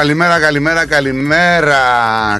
Καλημέρα, καλημέρα, καλημέρα.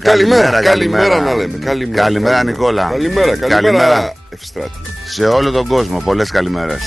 Καλημέρα, καλημέρα να λέμε. Καλημέρα, Καλημέρα, Νικόλα. Καλημέρα, καλημέρα. Ευστράτη. Σε όλο τον κόσμο, πολλές καλημέρες.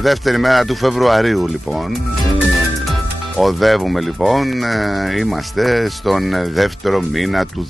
Δεύτερη μέρα του Φεβρουαρίου, λοιπόν. Οδεύουμε λοιπόν, ε, είμαστε στον ε, δεύτερο μήνα του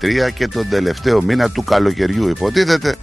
2023 και τον τελευταίο μήνα του καλοκαιριού υποτίθεται.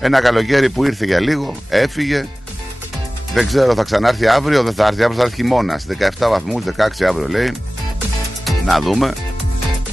Ένα καλοκαίρι που ήρθε για λίγο, έφυγε. Δεν ξέρω, θα ξανάρθει αύριο, δεν θα έρθει αύριο, θα έρθει χειμώνα. 17 βαθμούς, 16 αύριο λέει. Να δούμε.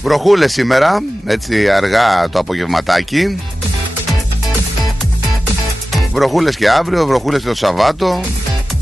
Βροχούλες σήμερα, έτσι αργά το απογευματάκι. Βροχούλες και αύριο, βροχούλες και το Σαββάτο.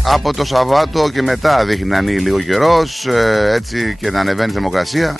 Από το Σαββάτο και μετά δείχνει να ανοίγει λίγο καιρός, έτσι και να ανεβαίνει η θερμοκρασία.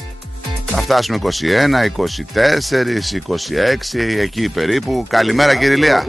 Θα φτάσουμε 21, 24, 26, εκεί περίπου. Καλημέρα κύριε Λία.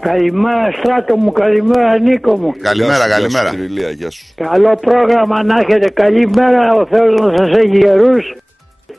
Καλημέρα Στράτο μου, καλημέρα Νίκο μου. Καλημέρα, καλημέρα. Κύριε Ηλία, γεια σου. Καλό πρόγραμμα να έχετε. Καλημέρα, ο Θεός να σας έχει γερούς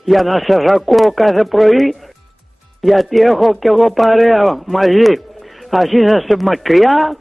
για να σας ακούω κάθε πρωί γιατί έχω και εγώ παρέα μαζί. Ας είσαστε μακριά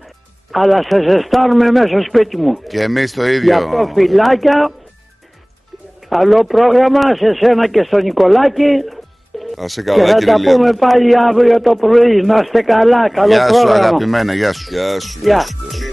αλλά σας αισθάνομαι μέσα στο σπίτι μου. Και εμείς το Γι' ίδιο. αυτό φυλάκια. Καλό πρόγραμμα σε σένα και στον Νικολάκη Να σε και καλά, θα κύριε τα Ηλία. πούμε πάλι αύριο το πρωί. Να είστε καλά. Καλό Γεια σου πρόγραμμα. αγαπημένα, γεια σου. Γεια σου, Γεια. γεια σου. γεια σου.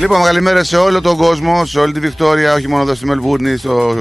Λοιπόν, καλημέρα σε όλο τον κόσμο, σε όλη τη Βικτόρια, όχι μόνο εδώ στη Μελβούρνη, στο,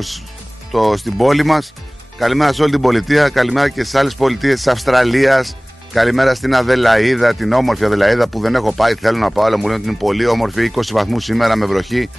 στο, στην πόλη μας. Καλημέρα σε όλη την πολιτεία, καλημέρα και στι άλλες πολιτείες της Αυστραλίας. Καλημέρα στην Αδελαίδα, την όμορφη Αδελαίδα που δεν έχω πάει, θέλω να πάω, αλλά μου λένε ότι είναι πολύ όμορφη, 20 βαθμούς σήμερα με βροχή.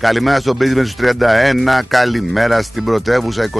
Καλημέρα στο Brisbane στους 31, καλημέρα στην πρωτεύουσα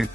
26,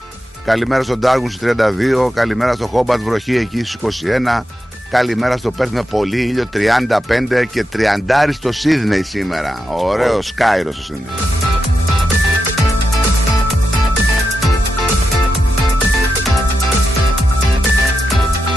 καλημέρα στο Darwin στους 32, καλημέρα στο Hobart βροχή εκεί στους 21, καλημέρα στο Perth με πολύ ήλιο 35 και 30 στο Sydney σήμερα. Ωραίος Κάιρο στο Sydney.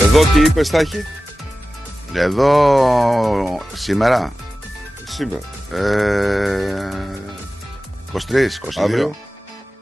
Εδώ τι είπες, Στάχη, Εδώ σήμερα σήμερα. ε, 23, 22. Αύριο.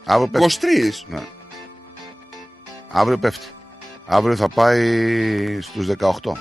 Αύριο πέφτει. 23. Ναι. Αύριο πέφτει. Αύριο θα πάει στους 18.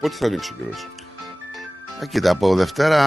Πότε θα ανοίξει ο καιρός; Ε, κοίτα, από Δευτέρα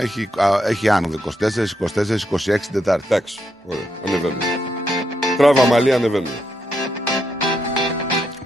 έχει, α, έχει άνοδο 24, 24, 26 Τετάρτη. Εντάξει, ωραία, ανεβαίνουμε. Τράβα μαλλί, ανεβαίνουμε.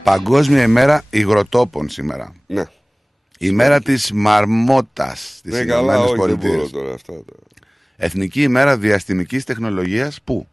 Παγκόσμια ημέρα υγροτόπων σήμερα. Ναι. Ημέρα της μαρμότας στις Ναι, καλά, Ηνωμένες όχι, δεν μπορώ Πολιτείες. τώρα αυτά. τώρα. Εθνική ημέρα διαστημικής τεχνολογίας πού;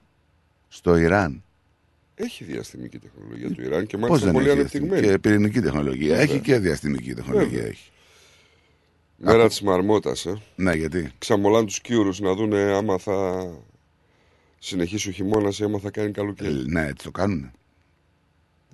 Στο Ιράν. Έχει διαστημική τεχνολογία του Ιράν και Πώς μάλιστα δεν πολύ έχει ανεπτυγμένη. διαστημική- και πυρηνική τεχνολογία. Βέβαια. Έχει και διαστημική τεχνολογία. Βέβαια. Έχει. Μέρα της μαρμότας, ε. Ναι, γιατί; Ξαμολάν τους κύουρου να δουν άμα θα συνεχίσει ο χειμώνας ή άμα θα κάνει Ε, καλοκαίρι. ναι, έτσι το κάνουν.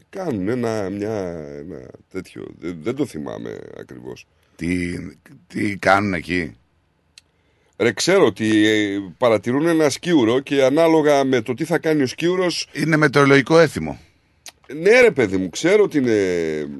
Κάνουν ένα, μια, ένα τέτοιο. Δεν, δεν το θυμάμαι ακριβώς. Τι, τι κάνουν εκεί; Ρε, ξέρω ότι ε, παρατηρούν ένα σκίουρο και ανάλογα με το τι θα κάνει ο σκίουρο. Είναι μετεωρολογικό έθιμο. Ναι, ρε παιδί μου, ξέρω ότι είναι.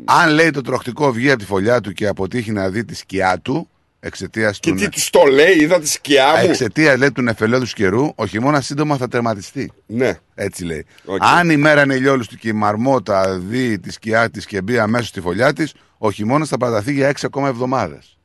Αν λέει το τροχτικό βγει από τη φωλιά του και αποτύχει να δει τη σκιά του εξαιτίας Και του, τι τους το λέει, είδα τη σκιά μου. εξαιτίας, λέει, του νεφελώδους καιρού, ο χειμώνας σύντομα θα τερματιστεί. Ναι. Έτσι λέει. Οκ. Αν η μέρα είναι ηλιόλουστη και η μαρμότα δει τη σκιά της και μπει αμέσως στη φωλιά της, ο χειμώνας θα παραταθεί για 6 ακόμα εβδομάδες.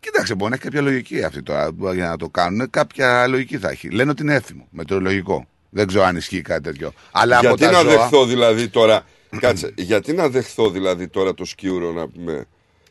Κοίταξε, μπορεί να έχει κάποια λογική αυτή τώρα για να το κάνουν. Κάποια λογική θα έχει. Λένε ότι είναι έθιμο, μετεωρολογικό. Δεν ξέρω αν ισχύει κάτι τέτοιο. Αλλά από γιατί τα να ζώα, δεχθώ δηλαδή τώρα. Κάτσε, γιατί να δεχθώ δηλαδή τώρα το σκίουρο να πούμε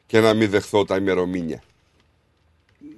και να μην δεχθώ τα ημερομήνια.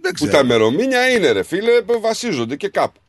Δεν Που ξέρω. τα ημερομήνια είναι ρε φίλε, βασίζονται και κάπου.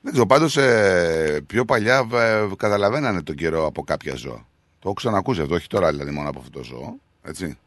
Δεν ξέρω, πάντως ε, πιο παλιά ε, καταλαβαίνανε τον καιρό από κάποια ζώα. Το έχω ξανακούσει αυτό, όχι τώρα δηλαδή μόνο από αυτό το ζώο. Έτσι.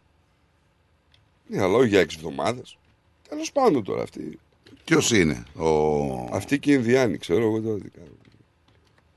Ναι, αλλά όχι για έξι εβδομάδες. Τέλος πάντων τώρα αυτή. Ποιος είναι ο. Αυτή και οι Ινδιάνοι, ξέρω εγώ τώρα τι κάνουν.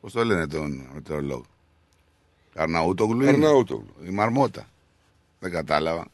Πώς το λένε τον μετεωρολόγο; Αρναούτογλου. είναι. Αρναούτογλου. Η Μαρμότα. Δεν κατάλαβα.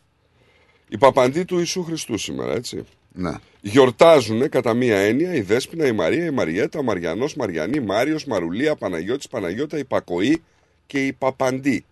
Οι παπαντοί του Ιησού Χριστού σήμερα, έτσι. Ναι. Γιορτάζουν κατά μία έννοια η Δέσποινα, η Μαρία, η Μαριέτα, ο Μαριανός, Μαριανή, Μάριος, Μαρουλία, Παναγιώτης, Παναγιώτα, η Πακοή και η Παπαντή.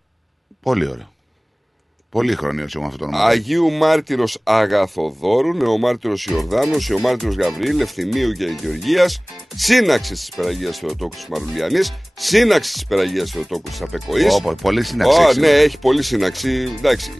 Πολύ ωραίο. Πολύ χρονίο με αυτό το όνομα. Αγίου Μάρτυρος Αγαθοδόρου, Νεομάρτυρος Ιορδάνος, Ιωμάρτυρος Γαβρίλ, Ευθυμίου και Γεωργίας, Σύναξης της Περαγίας Θεοτόκου της Μαρουλιανής, Σύναξης της Περαγίας Θεοτόκου της Απεκοής. Όπο, πολύ σύναξη. Ω, έχει ναι, σήμερα. έχει πολύ σύναξη. Εντάξει,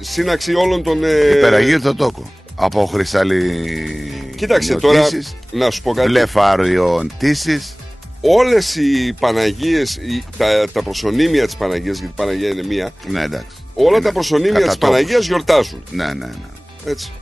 σύναξη όλων των. Ε... Υπεραγίου το τόκο. Από χρυσαλί. Κοίταξε τώρα, να σου πω κάτι. Βλεφάριον τήσεις. Όλες οι Παναγίες, οι- τα, τα προσωνύμια της Παναγίας, γιατί η Παναγία είναι μία, Ναι, εντάξει. Όλα Είναι τα προσωνύμια κατά της τόπους. Παναγίας γιορτάζουν. Ναι, ναι, ναι. Έτσι.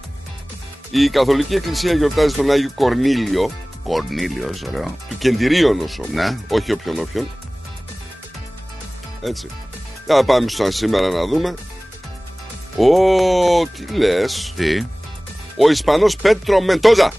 Η Καθολική Εκκλησία γιορτάζει τον Άγιο Κορνήλιο, Κορνίλιος, ωραίο. του Κεντηρίωνος όμως, Ναι. όχι όποιον όποιον. Έτσι. Να πάμε στο σήμερα να δούμε. Ω, τι λες. Τι, Ο Ισπανός Πέτρο Μεντόζα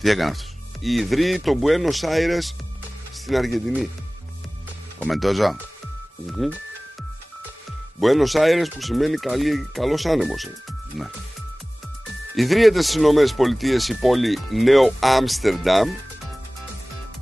τι έκανε αυτός; ιδρύει τον Buenos Aires στην Αργεντινή. Ο Μεντόζα. Buenos Aires που σημαίνει καλή, καλός άνεμος. ε. Ναι. Ιδρύεται στις Ηνωμένες Πολιτείες η πόλη Νέο Άμστερνταμ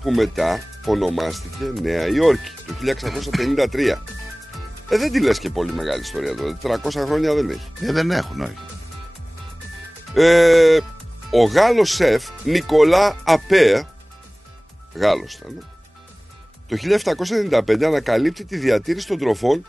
που μετά ονομάστηκε Νέα Υόρκη το 1653. Ε, δεν τη λες και πολύ μεγάλη ιστορία τώρα. 400 χρόνια δεν έχει. Ε, δεν έχουν, όχι. Ε, ο Γάλλος σεφ Νικολά Απέρ Γάλλος ήταν ε, το 1795 ανακαλύπτει τη διατήρηση των τροφών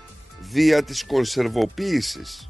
δια της κονσερβοποίησης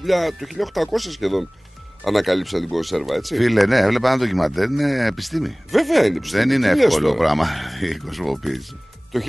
Χιλιά- το 1800 σχεδόν ανακαλύψαν την κονσέρβα έτσι Φίλε, ναι, έβλεπα ένα ντοκιμαντέρ, είναι επιστήμη. Βέβαια είναι Δεν είναι Τι λες εύκολο τώρα. πράγμα η κοσμοποίηση. Το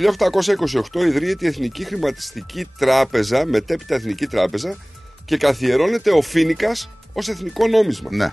1828 ιδρύεται η Εθνική Χρηματιστική Τράπεζα, μετέπειτα Εθνική Τράπεζα και καθιερώνεται ο Φίνικας ως εθνικό νόμισμα. Ναι.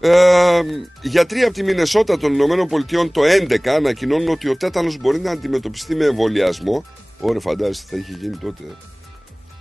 Ε, γιατροί από τη Μινεσότα των Ηνωμένων Πολιτειών το 11 ανακοινώνουν ότι ο τέτανος μπορεί να αντιμετωπιστεί με εμβολιασμό. Ωραία, φαντάζεστε, θα είχε γίνει τότε.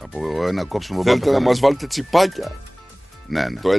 Από ένα κόψιμο Θέλετε να πέθανε. μας βάλετε τσιπάκια; Ναι, ναι. το 11.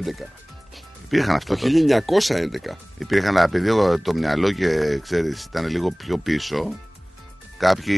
Υπήρχαν αυτό. Το 1911. Υπήρχαν, αλλά επειδή εγώ το μυαλό και ξέρεις, ήταν λίγο πιο πίσω. Κάποιοι,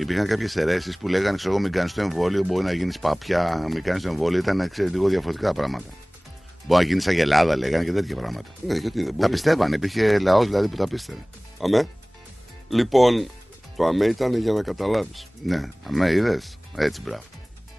υπήρχαν κάποιες αιρέσεις που λέγανε: Ξέρω εγώ, μην κάνεις το εμβόλιο, μπορεί να γίνεις παπιά, μην κάνεις το εμβόλιο. Ήταν ξέρεις, λίγο διαφορετικά πράγματα. Μπορεί να γίνει αγελάδα, λέγανε και τέτοια πράγματα. Ναι, γιατί δεν Τα μπορεί. πιστεύανε, υπήρχε λαός δηλαδή που τα πίστευε. Αμέ. Λοιπόν, το αμέ ήταν για να καταλάβεις. Ναι, αμέ, είδες. Έτσι, μπράβο.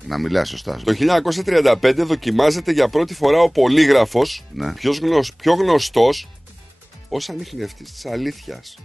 Να μιλάς σωστά. Το 1935 δοκιμάζεται για πρώτη φορά ο πολύγραφος, Ναι. πιο, γνωσ, πιο γνωστός, ως ανιχνευτής της αλήθειας.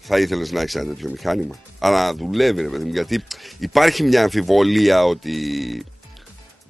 θα ήθελες να έχεις ένα τέτοιο μηχάνημα; Αλλά να δουλεύει, ρε παιδί μου. Γιατί υπάρχει μια αμφιβολία ότι.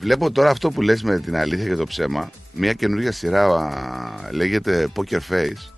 Βλέπω τώρα αυτό που λες με την αλήθεια και το ψέμα. Μια καινούργια σειρά α, λέγεται Poker Face.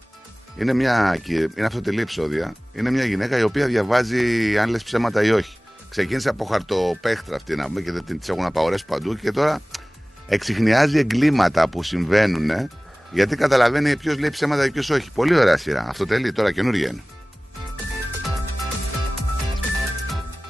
Είναι, μια, κυ- είναι αυτοτελή επεισόδια. Είναι μια γυναίκα η οποία διαβάζει αν λες ψέματα ή όχι. Ξεκίνησε από χαρτοπέχτρα αυτή να πούμε και δεν την τις έχουν απαγορέσει παντού και τώρα εξηχνιάζει εγκλήματα που συμβαίνουν γιατί καταλαβαίνει ποιος λέει ψέματα και ποιος όχι. Πολύ ωραία σειρά. Αυτοτελή τώρα καινούργια είναι.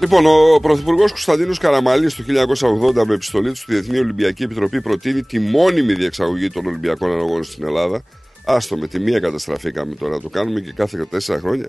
Λοιπόν, ο Πρωθυπουργός Κωνσταντίνος Καραμαλής το 1980 με επιστολή του στη Διεθνή Ολυμπιακή Επιτροπή προτείνει τη μόνιμη διεξαγωγή των Ολυμπιακών Αναγώνων στην Ελλάδα. Άστο με τη μία καταστραφήκαμε τώρα, το κάνουμε και κάθε τέσσερα χρόνια.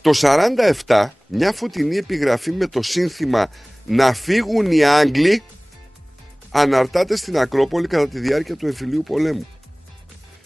Το 47, μια φωτεινή επιγραφή με το σύνθημα «Να φύγουν οι Άγγλοι» αναρτάται στην Ακρόπολη κατά τη διάρκεια του εμφυλίου πολέμου.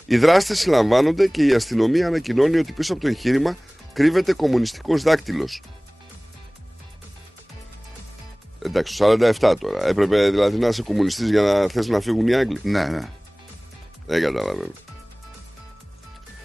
Οι δράστες συλλαμβάνονται και η αστυνομία ανακοινώνει ότι πίσω από το εγχείρημα κρύβεται κομμουνιστικός δάκτυλος. Εντάξει, το 47 τώρα. Έπρεπε δηλαδή να είσαι κομμουνιστής για να θες να φύγουν οι Άγγλοι. Ναι, ναι. Δεν καταλαβαίνω.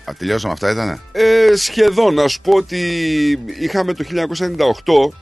Α, τελειώσαμε αυτά ήτανε; Ε, σχεδόν, να σου πω ότι είχαμε το 1998,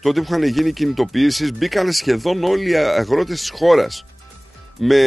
τότε που είχαν γίνει κινητοποιήσεις, μπήκαν σχεδόν όλοι οι αγρότες της χώρας. Με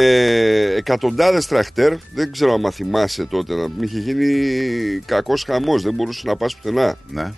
εκατοντάδες τραχτέρ, δεν ξέρω αν θυμάσαι τότε, να είχε γίνει κακός χαμός, δεν μπορούσε να πας πουθενά. Ναι.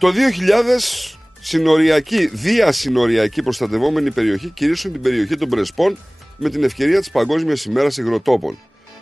Το 2000 συνοριακή, διασυνοριακή προστατευόμενη περιοχή κηρύσσουν την περιοχή των Πρεσπών με την ευκαιρία της Παγκόσμιας ημέρας υγροτόπων.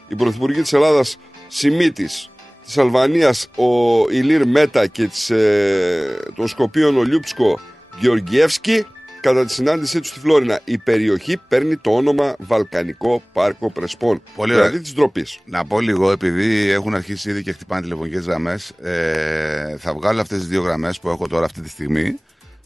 Οι πρωθυπουργοί της Ελλάδας Σιμίτης, της Αλβανίας ο Ηλίρ Μέτα και της, ε, των Σκοπίων ο Λιούπσκο Γεωργιεύσκη κατά τη συνάντησή τους στη Φλόρινα. Η περιοχή παίρνει το όνομα Βαλκανικό Πάρκο Πρεσπών. Πολύ ωραία. δηλαδή της ντροπής. Να πω λίγο, επειδή έχουν αρχίσει ήδη και χτυπάνε τηλεφωνικές γραμμές, ε, θα βγάλω αυτές τις δύο γραμμές που έχω τώρα αυτή τη στιγμή.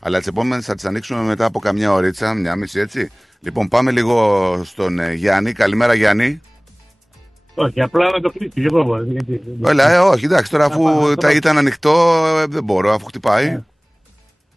Αλλά τις επόμενες θα τις ανοίξουμε μετά από καμιά ωρίτσα, μια μισή έτσι. Λοιπόν, πάμε λίγο στον ε, Γιάννη. Καλημέρα, Γιάννη. Όχι, απλά να το κλείσει. Δεν μπορώ. γιατί- Έλα, ε, όχι, εντάξει, τώρα αφού πάμε, τα πάμε. ήταν ανοιχτό, ε, δεν μπορώ, αφού χτυπάει.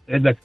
Εντάξει.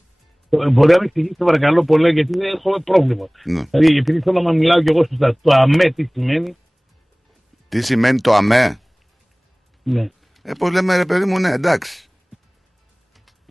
Ε, Μπορεί να με εξηγήσει παρακαλώ πολύ, γιατί δεν έχω πρόβλημα. Ναι. Δηλαδή, επειδή θέλω να μιλάω κι εγώ σωστά. Το ΑΜΕ τι σημαίνει. Τι σημαίνει το ΑΜΕ. Ναι. Ε, πώς λέμε, ρε παιδί μου, ναι, εντάξει.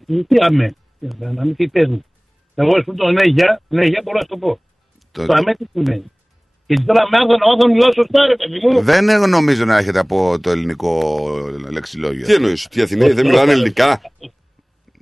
Τι ΑΜΕ. Να μην τι πες μου. Εγώ σου το ναι, για, ναι, για μπορώ να σου το πω. Το- Το ΑΜΕ τι σημαίνει. Και τώρα με άθω να μάθω να μιλάω σωστά, ρε παιδί μου. Δεν ε, νομίζω να έχετε από το ελληνικό λεξιλόγιο. Τι εννοείς, ότι οι Αθηναίοι δεν μιλάνε ελληνικά.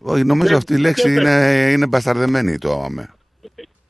Όχι, νομίζω αυτή η λέξη είναι, είναι μπασταρδεμένη το ΑΜΕ.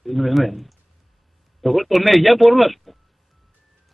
Ναι, ναι. Εγώ το ναι, για μπορώ να σου πω.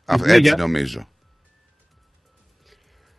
Α, Ναι, έτσι για. νομίζω.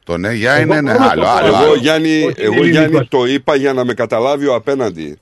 Το ναι, για Εγώ είναι ναι, μπορώ να άλλο, το πω. άλλο, Εγώ, άλλο. Γιάννη, Όχι, εγώ, είναι Γιάννη, ελληνικός. το είπα για να με καταλάβει ο απέναντι.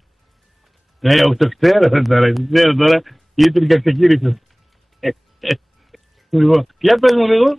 Ναι, όχι, το ξέρω τώρα. Το ξέρω τώρα. Γιατί και ξεκίνησε. Λοιπόν, για πες μου λίγο,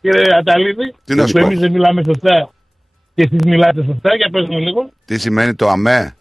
κύριε Αταλίδη, Τι να που σου πω; εμείς δεν μιλάμε σωστά και εσείς μιλάτε σωστά, για πες μου λίγο. Τι σημαίνει το ΑΜΕ.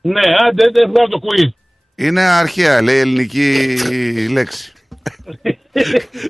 Ναι, άντε, δεν βγάλω το quiz. Είναι αρχαία, λέει ελληνική λέξη.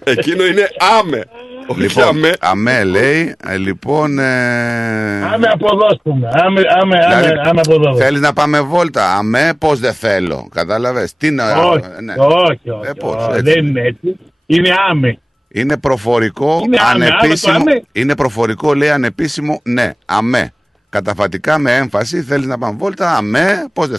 Εκείνο είναι άμε. Όχι Λοιπόν, αμέ. ΑΜΕ λέει, ε, λοιπόν... Ε, Άμε από εδώ, πούμε. Άμε, άμε, δηλαδή, άμε, άμε από εδώ. Θέλεις να πάμε βόλτα. ΑΜΕ, πώς δεν θέλω. Κατάλαβες; Τι να... Όχι, ναι. όχι, όχι. Ε, πώς, όχι, έτσι. δεν είναι έτσι. Είναι άμε. Είναι προφορικό, Είναι άμε, άμε, ανεπίσημο. το άμε. Είναι προφορικό, λέει ανεπίσημο, ναι, αμέ. Καταφατικά με έμφαση, θέλεις να πάμε βόλτα, αμέ, πώς δεν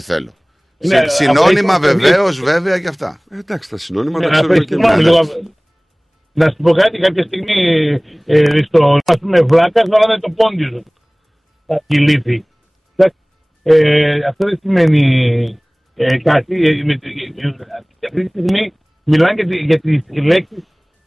θέλω. Ναι, Συ- συνώνυμα αυτό έχει- βεβαίως, βέβαια και αυτά. Ε, Εντάξει, τα συνώνυμα Ναι, τα ξέρουμε αφού- και συγγνώμη, εμείς. λίγο, Να σου πω κάτι, κάποια στιγμή ε, στο ας πούμε βλάκας βάλαμε το πόντι σου. Τα κυλήθη. Εντάξει, Ε, αυτό δεν σημαίνει ε, κάτι. Ε, με, ε, ε, αυτή τη στιγμή μιλάνε για, τη- για τις λέξεις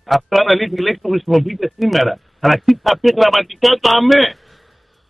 αυτά να λέει τη λέξη που χρησιμοποιείται σήμερα. Αλλά τι θα πει γραμματικά το αμέ.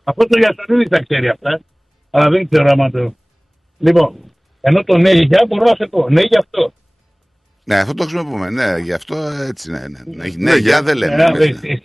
Αυτό το Ιασονίδη τα ξέρει αυτά. Αλλά δεν ξέρω άμα το... Λοιπόν, ενώ το ναι για μπορώ να σε πω. Ναι για αυτό. Ναι, αυτό το χρησιμοποιούμε. Ναι, γι' αυτό έτσι, ναι. Ναι, ναι, ναι, Ναι, για για- δεν λέμε. Ε, εμείς, εσύ- ναι. εσύ-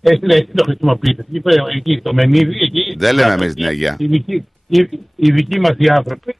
Εσύ εσύ το χρησιμοποιείτε. Εκεί, πέρα, εκεί το μενίδι, εκεί. Δεν λέμε εμείς ναι, για. Οι δικοί, οι, οι δικοί μας οι άνθρωποι.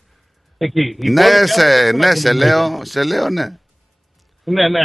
Εκεί. Οι Ναι, υπόλοιποι σε, άνθρωποι ναι, δεν σε έχουν λέω, σε λέω, ναι. Ναι, ναι.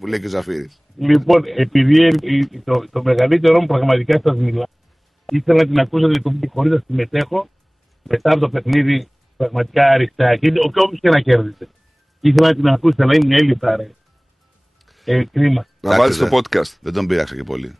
Που λέει και ο Ζαφύρης. λοιπόν, επειδή ε, ε, το, το μεγαλύτερο μου πραγματικά σας μιλάω, ήθελα να την ακούσατε λοιπόν, και χωρίς να συμμετέχω, μετά από το παιχνίδι πραγματικά αριστά. Και ο όποιος και να κέρδισε. Ήθελα να την ακούσετε, αλλά είναι έλειπα, ρε. Ε, κρίμα. Να Εντάξει, βάλει το δε. podcast. Δεν τον πείραξα και πολύ.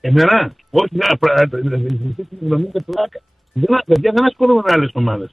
Εμένα, όχι, να, πρα- νομίζετε πλάκα. Δεν, παιδιά, δεν ασχολούμαι με άλλε ομάδε.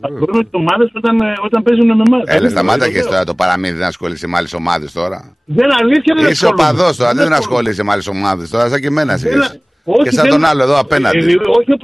Ασχολούμαι με ομάδε όταν, ε, όταν παίζουν με εμά. Έλα, σταμάτα και τώρα το παραμύθι, δεν ασχολείσαι με άλλε ομάδε τώρα. Δεν αλήθεια δεν Είσαι ασχολούμαι. οπαδό τώρα, δεν ασχολούμαι. ασχολείσαι με άλλε ομάδε τώρα, σαν και εμένα Δεν- είσαι. όχι, Και σαν δεν- τον άλλο εδώ Ε, απέναντι. όχι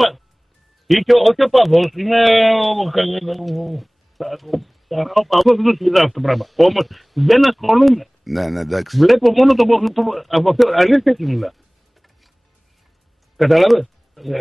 οπα... Ή και όχι οπαδός, είμαι ο- ο παδός, δεν το συζητάω αυτό το πράγμα. Όμως δεν ασχολούμαι. Ναι, ναι, εντάξει. Βλέπω μόνο το... το- από αυτό. Αλήθεια σου μιλά. Καταλάβες;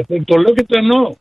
Ε, Το λέω και το εννοώ.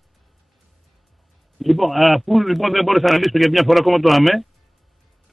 Λοιπόν, αφού λοιπόν δεν μπόρεσα να λύσω για μια φορά ακόμα το ΑΜΕ,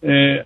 ε,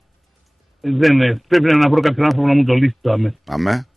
δεν, ε, πρέπει να βρω κάποιον άνθρωπο να μου το λύσει το ΑΜΕ. Αμέ.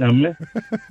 ΑΜΕ.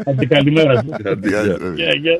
Άντε καλημέρα σου. Αντί- Γεια, γεια.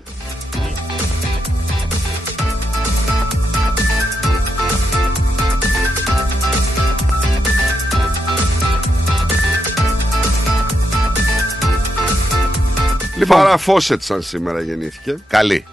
Λοιπόν, Φάρα Φόσετ σαν σήμερα γεννήθηκε. Καλή.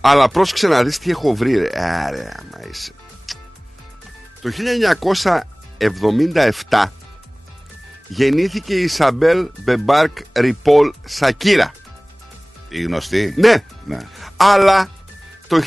Αλλά πρόσεξε να δεις τι έχω βρει ρε. Άρε, άμα είσαι. Το 1977 γεννήθηκε η Ισαμπέλ Μεμπαράκ Ριπόλ Σακίρα. Η γνωστή. Ναι, Ναι. αλλά το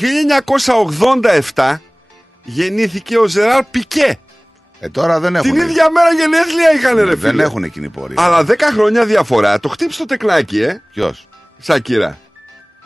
1987 γεννήθηκε ο Ζεράρ Πικέ. Ε, τώρα δεν έχουν. Την ίδια μέρα γενέθλια είχαν ρε Δεν φίλε. έχουν εκείνη πορεία. Αλλά 10 χρόνια διαφορά. Το χτύπησε το τεκλάκι, ε, Ποιος; Σακύρα.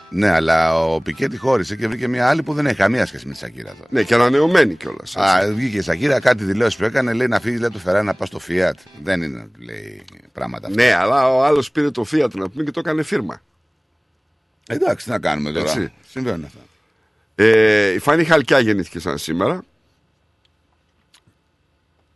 Ναι, αλλά ο Πικέτη χώρισε και βρήκε μια άλλη που δεν έχει καμία σχέση με τη Σακύρα τώρα. Ναι, και ανανεωμένη κιόλας. Α, βγήκε η Σακύρα, κάτι δηλώσεις που έκανε, λέει να φύγεις λέει, από το Φεράρι να πας στο Fiat. Δεν είναι, λέει, πράγματα αυτά. Ναι, αλλά ο άλλος πήρε το Fiat να πούμε και το έκανε φίρμα. Εντάξει, τι να κάνουμε τώρα. Έτσι. Συμβαίνουν αυτά. Ε, η Φάνη Χαλκιά γεννήθηκε σαν σήμερα.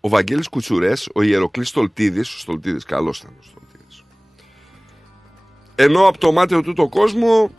Ο Βαγγέλης Κουτσουρές, ο Ιεροκλής Στολτίδης, ο Στολτίδης, καλός ήταν ο Στολτίδης. Ενώ από το μάταιο του το κόσμο,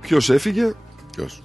ποιος έφυγε, Ποιος;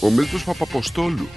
ο Μίλτος Παπαποστόλου,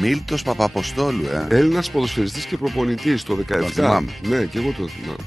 Μίλτος Παπαποστόλου, ε. Έλληνας ποδοσφαιριστής και προπονητής το 17. Τον θυμάμαι. Ναι, και εγώ τον θυμάμαι.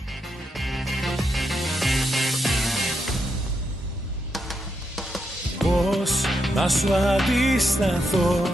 Πώς να σου αντισταθώ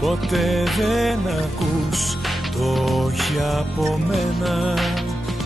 Ποτέ δεν ακούς Το όχι από μένα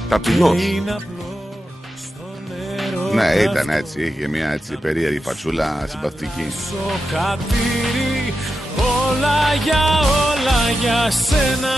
Ταπεινός. Είναι απλό στο νερό Ναι, ήταν έτσι. Είχε μια έτσι περίεργη φατσούλα συμπαθητική. Στο χατήρι Όλα για όλα για σένα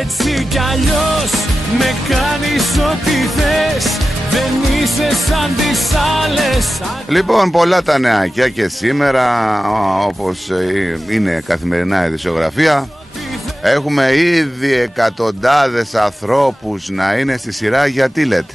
Έτσι κι αλλιώς Με κάνεις ό,τι θες Δεν είσαι σαν τις άλλες Λοιπόν, πολλά τα νεάκια και σήμερα, α, όπως ε, είναι καθημερινά η ειδησιογραφία, έχουμε ήδη εκατοντάδες ανθρώπους να είναι στη σειρά. Γιατί λέτε.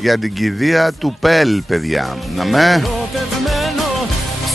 Για την κηδεία του Πέλ, παιδιά. Να με. Ερωτευμένο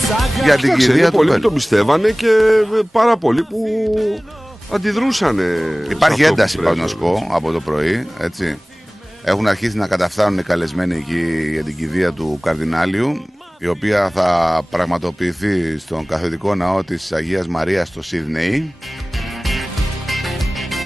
σ' Για την Εντάξει, είναι κηδεία του πολλοί που Πέλ. τον πιστεύανε και ε, πάρα πολλοί που αντιδρούσαν. Υπάρχει ένταση, πάω να σου πω, από το πρωί, έτσι. Έχουν αρχίσει να καταφθάνουν οι καλεσμένοι εκεί για την κηδεία του Καρδινάλιου, η οποία θα πραγματοποιηθεί στον καθεδρικό ναό της Αγίας Μαρίας στο Σίδνεϊ.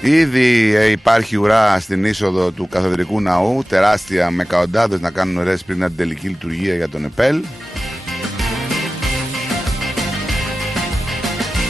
Ήδη ε, υπάρχει ουρά στην είσοδο του καθεδρικού ναού, τεράστια με καοντάδες να κάνουν ωραίες πριν από την τελική λειτουργία για τον ΕΠΕΛ.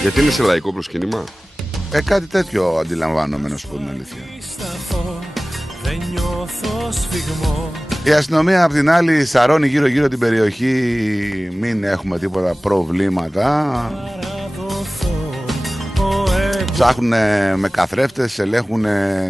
Γιατί είναι σε λαϊκό προσκύνημα; Ε, κάτι τέτοιο αντιλαμβάνομαι να σου πω την αλήθεια. Σταθώ Δεν νιώθω σφιγμό Η αστυνομία απ' την άλλη σαρώνει γύρω-γύρω την περιοχή, μην έχουμε τίποτα προβλήματα. Παραδοθώ Ο εγώ Ψάχνουν με καθρέφτες, ελέγχουν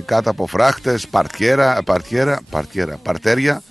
κάτω από φράχτες, παρτιέρα, παρτιέρα, παρτιέρα, παρτέρια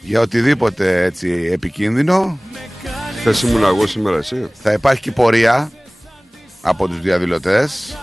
για οτιδήποτε έτσι επικίνδυνο. Θες ήμουν εγώ σήμερα, εσύ; Θα υπάρχει και πορεία από τους διαδηλωτές.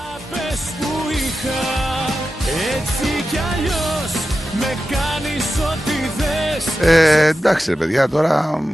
Ε, εντάξει ρε παιδιά, τώρα μ,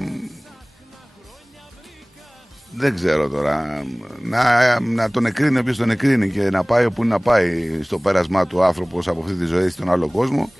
δεν ξέρω τώρα. Να, να τον εκρίνει όποιος τον εκρίνει και να πάει όπου είναι να πάει στο πέρασμά του άνθρωπος από αυτή τη ζωή στον άλλο κόσμο.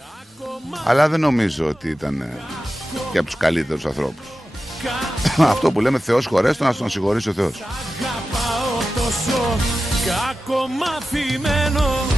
Αλλά δεν νομίζω ότι ήταν ε, και από τους καλύτερους ανθρώπους. Αυτό που λέμε Θεός χωρέστο να τον συγχωρήσει ο Θεός. Αγαπάω τόσο κακομαθημένο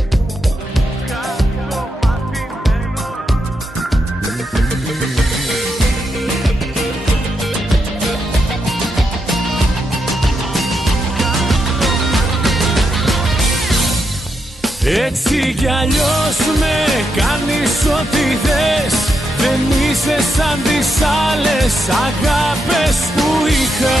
Έτσι κι αλλιώς με κάνεις ό,τι θες Δεν είσαι σαν τις άλλες αγάπες που είχα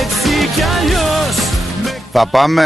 Έτσι κι αλλιώς με Θα πάμε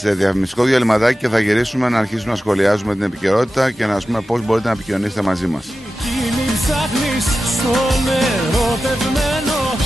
σε διαφημιστικό διαλυματάκι και θα γυρίσουμε να αρχίσουμε να σχολιάζουμε την επικαιρότητα και να πούμε πώς μπορείτε να επικοινωνήσετε μαζί μας. Εκείνη ψάχνεις στον ερωτευμένο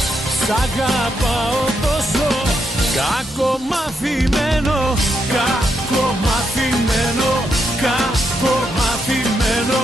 Σ' αγαπάω τόσο Κακομαθημένο Κακομαθημένο Κακομαθημένο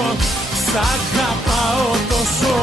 Σ' αγαπάω τόσο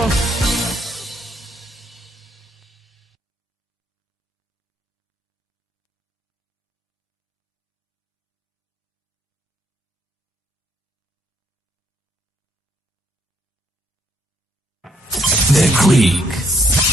The Greek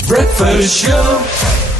Breakfast Show.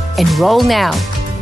Enroll now.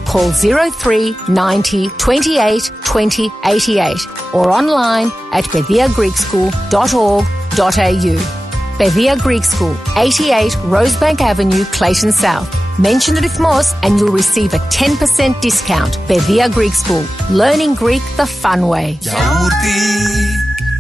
Call 03 90 28 20 88 or online at pediagreekschool.org.au. Pedia Greek School, 88 Rosebank Avenue, Clayton South. Mention the Rhythmos and you'll receive a 10% discount. Pedia Greek School, learning Greek the fun way. Γιαούρτι,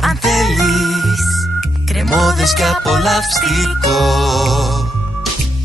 αν θέλεις Κρεμόδες και απολαυστικό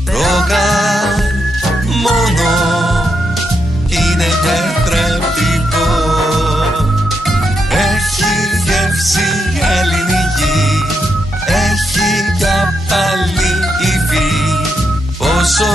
Ρόγαν Είναι τετρεπτικό Έχει γεύση ελληνική Έχει κι πάλι υφή. Πόσο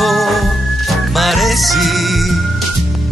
μ' αρέσει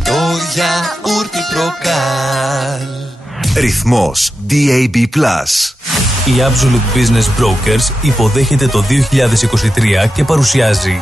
Το γιαούρτι προκάλ. Ρυθμός DAB+. Η Absolute Business Brokers υποδέχεται το 2023 και παρουσιάζει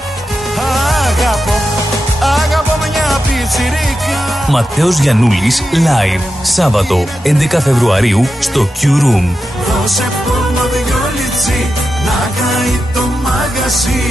Ματέος Γιαννούλης Live Σάββατο 11 Φεβρουαρίου στο Q Room. Δώσε πόνο δυο λιτσί να καεί το μαγαζί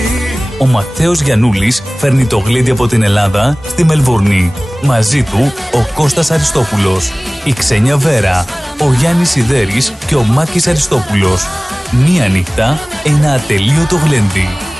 Ο Ματέος Γιαννούλης φέρνει το γλέντι από την Ελλάδα στη Μελβούρνη. Μαζί του ο Κώστας Αριστόπουλος, η Ξένια Βέρα, ο Γιάννης Σιδέρης και ο Μάκης Αριστόπουλος. Μία νύχτα, ένα ατελείωτο γλέντι.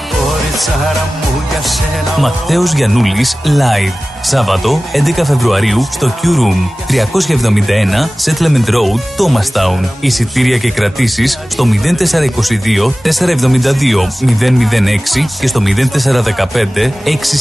Ματέος Γιαννούλης Live. Σάββατο 11 Φεβρουαρίου στο Q Room 371 Settlement Road, Thomastown. Εισιτήρια και κρατήσεις στο 0422 472 006 και στο 0415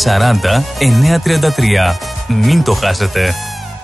640 933. Μην το χάσετε.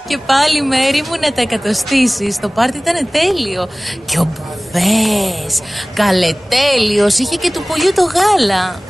Και πάλι μέρη μου να τα εκατοστήσεις Το πάρτι ήταν τέλειο Και ο Μπουβές Καλετέλειος Είχε και του πολιού το γάλα Μμμ, μμμ.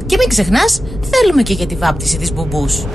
Και μην ξεχνάς θέλουμε και για τη βάπτιση της μπουμπούς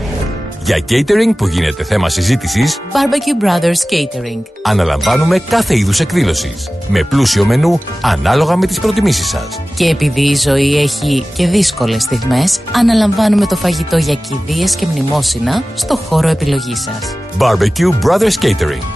Για catering που γίνεται θέμα συζήτησης, Barbecue Brothers Catering αναλαμβάνουμε κάθε είδους εκδήλωσης. Με πλούσιο μενού, ανάλογα με τις προτιμήσεις σας. Και επειδή η ζωή έχει και δύσκολες στιγμές Αναλαμβάνουμε το φαγητό για κηδείες και μνημόσυνα στο χώρο επιλογής σας Barbecue Brothers Catering.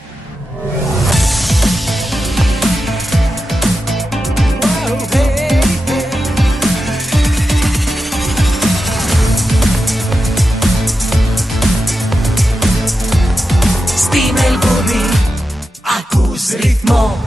more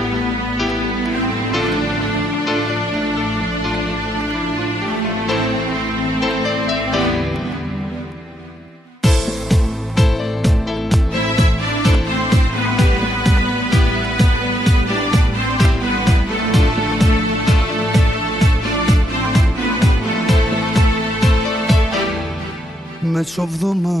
ακούς ρυθμό Μεσοβδομάδο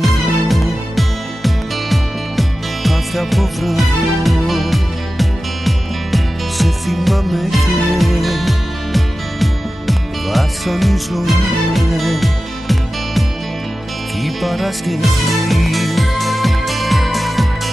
Κάθε αποβράδο Σε θυμάμαι και Βασανίζομαι Κι η Παρασκευή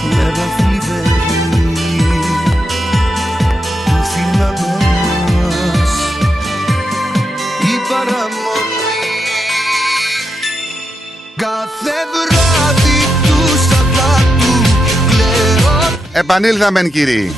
Μέρα θλιβερή κλαίω Επανήλθαμε, κύριοι.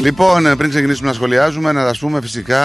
Λοιπόν, πριν ξεκινήσουμε να σχολιάζουμε, να σας πούμε φυσικά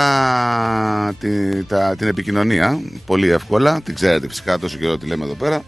τη, τα, την επικοινωνία. Πολύ εύκολα. Την ξέρετε φυσικά τόσο καιρό τη λέμε εδώ πέρα.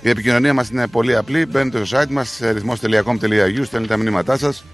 Η επικοινωνία μας είναι πολύ απλή. Μπαίνετε στο site μας ρυθμό.com.au, στέλνετε τα μηνύματά σας.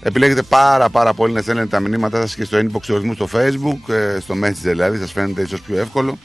Επιλέγετε πάρα πάρα πολύ να στέλνετε τα μηνύματά σας και στο inbox του ρυθμού στο facebook, ε, στο message δηλαδή, σας φαίνεται ίσως πιο εύκολο.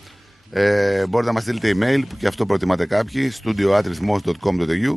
Ε, μπορείτε να μας στείλετε email που και αυτό προτιμάτε κάποιοι, studio.atrithmos.com.au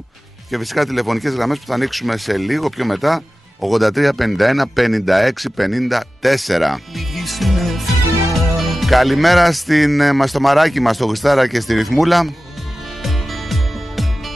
και φυσικά τηλεφωνικές γραμμές που θα ανοίξουμε σε λίγο πιο μετά 83 51 56 54. Καλημέρα στην, ε, μας στο μαράκι μας, στο Γουστάρα και στη Ρυθμούλα.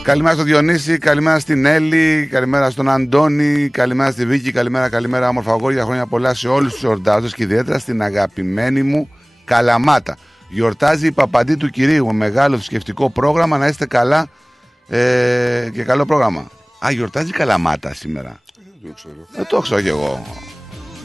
Καλημέρα στον Διονύση, καλημέρα στην Έλλη, καλημέρα στον Αντώνη, καλημέρα στη Βίκη, καλημέρα, καλημέρα, όμορφα αγόρια. Χρόνια πολλά σε όλους τους εορτάζοντες και ιδιαίτερα στην αγαπημένη μου Καλαμάτα. Γιορτάζει η Παπαντή του Κυρίου με μεγάλο θρησκευτικό πρόγραμμα. Να είστε καλά ε, και καλό πρόγραμμα. Α, γιορτάζει η Καλαμάτα σήμερα. Δεν το ξέρω. Δεν το ξέρω κι εγώ.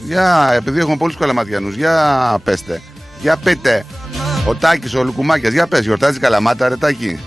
Για, επειδή έχουμε πολλούς καλαματιανούς, για πέστε. Για πείτε. Ο Τάκης, ο Λουκουμάκιας, για πες, γιορτάζει Καλαμάτα, ρε Τάκη.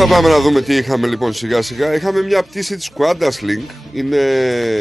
Θα πάμε να δούμε τι είχαμε λοιπόν σιγά σιγά. Είχαμε μια πτήση της Qantas Link. Είναι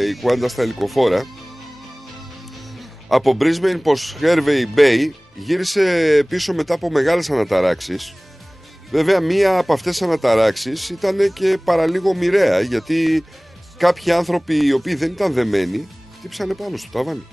η Qantas στα ελικοφόρα. Από Brisbane προς Hervey Bay γύρισε πίσω μετά από μεγάλες αναταράξεις. Βέβαια μία από αυτές τις αναταράξεις ήταν και παραλίγο μοιραία γιατί κάποιοι άνθρωποι οι οποίοι δεν ήταν δεμένοι χτύπησαν πάνω στο ταβάνι.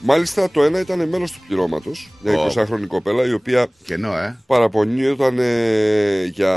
Μάλιστα το ένα ήταν μέλος του πληρώματος, μια Ω. 20χρονη κοπέλα η οποία Κενό, ε. παραπονιόταν ε, για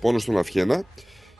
πόνο στον αυχένα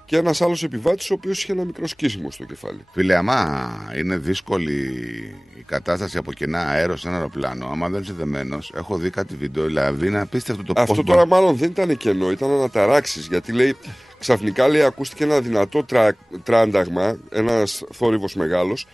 και ένας άλλος επιβάτης ο οποίος είχε ένα μικρό σκίσιμο στο κεφάλι. Φίλε, άμα είναι δύσκολη η κατάσταση από κενά αέρο σε ένα αεροπλάνο, άμα δεν είσαι δεμένος, έχω δει κάτι βίντεο, δηλαδή είναι απίστευτο το Αυτό πώς τώρα μπορεί- μάλλον δεν ήταν κενό, ήταν αναταράξεις γιατί λέει ξαφνικά λέει ακούστηκε ένα δυνατό τρα, τράνταγμα, ένας θόρυβος μεγάλος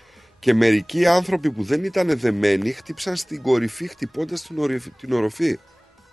και μερικοί άνθρωποι που δεν ήταν δεμένοι χτύπησαν στην κορυφή χτυπώντας την, ορυφή- την οροφή.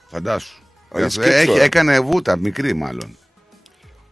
Φαντάσου. Ε, Ε, σκέψου Έχει, τώρα. έκανε βούτα, μικρή μάλλον.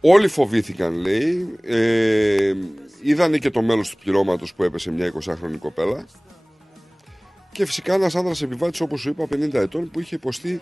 Όλοι φοβήθηκαν, λέει. Ε, είδανε και το μέλος του πληρώματος που έπεσε μια 20χρονη κοπέλα. Και φυσικά ένας άνδρας επιβάτης, όπως σου είπα, 50 ετών, που είχε υποστεί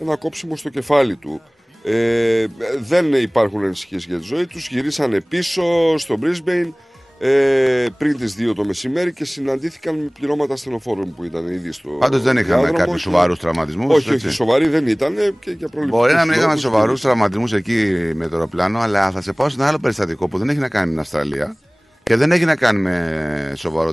ένα κόψιμο στο κεφάλι του. Ε, δεν υπάρχουν ανησυχίες για τη ζωή τους. Γυρίσανε πίσω στο Brisbane ε, πριν τις 2 το μεσημέρι και συναντήθηκαν με πληρώματα ασθενοφόρων που ήταν ήδη στο Πάντως δεν είχαμε διάδρομο κάποιους και- σοβαρούς τραυματισμούς. Όχι, όχι, σοβαροί δεν ήταν και για προληπτικούς Μπορεί να μην είχαμε λόγους σοβαρούς τραυματισμούς εκεί με το αεροπλάνο, αλλά θα σε πάω σε ένα άλλο περιστατικό που δεν έχει να κάνει με την Αυστραλία. Και δεν έχει να κάνει με σοβαρό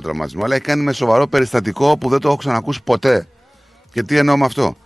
τραυματισμό, αλλά έχει κάνει με σοβαρό περιστατικό που δεν το έχω ξανακούσει ποτέ. Και τι εννοώ με αυτό.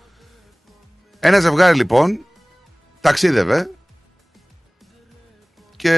Ένα ζευγάρι λοιπόν ταξίδευε και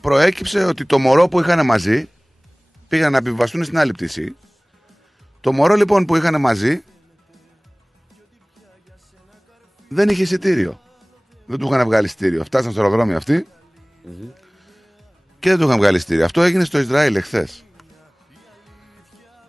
προέκυψε ότι το μωρό που είχαν μαζί πήγαν να επιβαστούν στην άλλη πτήση. Το μωρό λοιπόν που είχαν μαζί δεν είχε εισιτήριο. Δεν του είχαν βγάλει εισιτήριο. Φτάσαν στο αεροδρόμιο αυτοί και δεν του είχαν βγάλει εισιτήριο. Αυτό έγινε στο Ισραήλ εχθές.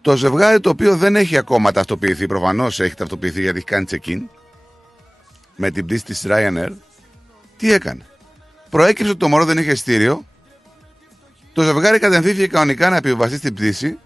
Το ζευγάρι το οποίο δεν έχει ακόμα ταυτοποιηθεί, προφανώς έχει ταυτοποιηθεί γιατί έχει κάνει check-in με την πτήση της Ryanair, τι έκανε; Προέκυψε ότι το μωρό δεν είχε εισιτήριο. Το ζευγάρι κατευθύνθηκε κανονικά να επιβαστεί στην πτήση,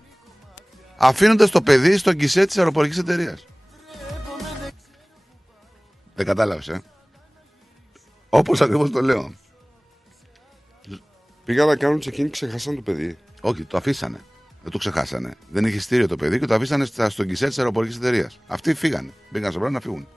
αφήνοντας το παιδί στο γκισέ της αεροπορικής εταιρείας. Δεν κατάλαβες, ε. Όπως ακριβώς το λέω. Πήγαν να κάνουν check-in και ξεχάσαν το παιδί. Όχι, το αφήσανε. Δεν το ξεχάσανε. Δεν είχε στήριο το παιδί και το αφήσανε στα- στον γκισέ της αεροπορικής εταιρείας. Αυτοί φύγανε. Μπήκαν στο πράγμα να φύγουν.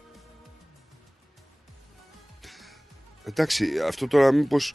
Εντάξει, αυτό τώρα μήπως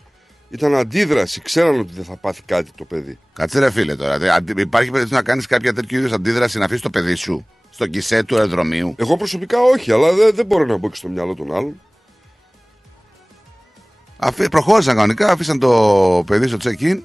ήταν αντίδραση. Ξέραν ότι δεν θα πάθει κάτι το παιδί. Κάτσε ρε φίλε τώρα. Δε- αντι- Υπάρχει περίπτωση να κάνεις κάποια τέτοιου είδους αντίδραση να αφήσεις το παιδί σου στον γκισέ του αεροδρομίου; Εγώ προσωπικά όχι, αλλά δεν, δεν μπορώ να μπω και στο μυαλό των άλλων. Αφή, προχώρησαν κανονικά, άφησαν το παιδί στο check-in.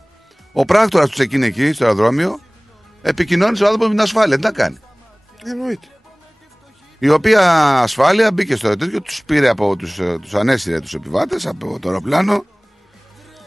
Ο πράκτορα του check-in εκεί στο αεροδρόμιο επικοινώνησε ο άνθρωπος με την ασφάλεια. Τι να κάνει; Εννοείται. Η οποία ασφάλεια μπήκε στο τέτοιο, τους πήρε από τους τους ανέσυρε τους επιβάτες από το αεροπλάνο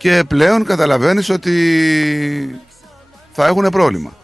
και πλέον καταλαβαίνεις ότι θα έχουν πρόβλημα.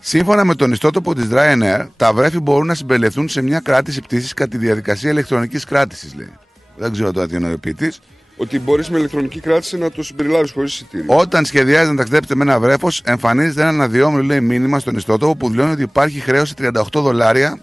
Σύμφωνα με τον ιστότοπο της Ryanair, τα βρέφη μπορούν να συμπεριληφθούν σε μια κράτηση πτήσης κατά τη διαδικασία ηλεκτρονικής κράτησης, λέει. Δεν ξέρω τώρα τι εννοεί ο ποιητής. Ότι μπορείς με ηλεκτρονική κράτηση να το συμπεριλάβεις χωρίς εισιτήριο. Όταν σχεδιάζεις να ταξιδέψετε με ένα βρέφος, εμφανίζεται ένα αναδυόμενο λέει, μήνυμα στον ιστότοπο που δηλώνει ότι υπάρχει χρέωση 38 δολάρια,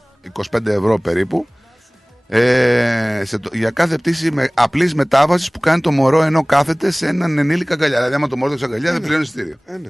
25 ευρώ περίπου, ε, σε το- για κάθε πτήση με, απλής μετάβασης που κάνει το μωρό ενώ κάθεται σε έναν ενήλικα αγκαλιά. Δηλαδή, άμα το μωρό έχει αγκαλιά, δεν πληρώνει εισιτήριο. Ε, ναι.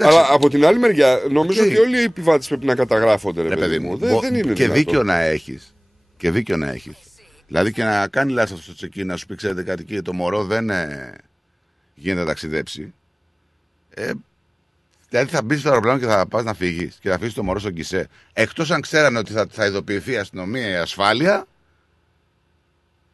Αλλά από την άλλη μεριά, νομίζω Οκ. ότι όλοι οι επιβάτες πρέπει να καταγράφονται. Ρε, Ρε παιδί παιδί μου, Δεν, μπο- δεν είναι και δυνατόν. δίκιο να έχεις. Και δίκιο να έχεις. Δηλαδή και να κάνει λάθος στο τσεκί να σου πει: Ξέρετε κάτι, κύριε, το μωρό δεν ε, γίνεται να ταξιδέψει. Ε, δηλαδή θα μπεις στο αεροπλάνο και θα πας να φύγεις και θα αφήσεις το μωρό στον κισέ. Εκτός αν ξέρανε ότι θα, θα ειδοποιηθεί η αστυνομία, η ασφάλεια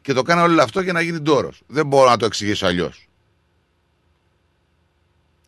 και το κάνανε όλο αυτό για να γίνει τόρο. Δεν μπορώ να το εξηγήσω αλλιώς.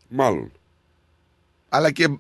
Μάλλον. Αλλά και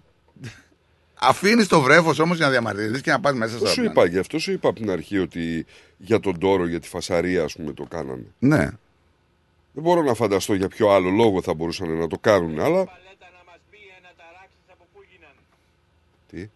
αφήνεις το βρέφος όμως για να διαμαρτυρηθείς και να πας μέσα στο Σου αεροπλάνο. είπα, γι' αυτό σου είπα από την αρχή ότι για τον τόρο, για τη φασαρία, ας πούμε, το κάνανε. Ναι. Δεν μπορώ να φανταστώ για ποιο άλλο λόγο θα μπορούσαν να το κάνουν, αλλά. Τι;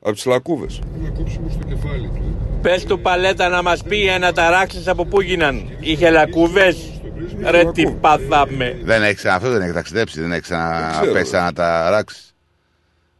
Από τις λακκούβες. Να κόψουμε στο κεφάλι του. Πες του παλέτα να μας πει ένα ταράξεις από πού γίναν. Είχε λακκούβες; Ρε τι πάθαμε. Δεν έχει ξανα- αυτό δεν έχει ταξιδέψει, δεν έχει ξέρω. ξαναπέσει να τα ράξει.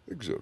Δεν ξέρω.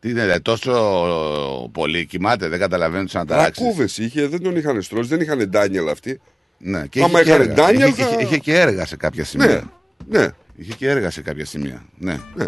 Τι είναι, δηλαδή, τόσο πολύ κοιμάται, δεν καταλαβαίνει να τα ράξει. Λακκούβες είχε, δεν τον είχαν στρώσει, δεν είχαν Ντάνιελ αυτοί. Ναι, και Άμα είχε, και είχαν έργα. Ντάνιελ. είχε, είχε, είχε και έργα σε κάποια σημεία. Ναι, ναι. Είχε και έργα σε κάποια σημεία. Ναι. ναι.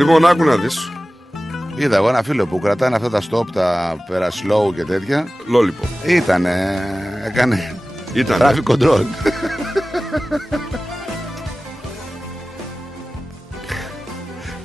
Λοιπόν, άκου να δεις. Είδα εγώ ένα φίλο που κρατάνε αυτά τα stop, τα πέρα slow και τέτοια. Λόλιπο. Ήταν, έκανε. Ήτανε. Traffic control.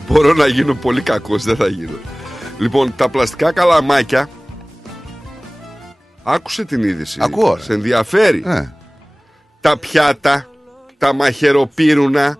Μπορώ να γίνω πολύ κακός, δεν θα γίνω. Λοιπόν, τα πλαστικά καλαμάκια. Άκουσε την είδηση. Ακούω, ρε. Σε ενδιαφέρει. Ναι. Τα πιάτα, τα μαχαιροπύρουνα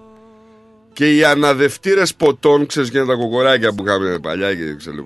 και οι αναδευτήρες ποτών, ξέρεις και τα κοκοράκια που είχαμε παλιά και ξέρω.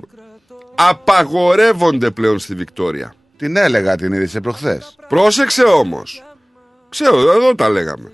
Απαγορεύονται πλέον στη Βικτόρια. Την έλεγα την είδηση προχθές. Πρόσεξε όμως. Ξέρω, εδώ τα λέγαμε.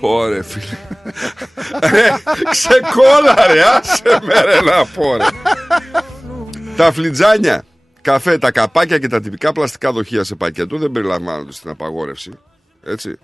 Ωρε φίλε. Ρε, ξεκόλα ρε, άσε με ρε να πω ρε. Τα φλιτζάνια, καφέ, τα καπάκια και τα τυπικά πλαστικά δοχεία σε πακέτο δεν περιλαμβάνονται στην απαγόρευση. Έτσι.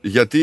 Γιατί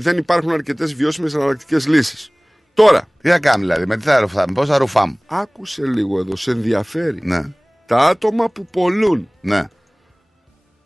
δεν υπάρχουν αρκετές βιώσιμες εναλλακτικές λύσεις. Τώρα, Τι θα κάνουμε δηλαδή, με τι θα ρουφάμε, πώς θα ρουφάμε; άκουσε λίγο εδώ, σε ενδιαφέρει. Ναι, Τα άτομα που πολλούν, ναι,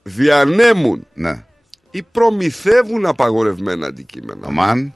διανέμουν ναι. ή προμηθεύουν απαγορευμένα αντικείμενα Αμάν.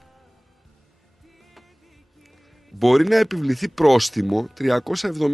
Μπορεί να επιβληθεί πρόστιμο 370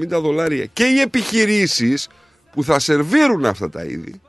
δολάρια. Και οι επιχειρήσεις που θα σερβίρουν αυτά τα είδη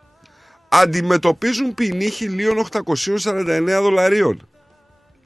αντιμετωπίζουν ποινή 1.849 δολαρίων.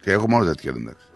Και έχω μόνο τέτοια εντάξει.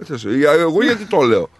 Έτσι, Εγώ γιατί το λέω.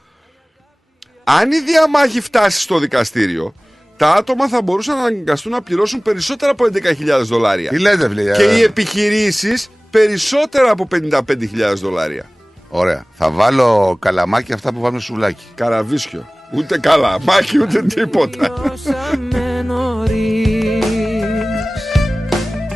Αν η διαμάχη φτάσει στο δικαστήριο, τα άτομα θα μπορούσαν να αναγκαστούν να πληρώσουν περισσότερα από 11.000 δολάρια. Τι λέτε, φίλε. Και ε, οι επιχειρήσεις περισσότερα από 55.000 δολάρια. Ωραία. Θα βάλω καλαμάκι αυτά που βάζουμε στο σουβλάκι. Καραβίσιο. Ούτε καλαμάκι ούτε τίποτα.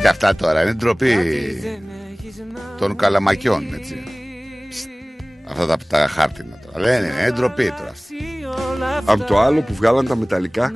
Και αυτά τώρα είναι ντροπή των καλαμακιών, έτσι. Ψτ. Αυτά τα, τα χάρτινα τώρα. Δεν είναι, είναι ντροπή τώρα. Από το άλλο που βγάλαν τα μεταλλικά.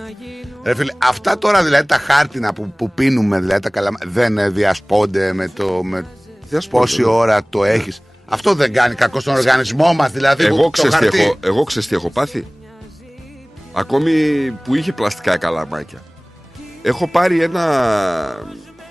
Ρε φίλε, αυτά τώρα δηλαδή τα χάρτινα που, που πίνουμε, δηλαδή τα καλαμα... δεν ε, διασπώνται με το. Με Διασπώνται, πόση ναι. ώρα το έχεις. Αυτό δεν κάνει κακό στον οργανισμό μας, δηλαδή. που Εγώ το ξέρεις, τι χαρτί. έχω, εγώ ξέρεις τι έχω πάθει; Ακόμη που είχε πλαστικά καλαμάκια. Έχω πάρει ένα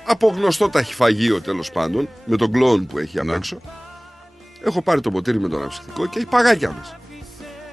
από γνωστό ταχυφαγείο τέλος πάντων, με τον κλόουν που έχει απ' Ναι. έξω. Έχω πάρει το ποτήρι με το αναψυκτικό και έχει παγάκια μέσα.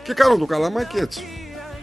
Και κάνω το καλαμάκι έτσι.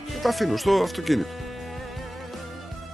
Και το αφήνω στο αυτοκίνητο.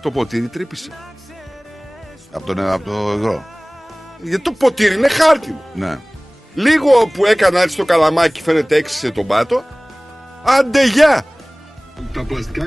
Το ποτήρι τρύπησε. Από, τον, από το υγρό. Γιατί το ποτήρι είναι χάρτινο. Ναι. Λίγο που έκανα έτσι το καλαμάκι φαίνεται έξισε τον πάτο. Άντε γεια!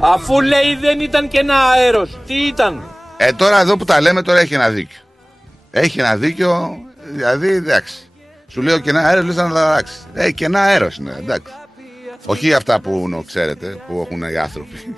Αφού λέει δεν ήταν και ένα αέρος. Τι ήταν; Ε, τώρα εδώ που τα λέμε τώρα έχει ένα δίκιο. Έχει ένα δίκιο, δηλαδή εντάξει. Σου λέω και ένα αέρος, λες να τα αλλάξεις. Ε, και ένα αέρος είναι, εντάξει. Όχι αυτά που νο, ξέρετε, που έχουν οι άνθρωποι.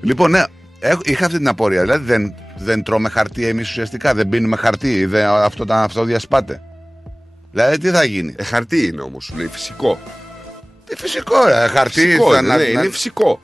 λοιπόν, ναι, έχω- είχα αυτή την απορία. Δηλαδή δεν, δεν τρώμε χαρτί εμείς ουσιαστικά, δεν πίνουμε χαρτί, δεν, αυτό, τα- αυτό διασπάται. Δηλαδή τι θα γίνει; Ε, χαρτί είναι όμως, σου λέει φυσικό. Τι φυσικό, ρε, χαρτί. Φυσικό θα- είναι, να- ναι, να- είναι φυσικό.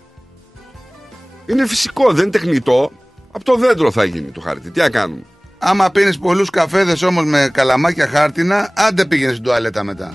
Είναι φυσικό, δεν είναι τεχνητό. Από το δέντρο θα γίνει το χαρτί. Τι να κάνουμε; Άμα πίνεις πολλούς καφέδες όμως με καλαμάκια χάρτινα, άντε πήγαινε στην τουαλέτα μετά.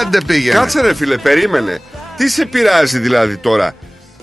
Άντε πήγαινε. Κάτσε ρε φίλε, περίμενε. Τι σε πειράζει δηλαδή τώρα;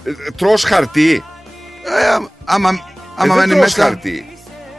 Ε, τρως χαρτί. Ε, άμα άμα Ε, δεν μένει τρως μέσα. χαρτί.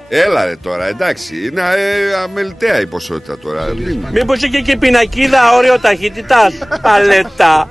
Έλα ρε τώρα, εντάξει. Είναι ε, αμεληταία η ποσότητα τώρα. Μην- Μήπως είχε και πινακίδα όριο ταχύτητας. Παλέτα.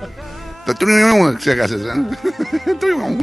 Το τρίμηνο μου ξέχασες. Τρίμηνο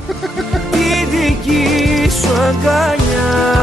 Τη δική σου αγκαλιά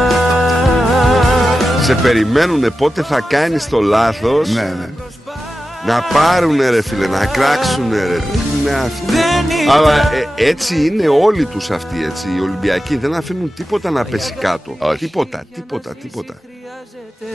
Σε περιμένουνε πότε θα κάνεις το λάθος; Ναι, ναι. Να πάρουνε ρε φίλε, να κράξουνε ρε Τι είναι αυτή Δεν ήταν Αλλά ε, έτσι είναι όλοι τους αυτοί έτσι Οι Ολυμπιακοί δεν αφήνουν τίποτα να πέσει κάτω Όχι. Τίποτα, τίποτα, τίποτα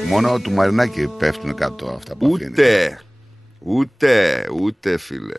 Μόνο του Μαρινάκη πέφτουν κάτω αυτά που αφήνει. Ούτε, ούτε, ούτε φίλε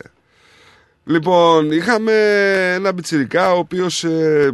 Λοιπόν, είχαμε ένα πιτσιρικά ο οποίος ε,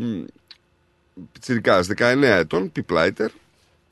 πιτσιρικάς 19 ετών, πιπλάιτερ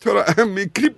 Τώρα μικρή,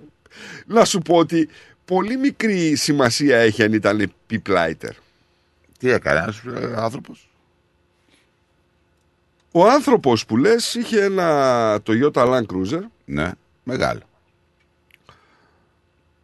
να σου πω ότι πολύ μικρή σημασία έχει αν ήταν πιπλάιτερ Τι έκανε ένας ε, άνθρωπος; Ο άνθρωπος που λες είχε ένα Toyota Land Cruiser Ναι, μεγάλο.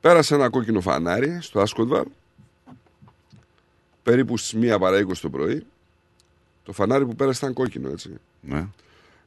Πέρασε ένα κόκκινο φανάρι στο Άσκοντβαρ περίπου στις 1 παρά 20 το πρωί. Το φανάρι που πέρασε ήταν κόκκινο, έτσι. Ναι.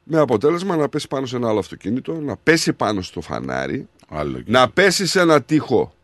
Με αποτέλεσμα να πέσει πάνω σε ένα άλλο αυτοκίνητο, να πέσει πάνω στο φανάρι, Άλλο εκεί. να πέσει σε ένα τείχο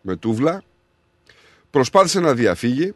με τούβλα, προσπάθησε να διαφύγει,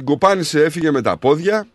την κοπάνισε, έφυγε με τα πόδια,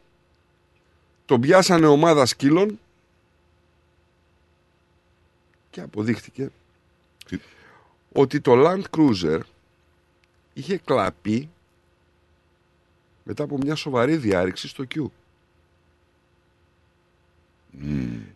τον πιάσανε ομάδα σκύλων και αποδείχτηκε Τι- ότι το Land Cruiser είχε κλαπεί μετά από μια σοβαρή διάρρηξη στο Q.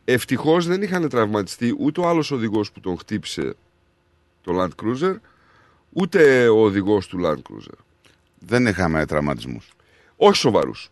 Ευτυχώς δεν είχαν τραυματιστεί ούτε ο άλλος οδηγός που τον χτύπησε το Land Cruiser, ούτε ο οδηγός του Land Cruiser. Δεν είχαμε τραυματισμούς. Όχι σοβαρούς.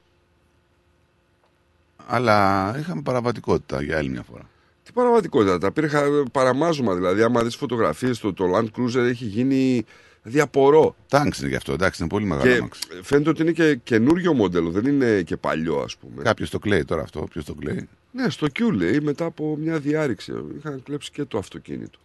Αλλά είχαμε παραβατικότητα για άλλη μια φορά. Τι παραβατικότητα, τα πήρε χα- παραμάζωμα δηλαδή. Άμα δεις φωτογραφίες, το, το Land Cruiser έχει γίνει διαπορό. Τάγκς είναι γι' αυτό, εντάξει, είναι πολύ μεγάλο. Και αμάξι. φαίνεται ότι είναι και καινούριο μοντέλο, δεν είναι και παλιό ας πούμε. Κάποιος το κλαίει τώρα αυτό. Ποιος το κλαίει. Ναι, στο Q λέει μετά από μια διάρρηξη. Είχαν κλέψει και το αυτοκίνητο.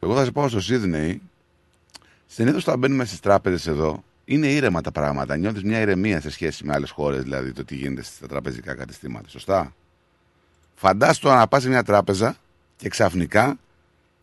Εγώ θα σε πάω στο Σίδνεϊ. Συνήθως όταν μπαίνουμε στις τράπεζες εδώ, είναι ήρεμα τα πράγματα. Νιώθεις μια ηρεμία σε σχέση με άλλες χώρες, δηλαδή το τι γίνεται στα τραπεζικά καταστήματα. Σωστά; Φαντάσου τώρα να πας σε μια τράπεζα και ξαφνικά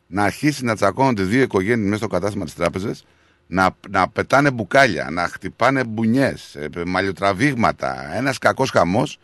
να αρχίσει να τσακώνονται δύο οικογένειες μέσα στο κατάστημα της τράπεζας, να, να πετάνε μπουκάλια, να χτυπάνε μπουνιές, μαλλιοτραβήγματα, ένας κακός χαμός.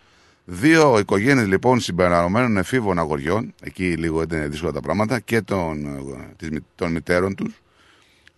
Δύο οικογένειες λοιπόν συμπεριλαμβανομένων εφήβων αγοριών, εκεί λίγο ήταν δύσκολα τα πράγματα, και των, ε, της, των μητέρων τους,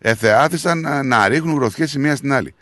εθεάθησαν να, να ρίχνουν γροθιές η μία στην άλλη.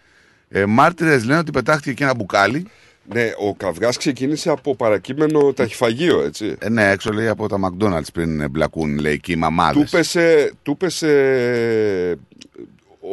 Ε, Μάρτυρες λένε ότι πετάχτηκε και ένα μπουκάλι. Ναι, ο καυγάς ξεκίνησε από παρακείμενο ταχυφαγείο, έτσι. Ε, ναι, έξω λέει από τα McDonald's πριν μπλακούν, λέει εκεί οι μαμάδες. Του πέσε, του πέσε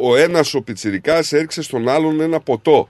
ο ένας ο πιτσιρικάς έριξε στον άλλον ένα ποτό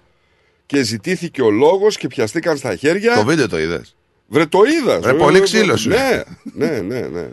και ζητήθηκε ο λόγος και πιαστήκαν στα χέρια. Το βίντεο το είδες; Βρε το είδα. Βρε, πολύ ξύλο σου. Ναι, ναι, ναι, ναι, ναι.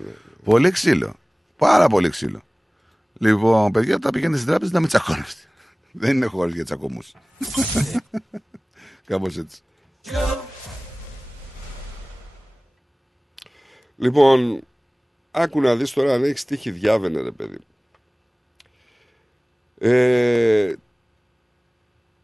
Πολύ ξύλο. Πάρα πολύ ξύλο. Λοιπόν, παιδιά, τα πηγαίνετε στην τράπεζα να μην τσακώνεστε. Δεν είναι χώρο για τσακωμούς. Κάπως έτσι. Λοιπόν, άκου να δεις τώρα αν έχεις τύχει διάβαινε ρε παιδί. Ε,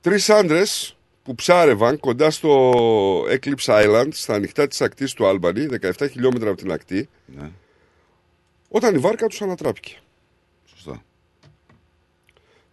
τρεις άντρες που ψάρευαν κοντά στο Eclipse Island, στα ανοιχτά της ακτής του Άλμπανη, 17 χιλιόμετρα από την ακτή, Ναι, όταν η βάρκα τους ανατράπηκε.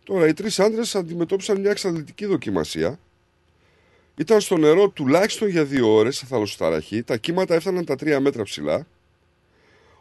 Σωστά. Τώρα οι τρεις άντρες αντιμετώπισαν μια εξαντλητική δοκιμασία. Ήταν στο νερό τουλάχιστον για δύο ώρες σε θαλασσοταραχή. Τα κύματα έφταναν τα τρία μέτρα ψηλά.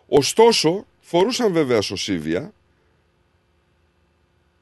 Ωστόσο, φορούσαν βέβαια σωσίβια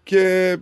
και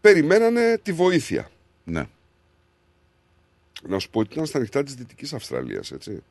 περιμένανε τη βοήθεια. Ναι. Να σου πω ότι ήταν στα ανοιχτά της Δυτικής Αυστραλίας, έτσι.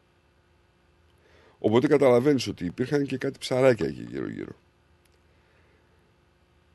Οπότε καταλαβαίνεις ότι υπήρχαν και κάτι ψαράκια εκεί γύρω-γύρω.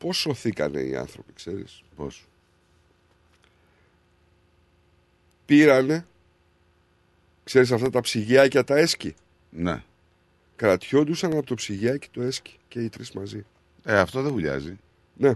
Πώς σωθήκανε οι άνθρωποι, ξέρεις. Πώς. Πήρανε, ξέρεις αυτά τα ψυγιάκια τα έσκι. Ναι. Κρατιόντουσαν από το ψυγιάκι το έσκι και οι τρεις μαζί. Ε, αυτό δεν βουλιάζει. Ναι.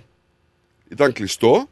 Ήταν κλειστό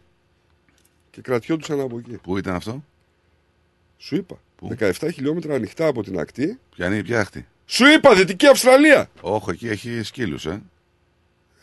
και κρατιόντουσαν από εκεί. Πού ήταν αυτό, Σου είπα. 17 χιλιόμετρα ανοιχτά από την ακτή. Πιανή, πιάχτη. Σου είπα, Δυτική Αυστραλία. Όχι, εκεί έχει σκύλους, ε.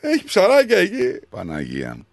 Έχει ψαράκια εκεί. Παναγία μου.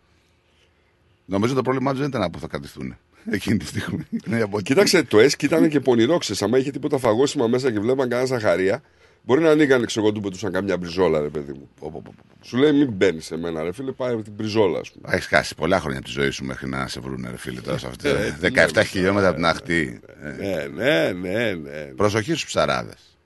Νομίζω το πρόβλημά τους δεν ήταν από που θα κατηθούν εκείνη τη στιγμή. Είναι από εκεί. Κοίταξε, το έσκι ήταν και πονηρό. Ξέρεις, άμα είχε τίποτα φαγόσιμα μέσα και βλέπαν κανένα ζαχαρία, μπορεί να ανοίγανε ξέρω εγώ τους πετούσαν καμιά μπριζόλα, ρε παιδί μου. Πω, πω, πω, πω. Σου λέει μην μπαίνεις σε μένα, ρε φίλε, πάει την μπριζόλα, ας πούμε. Έχεις χάσει πολλά χρόνια από τη ζωή σου μέχρι να σε βρουν, ρε φίλε, τώρα σε αυτή. Ε, 17 ναι, χιλιόμετρα από την αχτή. Ε, Ναι, ναι, ναι, ναι. Προσοχή στους ψαράδες.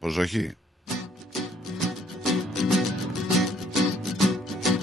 Προσοχή.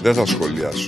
Δεν θα σχολιάσω.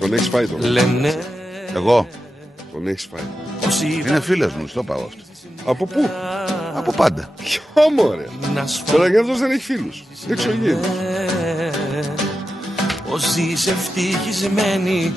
Τον έχεις φάει τον. Λένε Εγώ. Τον έχεις φάει. όσοι Είναι φίλος μου, στο πάω αυτό. Από πού; Από πάντα. Ποιο μωρέ. να σου Τώρα και αυτός δεν έχει φίλους. Δεν εξωγήινου. Όσοι είσαι ευτυχισμένοι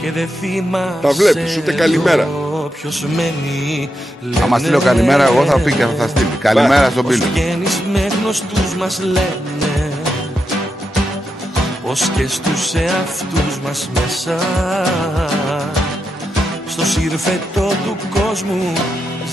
και δεν θυμάσαι Τα βλέπεις, ούτε καλημέρα. Ποιος μένει Άμα στείλω καλημέρα, εγώ θα πει και θα στείλει. Καλημέρα στον Πως πύλο. βγαίνεις με γνωστούς μας λένε Πως και στους εαυτούς μας μέσα Στο σύρφετο του κόσμου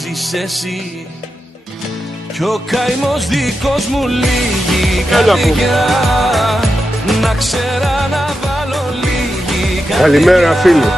ζεις εσύ Κι ο καημός δικός μου λίγη Έλα, πού. καρδιά Να ξέρα να βάλω λίγη Καλημέρα φίλοι.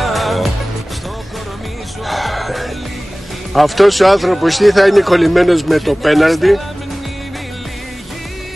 Αυτός ο άνθρωπος ή θα είναι κολλημένος με το πέναλτι;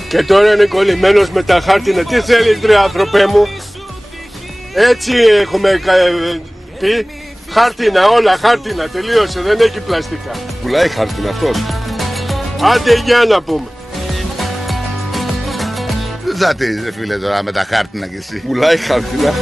Και τώρα είναι κολλημένος με τα χάρτινα. Τι θέλεις ρε άνθρωπέ μου; Έτσι έχουμε κα- πει. Χάρτινα, όλα χάρτινα. Τελείωσε, δεν έχει πλαστικά. Πουλάει χάρτινα αυτός. Άντε για να πούμε. Δεν ζατίζεις, ρε φίλε, τώρα με τα χάρτινα κι εσύ. Πουλάει χάρτινα.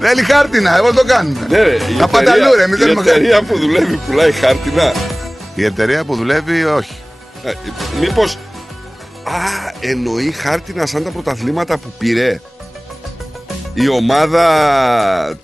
Θέλει χάρτινα, εγώ το κάνουμε. Ναι, ρε, η Τα εταιρεία- πανταλού, ρε, εμείς Η θέλουμε εταιρεία χάρτινα. που δουλεύει πουλάει χάρτινα. Η εταιρεία που δουλεύει, όχι. Ε, μήπως... Α, εννοεί χάρτινα σαν τα πρωταθλήματα που πήρε η ομάδα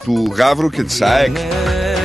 του Γαύρου και της ΑΕΚ.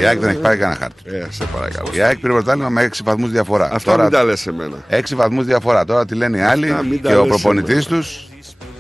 Η ΑΕΚ δεν έχει πάρει κανένα χάρτη. Ε, σε παρακαλώ. Η ΑΕΚ πήρε πρωτάθλημα με 6 βαθμούς διαφορά. Αυτά μην τα λες σε μένα. 6 βαθμούς διαφορά. Τώρα τι λένε οι άλλοι Αυτά μην τα και ο λες προπονητής τους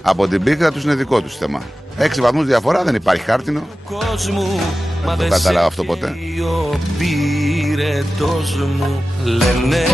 από την πίκρα τους είναι δικό τους θέμα. 6 βαθμούς διαφορά δεν υπάρχει χάρτινο. κόσμου Μα το δεν κατάλαβα σε αυτό ποτέ. φταίει Ο πυρετός μου λένε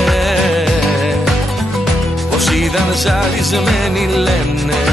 Πως ήταν ζαλισμένοι λένε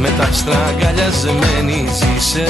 Με τα στραγγαλιασμένοι ζήσε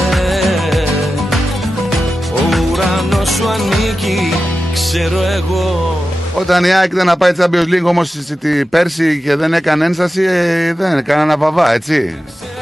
Ο ουρανός σου ανήκει ξέρω εγώ Όταν η ΑΕΚ ήταν να πάει Champions League όμως στη- πέρσι και δεν έκανε ένσταση, ε, δεν έκαναν αβαβά, έτσι.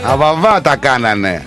Αβαβά τα κάνανε.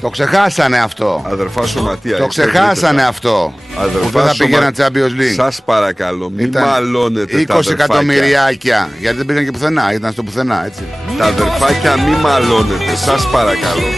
Το ξεχάσανε αυτό. Αδερφά σωματεία. Το ξεχάσανε αυτό. Που δεν θα πήγαιναν Champions League. Σας παρακαλώ, μην Ήταν μαλώνετε 20 τα αδερφάκια. εκατομμυριάκια. Γιατί δεν πήγαν και πουθενά, ήταν στο πουθενά, έτσι. Τα αδερφάκια μην μαλώνετε, σας παρακαλώ.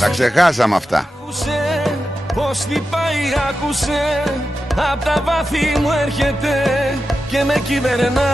Τα ξεχάσαμε αυτά. Άκουσε πως τι πάει άκουσε Απ' τα βάθη μου έρχεται και με κυβερνά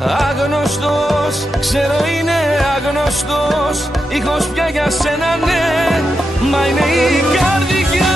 Άγνωστος, ξέρω είναι άγνωστος Ήχος πια για σένα ναι, μα είναι η καρδιά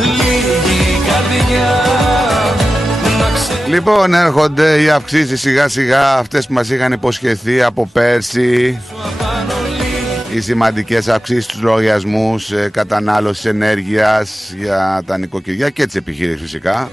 Λίγη καρδιά να ξέρεις Λοιπόν, έρχονται οι αυξήσεις σιγά σιγά αυτές που μας είχαν υποσχεθεί από πέρσι. Οι σημαντικές αυξήσεις στους λογαριασμούς ε, κατανάλωσης ενέργειας για τα νοικοκυριά και τις επιχείρησεις φυσικά.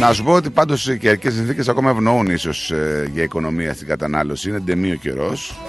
Να σου πω ότι πάντως οι καιρικές συνθήκες ακόμα ευνοούν ίσως ε, για οικονομία στην κατανάλωση. Είναι ντεμή ο καιρός.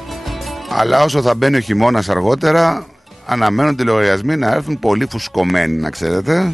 Αλλά όσο θα μπαίνει ο χειμώνας αργότερα, αναμένονται οι λογαριασμοί να έρθουν πολύ φουσκωμένοι, να ξέρετε.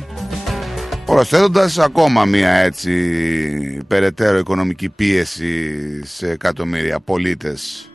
Προσθέτοντας ακόμα μία έτσι περαιτέρω οικονομική πίεση σε εκατομμύρια πολίτες.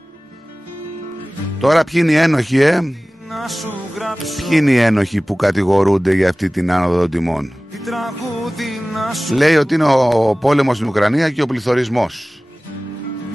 Τώρα ποιοι είναι οι ένοχοι, ε; να σου γράψω Ποιοι είναι οι ένοχοι που κατηγορούνται για αυτή την άνοδο των τιμών. Τι τραγούδι να σου Λέει ότι είναι ο πόλεμος στην Ουκρανία και ο πληθωρισμός.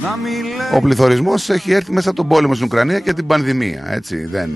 να μιλάει Ο πληθωρισμός έχει έρθει μέσα από τον πόλεμο στην Ουκρανία και την πανδημία. Έτσι, δεν,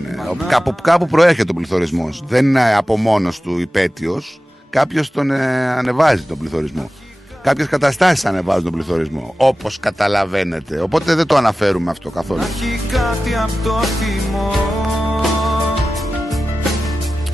κάπου, κάπου προέρχεται ο πληθωρισμός. Δεν είναι από μόνος του υπέτειος. Κάποιος τον ε, ανεβάζει τον πληθωρισμό. Κάποιες καταστάσεις ανεβάζουν τον πληθωρισμό. Όπως καταλαβαίνετε. Οπότε δεν το αναφέρουμε αυτό καθόλου.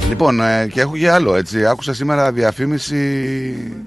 Λοιπόν, ε, και έχω και άλλο έτσι. Άκουσα σήμερα διαφήμιση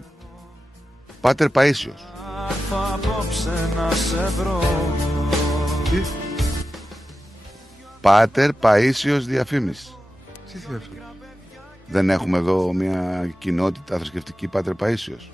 Πάτερ Παΐσιος. Θα απόψε να σε βρω Πάτερ Παΐσιος διαφήμιση. Τι διαφήμιση. Δεν έχουμε εδώ μια κοινότητα θρησκευτική Πάτερ Παΐσιος.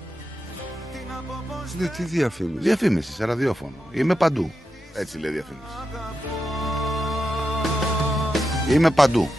Ναι, τι διαφήμιση; Διαφήμιση σε ραδιόφωνο. Είμαι παντού. Έτσι λέει διαφήμιση. Είμαι παντού.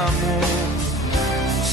Δίπλα μου.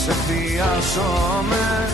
Σε χρειάζομαι.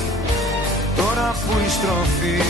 Τώρα που η στροφή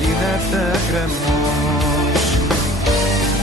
γίνεται κρεμός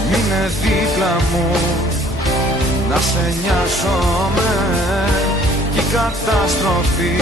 Μείνε δίπλα μου. Να σε νοιάζομαι. Κι η καταστροφή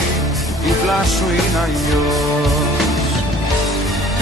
δίπλα σου είναι αλλιώς.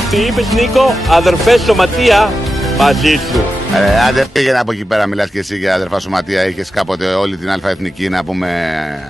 Τι είπες Νίκο, αδερφέ σωματεία μαζί σου. Ε, άντε πήγαινε από εκεί πέρα, μιλάς και εσύ για αδερφά σωματεία. Είχες κάποτε όλη την αλφα εθνική να πούμε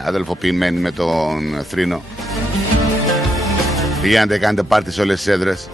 αδελφοποιημένη με τον Θρήνο. Πήγαινε, κάνετε πάρτι σε όλες τις έδρες.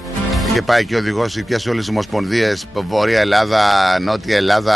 Είχε πάει και ο οδηγός πια σε όλες τις ομοσπονδίες. Βόρεια Ελλάδα, Νότια Ελλάδα,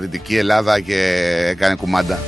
Δυτική Ελλάδα και έκανε κουμάντα.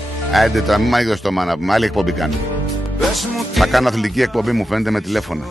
Άντε τώρα, μην μάγει το στόμα να πούμε. Άλλη εκπομπή κάνει. Πες μου τι Θα κάνω αθλητική εκπομπή, μου φαίνεται με τηλέφωνα.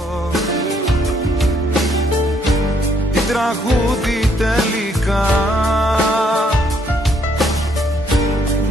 τι τραγούδι τελικά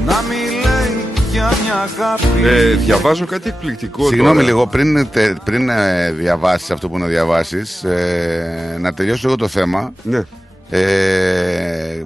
Να μιλάει για μια αγάπη Ε, διαβάζω κάτι εκπληκτικό Συγγνώμη τώρα. λίγο, πριν, τε, πριν ε, διαβάσεις αυτό που να διαβάσεις, ε, να τελειώσω λίγο το θέμα. Ναι. Ε,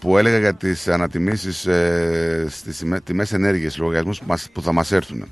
που έλεγα για τις ανατιμήσεις ε, στις τιμέ- τιμές ενέργειας, στους λογαριασμούς που, μας- που θα μας έρθουν.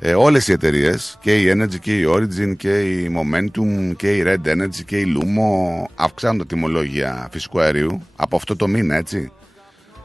Ε, όλες οι εταιρείες, και η Energy και η Origin και η Momentum και η Red Energy και η Lumo αυξάνουν τα τιμολόγια φυσικού αερίου από αυτό το μήνα, έτσι.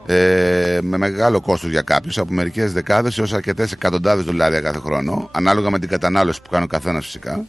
Ε, με μεγάλο κόστος για κάποιους, από μερικές δεκάδες έως αρκετές εκατοντάδες δολάρια κάθε χρόνο, ανάλογα με την κατανάλωση που κάνει ο καθένας φυσικά.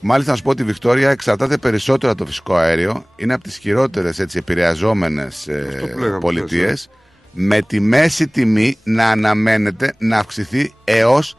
Μάλιστα, να σου πω ότι η Βικτόρια εξαρτάται περισσότερο από το φυσικό αέριο. Είναι από τις χειρότερες επηρεαζόμενες που λέγαμε πολιτείες. χθες, Με τη μέση τιμή να αναμένεται να αυξηθεί έως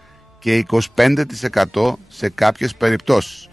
και 25% σε κάποιες περιπτώσεις.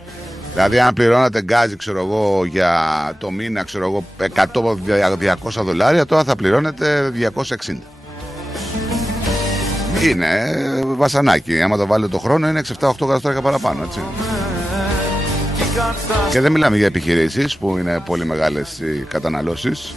Δηλαδή, αν πληρώνατε γκάζι, ξέρω εγώ, για το μήνα, ξέρω εγώ, 100-200 δολάρια, τώρα θα πληρώνετε 260. Είναι ε, βασανάκι. Άμα το βάλετε το χρόνο, είναι 6-7-8 εκατοστάρια παραπάνω, έτσι. Και δεν μιλάμε για επιχειρήσεις που είναι πολύ μεγάλες οι καταναλώσεις.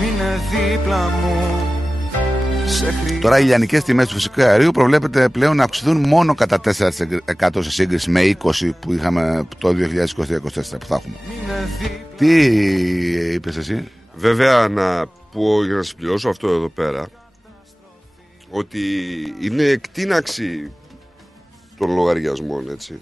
Μείνε δίπλα μου Σε χρειάζομαι Τώρα οι λιανικές τιμές του φυσικού αερίου προβλέπεται πλέον να αυξηθούν μόνο κατά 4% σε σύγκριση με 20% που είχαμε το 2023-2024 που θα έχουμε. Τι είπες εσύ; Βέβαια να πω για να συμπληρώσω αυτό εδώ πέρα ότι είναι εκτείναξη των λογαριασμών έτσι.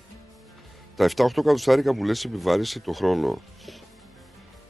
Τα 7-8 κατοστάρικα που λες επιβάρηση το χρόνο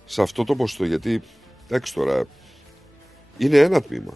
σε αυτό το ποστό γιατί εντάξει τώρα είναι ένα τμήμα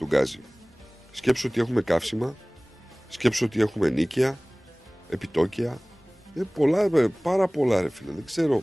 του γκάζι. Σκέψου ότι έχουμε καύσιμα, σκέψου ότι έχουμε νίκαια, επιτόκια. Είναι πολλά, ε, πάρα πολλά ρε φίλε. Δεν ξέρω,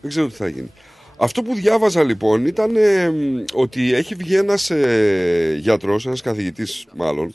δεν ξέρω τι θα γίνει. Αυτό που διάβαζα λοιπόν ήταν ε, ότι έχει βγει ένας ε, γιατρός, ένας καθηγητής μάλλον,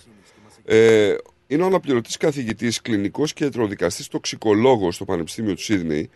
ε, είναι ο αναπληρωτής καθηγητής, κλινικός και ιατροδικαστής τοξικολόγος στο Πανεπιστήμιο του Σίδνεϊ,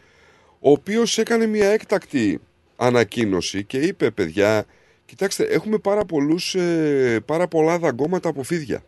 ο οποίος έκανε μια έκτακτη ανακοίνωση και είπε παιδιά, κοιτάξτε έχουμε πάρα, πολλούς, ε, πάρα πολλά δαγκώματα από φίδια.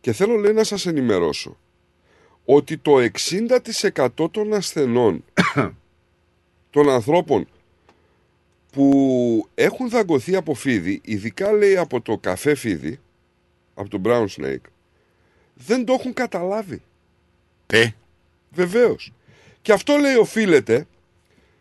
Και θέλω λέει να σας ενημερώσω ότι το 60% των ασθενών των ανθρώπων που έχουν δαγκωθεί από φίδι, ειδικά λέει από το καφέ φίδι, από το brown snake, δεν το έχουν καταλάβει. Ε. Βεβαίως. Και αυτό λέει οφείλεται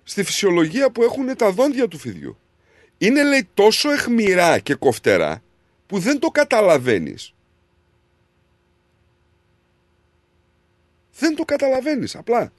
στη φυσιολογία που έχουν τα δόντια του φιδιού. Είναι λέει τόσο εχμηρά και κοφτερά που δεν το καταλαβαίνεις. Δεν το καταλαβαίνεις απλά.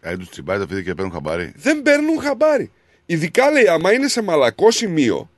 Δηλαδή τους τσιμπάει το φίδι και παίρνουν χαμπάρι. Δεν παίρνουν χαμπάρι. Ειδικά λέει άμα είναι σε μαλακό σημείο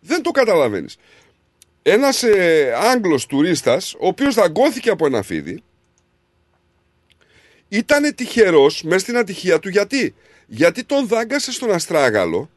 δεν το καταλαβαίνεις. Ένας ε, Άγγλος τουρίστας ο οποίος δαγκώθηκε από ένα φίδι ήταν τυχερός μέσα στην ατυχία του γιατί; Γιατί τον δάγκασε στον αστράγαλο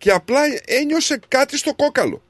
και απλά ένιωσε κάτι στο κόκαλο.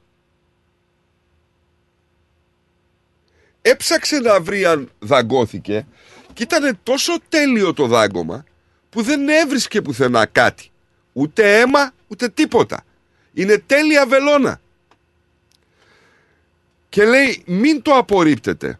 Έψαξε να βρει αν δαγκώθηκε και ήταν τόσο τέλειο το δάγκωμα που δεν έβρισκε πουθενά κάτι. Ούτε αίμα, ούτε τίποτα. Είναι τέλεια βελόνα. Και λέει μην το απορρίπτετε.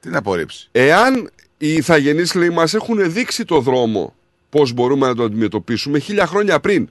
Τι να απορρίψει; Εάν οι ηθαγενείς λέει μας έχουν δείξει το δρόμο πώς μπορούμε να το αντιμετωπίσουμε χίλια χρόνια πριν.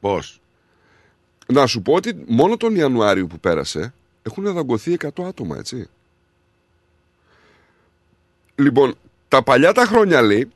Πώς; Να σου πω ότι μόνο τον Ιανουάριο που πέρασε έχουν δαγκωθεί 100 άτομα, έτσι. Λοιπόν, τα παλιά τα χρόνια λέει,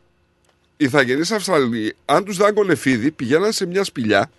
οι ηθαγενείς Αυστραλοί, αν τους δάγκωνε φίδι, πηγαίναν σε μια σπηλιά,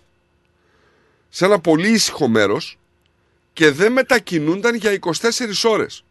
σε ένα πολύ ήσυχο μέρος και δεν μετακινούνταν για 24 ώρες.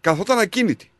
Καθόταν ακίνητοι.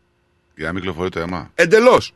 Για να μην κυκλοφορεί το αίμα. Εντελώς.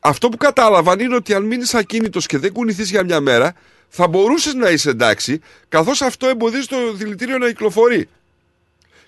Αυτό που κατάλαβαν είναι ότι αν μείνεις ακίνητος και δεν κουνηθείς για μια μέρα, θα μπορούσες να είσαι εντάξει, καθώς αυτό εμποδίζει το δηλητήριο να κυκλοφορεί.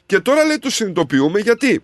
Και τώρα λέει το συνειδητοποιούμε γιατί.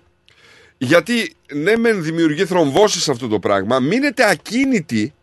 Γιατί ναι, μεν δημιουργεί θρομβώσεις αυτό το πράγμα, μείνετε ακίνητοι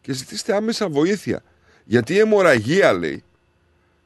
και ζητήστε άμεσα βοήθεια. Γιατί η αιμορραγία, λέει,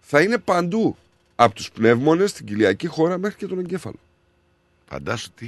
θα είναι παντού. Από τους πνεύμονες, στην κοιλιακή χώρα μέχρι και τον εγκέφαλο. Φαντάσου τι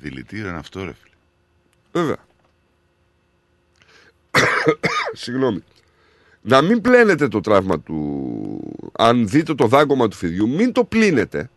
δηλητήριο είναι αυτό, ρε φίλε. Βέβαια. Συγγνώμη. Να μην πλένετε το τραύμα του. Αν δείτε το δάγκωμα του φιδιού, μην το πλύνετε.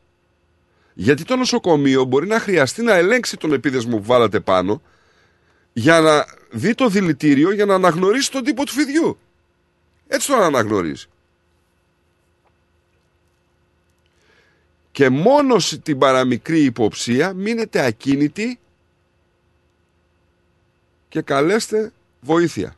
Γιατί το νοσοκομείο μπορεί να χρειαστεί να ελέγξει τον επίδεσμο που βάλατε πάνω για να δει το δηλητήριο για να αναγνωρίσει τον τύπο του φιδιού. Έτσι το αναγνωρίζει. Και μόνος στην παραμικρή υποψία μείνετε ακίνητοι και καλέστε βοήθεια.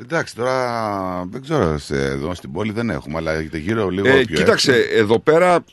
Εντάξει, τώρα δεν ξέρω, σε, εδώ στην πόλη δεν έχουμε, αλλά έχετε γύρω λίγο Ε, πιο κοίταξε, έξω. εδώ πέρα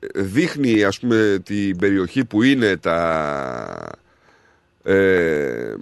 ε, δείχνει ας πούμε την περιοχή που είναι τα ε,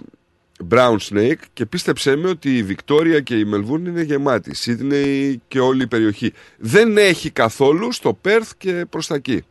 Brown Snake και πίστεψέ με ότι η Βικτόρια και η Μελβούρν είναι γεμάτη. Σίδνεϊ και όλη η περιοχή. Δεν έχει καθόλου στο Πέρθ και προς τα εκεί.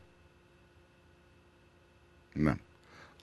Ναι.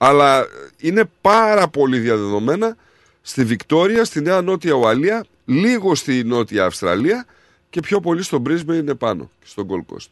Αλλά είναι πάρα πολύ διαδεδομένα στη Βικτόρια, στη Νέα Νότια Ουαλία, λίγο στη Νότια Αυστραλία και πιο πολύ στο Brisbane είναι πάνω και στο Gold Coast.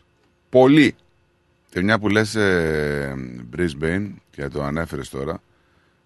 Πολύ. Και μια που λες ε, Brisbane και το ανέφερες τώρα,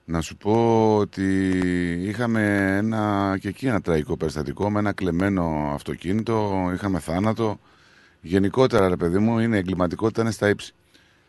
να σου πω ότι είχαμε ένα, και εκεί ένα τραγικό περιστατικό με ένα κλεμμένο αυτοκίνητο, είχαμε θάνατο. Γενικότερα, ρε παιδί μου, είναι η εγκληματικότητα είναι στα ύψη.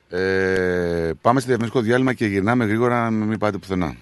Ε, πάμε σε διαφημιστικό διάλειμμα και γυρνάμε γρήγορα να μην πάτε πουθενά.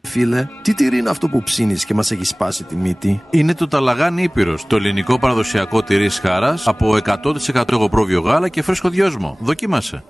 Φίλε, τι τυρί είναι αυτό που ψήνεις και μας έχει σπάσει τη μύτη; Είναι το Ταλαγάν Ήπειρος, το ελληνικό παραδοσιακό τυρί χάρας από 100% εγωπρόβιο γάλα και φρέσκο δυόσμο. Δοκίμασε.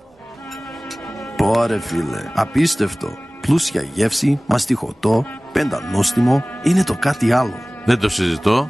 Πόρε φίλε, απίστευτο. Πλούσια γεύση, μαστιχωτό, πεντανόστιμο, είναι το κάτι άλλο. Δεν το συζητώ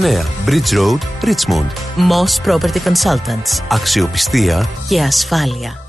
Bridge Road, Richmond. Moss Property Consultants. Αξιοπιστία Και ασφάλεια.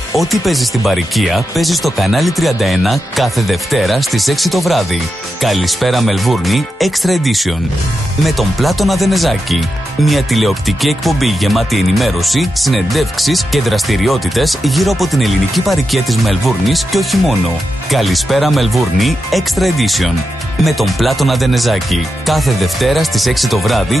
Ό,τι παίζεις στην παροικία παίζεις στο κανάλι 31 κάθε Δευτέρα στις 6 το βράδυ. Καλησπέρα Μελβούρνη Extra Edition. Με τον Πλάτωνα Δενεζάκη. Μια τηλεοπτική εκπομπή γεμάτη ενημέρωση, συνεντεύξεις και δραστηριότητες γύρω από την ελληνική παροικία της Μελβούρνης και όχι μόνο. Καλησπέρα Μελβούρνη Extra Edition. Με τον Πλάτωνα Δενεζάκη. Κάθε Δευτέρα στις 6 το βράδυ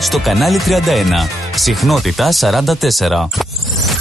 στο κανάλι 31. Συχνότητα 44.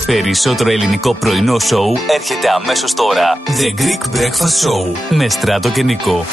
Περισσότερο ελληνικό πρωινό σοου έρχεται αμέσως τώρα. The Greek Breakfast Show με Στράτο και Νικό.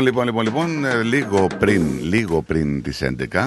Λοιπόν, λοιπόν, λοιπόν, λοιπόν, ε, λίγο πριν, λίγο πριν τις 11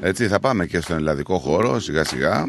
Έτσι θα πάμε και στον ελλαδικό χώρο σιγά σιγά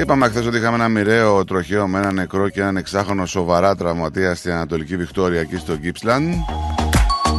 Είπαμε χθες ότι είχαμε ένα μοιραίο τροχαίο με ένα νεκρό και έναν εξάχρονο σοβαρά τραυματία στην Ανατολική Βικτόρια εκεί στο Γκίψλαντ.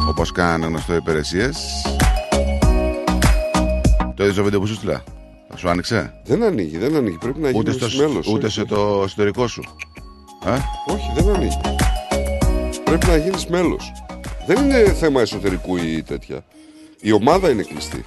Όπως κάνανε γνωστό υπηρεσίες. Το είδες το βίντεο που σου στείλα; Σου άνοιξε; Δεν ανοίγει, δεν ανοίγει. Πρέπει να Ούτε, γίνει στο, μέλος. ούτε όχι. σε το εσωτερικό σου. Ε; Όχι, δεν ανοίγει. Πρέπει να γίνεις μέλος. Δεν είναι θέμα εσωτερικού ή τέτοια. Η ομάδα είναι κλειστή.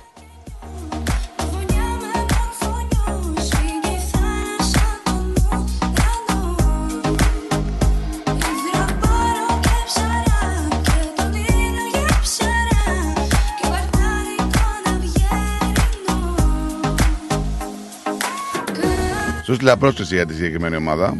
Στείλα πρόσκληση για τη συγκεκριμένη ομάδα.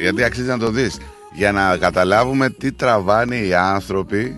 Γιατί αξίζει να το δεις. Για να καταλάβουμε τι τραβάνε οι άνθρωποι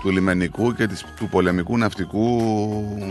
του λιμενικού και της, του πολεμικού ναυτικού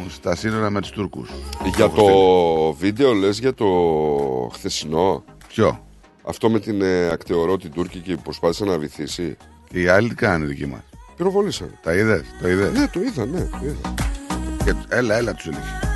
στα σύνορα με τους Τούρκους. Για το βίντεο λες για το χθεσινό; Ποιο; Αυτό με την ε, ακτεωρότη τουρκική που προσπάθησε να βυθίσει. Και οι άλλοι τι κάνουν οι δικοί μας; Πυροβολήσαν. Τα είδες, το είδες; Ναι, το είδα, ναι. Το είδα. Και, έλα, έλα τους έλεγε.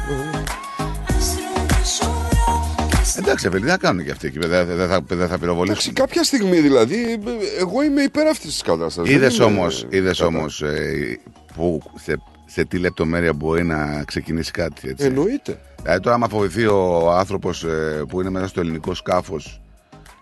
Εντάξει, παιδί, τι να κάνουν και αυτοί εκεί. Δεν δεν θα, δεν θα πυροβολήσουν. Εντάξει, κάποια στιγμή δηλαδή, εγώ είμαι υπέρ αυτής της κατάστασης. Είδες όμως, είδες όμως ε, που, σε, σε τι λεπτομέρεια μπορεί να ξεκινήσει κάτι. Έτσι. Εννοείται. Δηλαδή τώρα άμα φοβηθεί ο άνθρωπος ε, που είναι μέσα στο ελληνικό σκάφος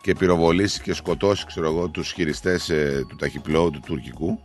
και πυροβολήσει και σκοτώσει ξέρω εγώ, τους χειριστές ε, του ταχυπλώου του τουρκικού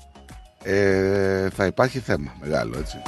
ε, θα υπάρχει θέμα μεγάλο έτσι.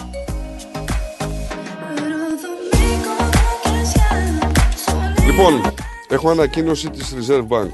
Λοιπόν, έχω ανακοίνωση της Reserve Bank.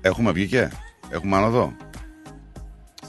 Έχουμε βγήκε, έχουμε άνοδο.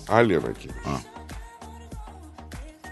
Άλλη ανακοίνωση.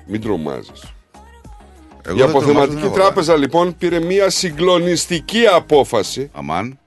Μην τρομάζεις. Εγώ Η δεν τρομάζω, αποθεματική δεν έχω τράπεζα λοιπόν πήρε μια συγκλονιστική απόφαση. Αμάν.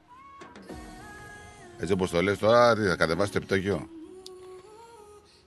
Έτσι όπως το λες τώρα, τι θα κατεβάσει το επιτόκιο;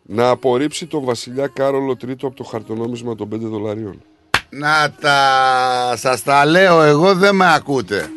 Να απορρίψει τον βασιλιά Κάρολο Τρίτο από το χαρτονόμισμα των 5 δολαρίων. Να τα σας τα λέω εγώ δεν με ακούτε.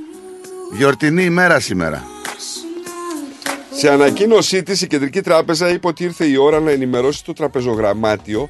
Γιορτινή ημέρα σήμερα. Σε ανακοίνωσή της, η Κεντρική Τράπεζα είπε ότι ήρθε η ώρα να ενημερώσει το τραπεζογραμμάτιο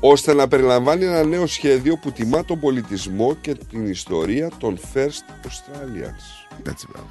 ώστε να περιλαμβάνει ένα νέο σχέδιο που τιμά τον πολιτισμό και την ιστορία των First Australians. Έτσι, μπράβο.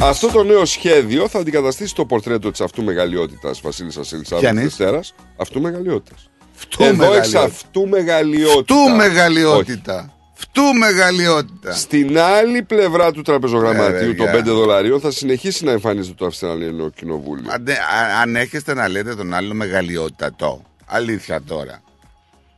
Αυτό το νέο σχέδιο θα αντικαταστήσει το πορτρέτο της αυτού μεγαλειότητας Βασίλισσα Ελισάβετ Ποιανής; Δευτέρα. Αυτού μεγαλειότητας. Φτού Εδώ εξ μεγαλειότητα. αυτού μεγαλειότητα. Φτού μεγαλειότητα. Φτού μεγαλειότητα. Στην άλλη πλευρά του Ε, τραπεζογραμματίου των παιδιά. 5 δολαρίων θα συνεχίσει να εμφανίζεται το Αυστραλιανό Κοινοβούλιο. Αντε, α- αν έχετε να λέτε τον άλλο μεγαλειότατο. Αλήθεια τώρα.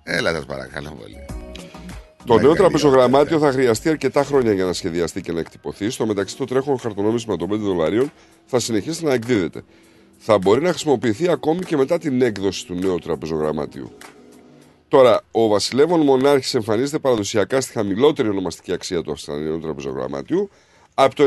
Έλα σας παρακαλώ πολύ. Το νέο Μεγαλειότητα. τραπεζογραμμάτιο θα χρειαστεί αρκετά χρόνια για να σχεδιαστεί και να εκτυπωθεί. Στο μεταξύ, το τρέχον χαρτονόμισμα των 5 δολαρίων θα συνεχίσει να εκδίδεται. Θα μπορεί να χρησιμοποιηθεί ακόμη και μετά την έκδοση του νέου τραπεζογραμματίου. Τώρα, ο βασιλεύων μονάρχης εμφανίζεται παραδοσιακά στη χαμηλότερη ονομαστική αξία του Αυστραλιανού τραπεζογραμματιού. Από το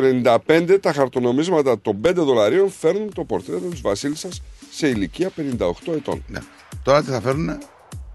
95 τα χαρτονομίσματα των 5 δολαρίων φέρνουν το πορτρέτο της Βασίλισσας σε ηλικία 58 ετών. Ναι. Τώρα τι θα φέρουν,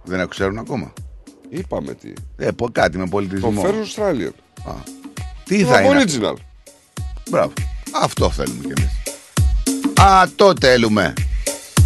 δεν ξέρουν ακόμα. Είπαμε τι. Ε, πω κάτι με Το πολιτισμό. Fair Australian. Α, τι Το θα είναι. original. Μπράβο. Αυτό θέλουμε κι εμείς. Α, το θέλουμε.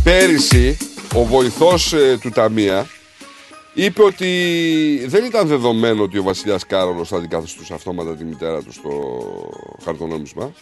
Πέρυσι ο βοηθός ε, του Ταμεία είπε ότι δεν ήταν δεδομένο ότι ο βασιλιάς Κάρολος θα αντικαθιστούσε αυτόματα τη μητέρα του στο χαρτονόμισμα.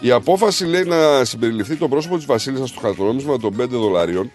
Η απόφαση λέει να συμπεριληφθεί το πρόσωπο της βασίλισσας στο χαρτονόμισμα των 5 δολαρίων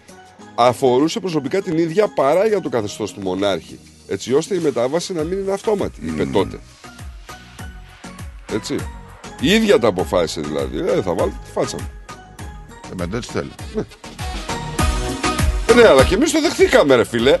αφορούσε προσωπικά την ίδια παρά για το καθεστώς του μονάρχη έτσι ώστε η μετάβαση να μην είναι αυτόματη, είπε τότε. Έτσι. Η ίδια τα αποφάσισε δηλαδή. Ε, θα βάλω τη φάτσα μου. Ε, με το έτσι θέλω. Ε, Ναι, αλλά και εμείς το δεχτήκαμε, ρε φίλε.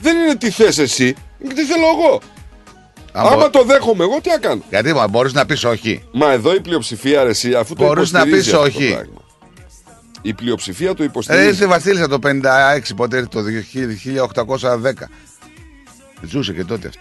Δεν είναι τι θες εσύ, είναι τι θέλω εγώ. Άμα- Άμα το δέχομαι εγώ, τι να κάνω; Γιατί μα μπορείς να πεις όχι. Μα εδώ η πλειοψηφία, ρε, εσύ, αφού το Μπορείς να υποστηρίζει πεις αυτό το όχι. πράγμα. Η πλειοψηφία το Ε, υποστηρίζει. ήρθε η Βασίλισσα το 56, πότε ήρθε το 1810. Ζούσε και τότε αυτή.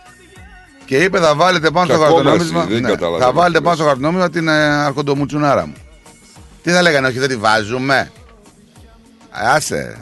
Και είπε θα βάλετε πάνω Και στο ακόμα χαρτονόμισμα. εσύ, δεν ναι, καταλαβαίνω θα τι βάλετε λες. πάνω στο χαρτονόμισμα την ε, αρχοντομουτσουνάρα μου. Τι θα λέγανε, όχι δεν τη βάζουμε. Άσε.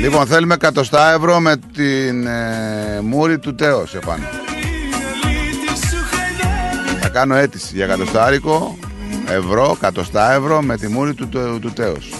Λοιπόν, θέλουμε 100 ευρώ με την ε, μούρη του Τέος επάνω. Θα κάνω αίτηση για εκατοστάρικο ευρώ, 100 ευρώ με τη μούρη του, του, του Τέος.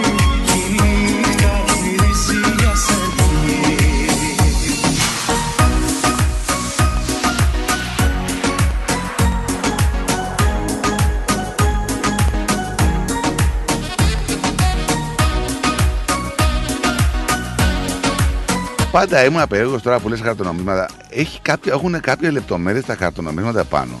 Πάντα ήμουν περίεργος τώρα που λες χαρτονομίσματα. Έχει κάποια, έχουν κάποια λεπτομέρειες τα χαρτονομίσματα πάνω.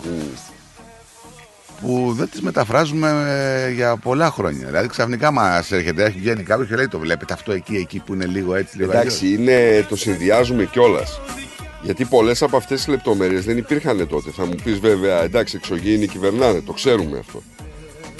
Που δεν τις μεταφράζουμε ε, για πολλά χρόνια. Δηλαδή ξαφνικά μας έρχεται, έχει βγαίνει κάποιος και λέει το βλέπετε αυτό εκεί, εκεί που είναι λίγο έτσι, λίγο Εντάξει, είναι, το συνδυάζουμε κιόλας. Γιατί πολλές από αυτές τις λεπτομέρειες δεν υπήρχαν τότε. Θα μου πεις βέβαια, εντάξει, εξωγήινοι κυβερνάνε, το ξέρουμε αυτό.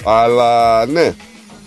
Αλλά ναι.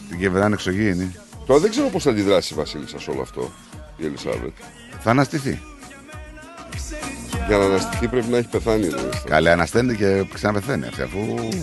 Την κυβερνάνε εξωγήινοι. Τώρα δεν ξέρω πώς θα αντιδράσει η Βασίλισσα σε όλο αυτό, η Ελισάβετ. Θα αναστηθεί. Για να αναστηθεί πρέπει να έχει πεθάνει. Ρε, Καλέ, ανασταίνεται και ξαναπεθαίνει αυτή, αφού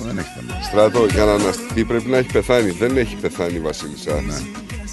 δεν έχει θέμα. Στράτο, για να αναστηθεί πρέπει να έχει πεθάνει. Δεν έχει πεθάνει η Βασίλισσα. Ναι.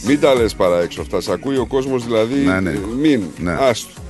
Μην τα λες παρά έξω αυτά. Σ' ακούει ο κόσμος δηλαδή. Ναι, ναι. Μην. Ναι. Άστο.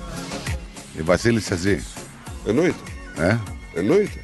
Η Βασίλισσα ζει. Εννοείται. Ε; Εννοείται.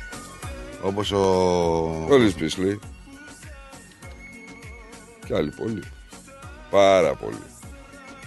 Όπως ο... Ο Λις Πίσλι. Και άλλοι πολλοί. Πάρα πολύ.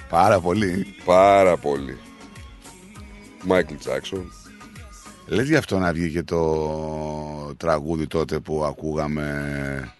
Πάρα πολύ. Πάρα πολύ. Μάικλ Τζάξον. Λες γι' αυτό να βγήκε το τραγούδι τότε που ακούγαμε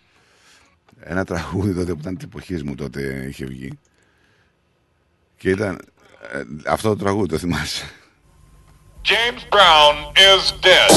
ένα τραγούδι τότε που ήταν της εποχής μου τότε είχε βγει και ήταν ε, αυτό το τραγούδι το θυμάσαι James Brown is dead.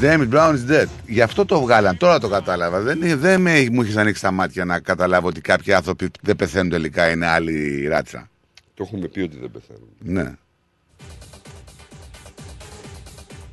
James Brown is dead. Γι' αυτό το βγάλαν. Τώρα το κατάλαβα. Δεν, δεν με, μου είχε ανοίξει τα μάτια να καταλάβω ότι κάποιοι άνθρωποι δεν πεθαίνουν τελικά. Είναι άλλη ράτσα. Το έχουμε πει ότι δεν πεθαίνουν. Ναι.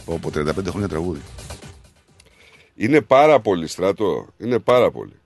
Όπω 35 χρόνια τραγούδι. Είναι πάρα πολύ στρατό. Είναι πάρα πολύ.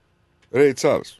Ray Charles.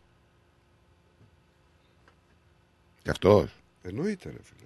Γι' αυτός. Εννοείται, ρε φίλε.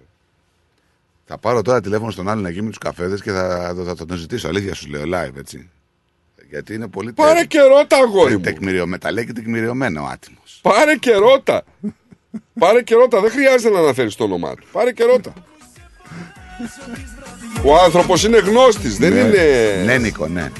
Θα πάρω τώρα τηλέφωνο στον άλλο να γίνει τους καφέδες και θα, θα, θα, θα τον ζητήσω. Αλήθεια σου λέω live, έτσι. Γιατί είναι πολύ Πάρε και ρώτα, αγόρι μου. Τεκμηριωμένο. Τα λέει και τεκμηριωμένο ο άτιμος. Πάρε και ρώτα. Πάρε και ρώτα. Δεν χρειάζεται να αναφέρεις το όνομά του. Πάρε και ρώτα. Ο άνθρωπος είναι γνώστης, δεν Ναι. είναι. Ναι, Νίκο, ναι.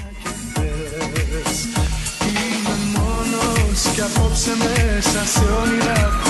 Μόνος κι απόψε μέσα σε όνειρα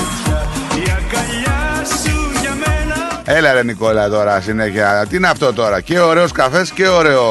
Έλα ρε Νικόλα τώρα συνέχεια. Τι είναι αυτό τώρα. Και ωραίος καφές και ωραίο.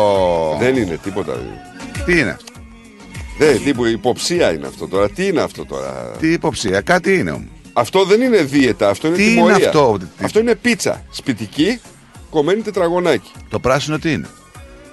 Δεν είναι τίποτα. δεν είναι. Τι είναι; Δεν, τύπου υποψία είναι αυτό τώρα. Τι είναι αυτό τώρα; Τι υποψία. Κάτι είναι όμως. Αυτό δεν είναι δίαιτα, αυτό είναι Τι είναι τιμωρία. αυτό; Αυτό είναι πίτσα. Σπιτική, κομμένη τετραγωνάκι. Το πράσινο τι είναι;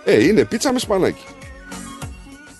Ε, είναι πίτσα με σπανάκι.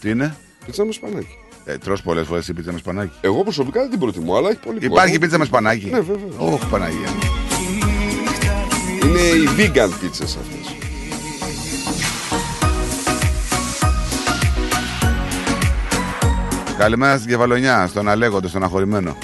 Τι είναι; Πίτσα με σπανάκι. Ε, τρως πολλές φορές η πίτσα με σπανάκι. Εγώ προσωπικά δεν την προτιμώ, αλλά έχει πολύ Υπάρχει κόσμο. πίτσα με σπανάκι; Ναι, βέβαια. Όχι Παναγία. Είναι οι vegan πίτσες αυτές. Καλημέρα στην Κεφαλονιά, στον Αλέγοντο, στον Αχωρημένο.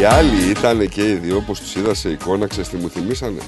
Οι άλλοι ήταν και οι δύο, όπως τους είδα σε εικόνα, ξέρεις τι μου θυμήσανε.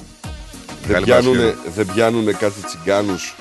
Δεν Καλή πιάνουνε, Παρασκευή. δεν πιάνουνε κάτι τσιγκάνους,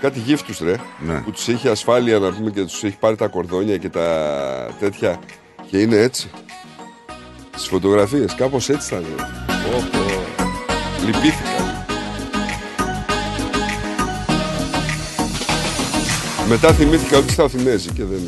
κάτι γύφτους ρε, Ναι. που τους έχει ασφάλεια να πούμε και τους έχει πάρει τα κορδόνια και τα τέτοια και είναι έτσι. Στις φωτογραφίες, κάπως έτσι ήταν. ρε. Πω, πω. Λυπήθηκα. Μετά θυμήθηκα ότι στα Αθηνέζη και δεν...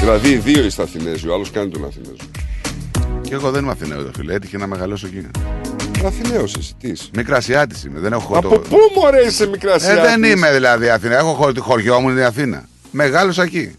Δηλαδή οι δύο είστε Αθηνέζοι, ο άλλος κάνει τον Αθηνέζο. Και εγώ δεν είμαι Αθηναίο, το φίλε. Έτυχε να μεγαλώσω εκεί. Αθηναίος εσύ, τι είσαι. Μικρασιάτης είμαι. Δεν έχω χωριό. Από πού μωρέ είσαι μικρασιάτης. Ε, δεν είμαι δηλαδή Αθήνα. Έχω χω... χωριό μου είναι η Αθήνα. Μεγάλωσα εκεί.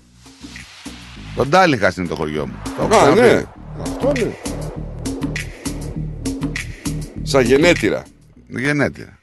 Τον Τάλιχα είναι το χωριό μου. Το έχω Α, ξαναπεί. ναι. Αυτό ναι. Σαν γενέτειρα. Γενέτειρα.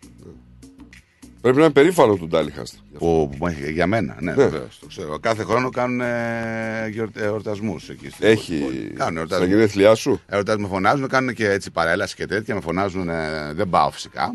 Πρέπει να είναι περήφανος του Ντάλιχαστ. Που, που έχει- για μένα, ναι, Ναι. βεβαίως, το ξέρω. Κάθε χρόνο κάνουν ε, γιορ- ε, εορτασμούς εκεί. στην Έχει. πόλη. Κάνουν Στα εορτασμούς. γενέθλιά σου; Εορτασμούς με φωνάζουν, κάνουν και έτσι παρέλαση και τέτοια. Με φωνάζουν, ε, δεν πάω φυσικά.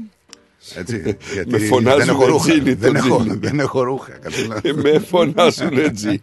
Έτσι, γιατί Με φωνάζουν δεν έχω ρούχα. τζίνι, το δεν, έχω, τζίνι. δεν έχω ρούχα. καταλαβαίνεις. Με φωνάζουν έτσι.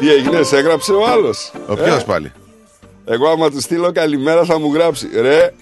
Τι έγινε, σε έγραψε ο άλλος; Ο ποιος πάλι; Εγώ άμα του στείλω καλημέρα θα μου γράψει. Ρε,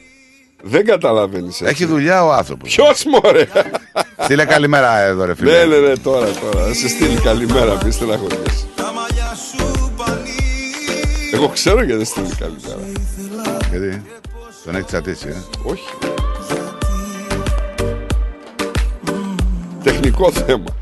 δεν καταλαβαίνεις. Έχει δουλειά ο άνθρωπος. Ποιος μωρέ; Στείλε καλημέρα εδώ, ρε φίλε. Ναι, ναι, ναι, τώρα, τώρα. Θα σε στείλει καλημέρα, πει στεναχωριέσαι. Εγώ ξέρω γιατί δεν στείλει καλημέρα. Γιατί; Τον έχεις τσατίσει, ε; Όχι. Τεχνικό θέμα.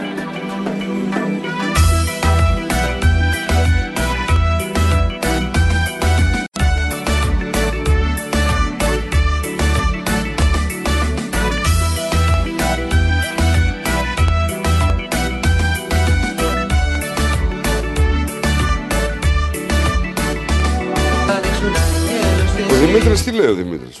Λέει ο Δημήτρης.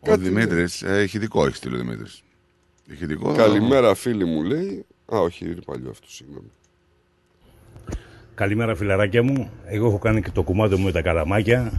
Ο Δημήτρης έχει δικό, έχει στείλει ο Δημήτρης. Έχει δικό. Καλημέρα, φίλοι μου λέει. Α, όχι, είναι παλιό αυτό, συγγνώμη. Καλημέρα φιλαράκια μου. Εγώ έχω κάνει και το κουμάντο μου με τα καραμάκια.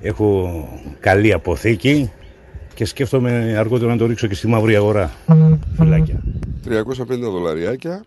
Έχω καλή αποθήκη και σκέφτομαι αργότερα να το ρίξω και στη μαύρη αγορά. Φιλάκια. 350 δολαριάκια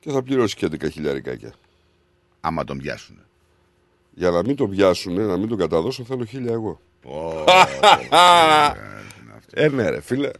και θα πληρώσει και 11 χιλιαρικάκια. Άμα τον πιάσουν. Για να μην τον πιάσουν, να μην τον καταδώσω, θέλω χίλια εγώ. ε, ναι, ρε, φίλε.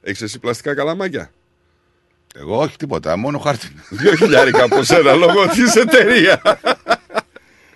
Έχεις εσύ πλαστικά καλαμάκια; Εγώ όχι τίποτα, μόνο χάρτη. Δύο χιλιάρικα από σένα λόγω της εταιρείας.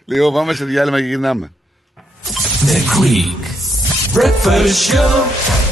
Λίγο πάμε σε διάλειμμα και γυρνάμε. The Greek Breakfast Show.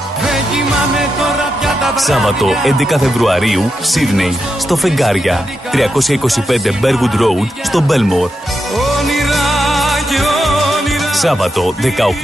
Σάββατο 11 Φεβρουαρίου, Σίδνεϊ, στο Φεγγάρια, 325 Berwood Road, στο Μπέλμορ. όνειρα και όνειρα Σάββατο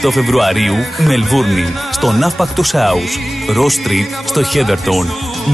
18 Φεβρουαρίου, Μελβούρνη, στο Ναύπακτο House, Ross Street, στο Heatherton.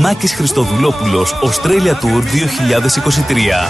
Μάκης Χριστοδουλόπουλος, Australia Tour 2023.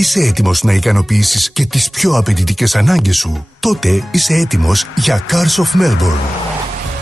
Είσαι έτοιμος να ικανοποιήσεις και τις πιο απαιτητικές ανάγκες σου. Τότε είσαι έτοιμος για Cars of Melbourne.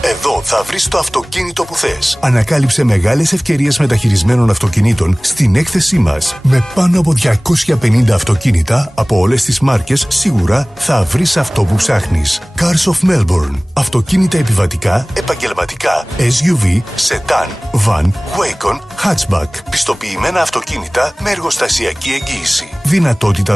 Εδώ θα βρεις το αυτοκίνητο που θες. Ανακάλυψε μεγάλες ευκαιρίες μεταχειρισμένων αυτοκινήτων στην έκθεσή μας. Με πάνω από 250 αυτοκίνητα από όλες τις μάρκες, σίγουρα θα βρεις αυτό που ψάχνεις. Cars of Melbourne. Αυτοκίνητα επιβατικά, επαγγελματικά, SUV, sedan, van, Wacon, hatchback. Πιστοποιημένα αυτοκίνητα με εργοστασιακή εγγύηση. Δυνατότητα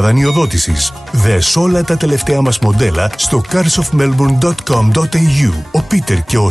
δανειοδότησης. Δες όλα τα τελευταία μας μοντέλα στο carsofmelbourne.com.au. Ο Πίτερ και ο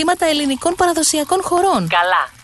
ελληνικών παραδοσιακών χωρών. Καλά.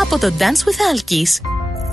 από το Dance with Alkis.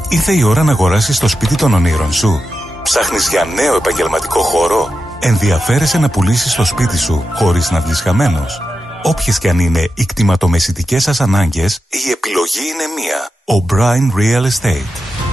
Ήρθε η ώρα να αγοράσεις το σπίτι των ονείρων σου. Ψάχνεις για νέο επαγγελματικό χώρο; Ενδιαφέρεσαι να πουλήσεις το σπίτι σου χωρίς να βγεις χαμένος; Όποιες και αν είναι οι κτηματομεσητικές σας ανάγκες, η επιλογή είναι μία. O'Brien Real Estate.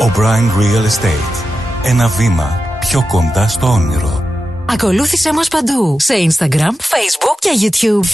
O'Brien Real Estate. Ένα βήμα πιο κοντά στο όνειρο. Ακολούθησέ μας παντού σε Instagram, Facebook και YouTube.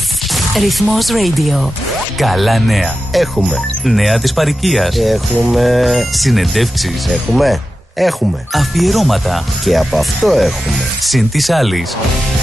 Ρυθμός Radio. Καλά νέα. Έχουμε. Νέα της παροικίας. Έχουμε. Συνεντεύξεις. Έχουμε. Έχουμε. Αφιερώματα. Και από αυτό έχουμε. Συν της άλλης.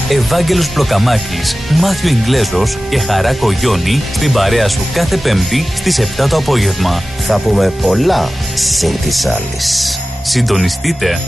Ευάγγελος Πλοκαμάκης, Μάθιο Ιγκλέζος και Χαρά Κογιόνι στην παρέα σου κάθε Πέμπτη στις 7 το απόγευμα. Θα πούμε πολλά συν της άλλης. Συντονιστείτε.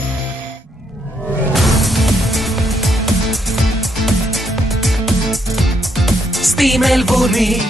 Στη Μελβούνι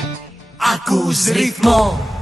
ακούς ρυθμό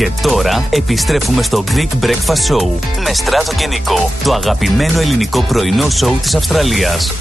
Και τώρα επιστρέφουμε στο Greek Breakfast Show με Στράτο και Νικό, το αγαπημένο ελληνικό πρωινό σοου της Αυστραλίας.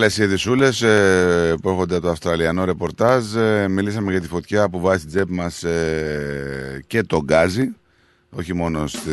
Άλλες ειδησούλες ε, που έρχονται από το Αυστραλιανό ρεπορτάζ. Ε, μιλήσαμε για τη φωτιά που βάζει στην τσέπη μας ε, και τον γκάζι. Όχι μόνο στη,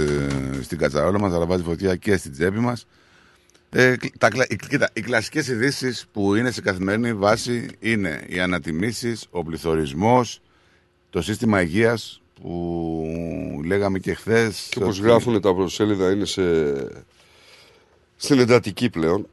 στην κατσαρόλα μας, αλλά βάζει φωτιά και στην τσέπη μας. Ε, τα, κλα- κοίτα, οι κλασικές ειδήσεις που είναι σε καθημερινή βάση είναι οι ανατιμήσεις, ο πληθωρισμός, το σύστημα υγείας που λέγαμε και χθες. Και όπως γράφουν τα προσέλιδα είναι σε... στην εντατική πλέον.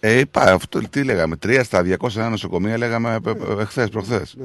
Ε, είπα, αυτό τι λέγαμε, τρία στα 201 νοσοκομεία λέγαμε εχθέ, προχθές.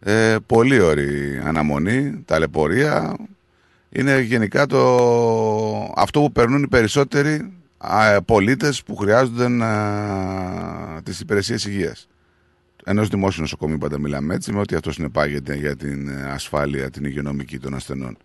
Ε, πολύ ωρη αναμονή, ταλαιπωρία. Είναι γενικά το, αυτό που περνούν οι περισσότεροι α, πολίτες που χρειάζονται να, τις υπηρεσίες υγείας. Ενό δημόσιου νοσοκομείου πάντα μιλάμε έτσι, με ό,τι αυτό συνεπάγεται για την ασφάλεια, την υγειονομική των ασθενών.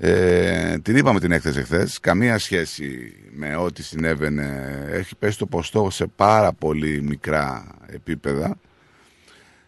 Ε, την είπαμε την έκθεση χθες. Καμία σχέση με ό,τι συνέβαινε. Έχει πέσει το ποστό σε πάρα πολύ μικρά επίπεδα.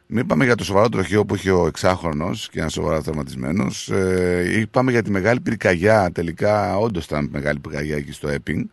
Μην είπαμε για το σοβαρό τροχείο που είχε ο εξάχρονος και ένας σοβαρά τραυματισμένος. Ε, είπαμε για τη μεγάλη πυρκαγιά. Τελικά, όντως ήταν μεγάλη πυρκαγιά εκεί στο Έπινγκ.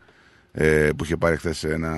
ε, που είχε πάρει χθες ένα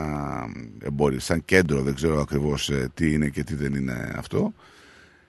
εμπόριο, σαν κέντρο, δεν ξέρω ακριβώς ε, τι είναι και τι δεν είναι αυτό.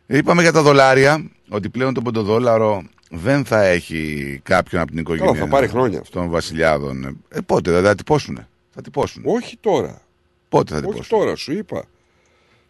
Ε, είπαμε για τα δολάρια, ότι πλέον το πεντοδόλαρο δεν θα έχει κάποιον από την οικογένεια Καλά, θα πάρει χρόνια. των βασιλιάδων. Ε, πότε, δεν θα τυπώσουνε; Θα τυπώσουν. Όχι τώρα. Πότε θα Όχι τυπώσουν. τώρα, σου είπα.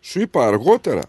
Σου είπα αργότερα.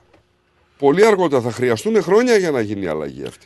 Πολύ αργότερα θα χρειαστούν χρόνια για να γίνει η αλλαγή αυτή.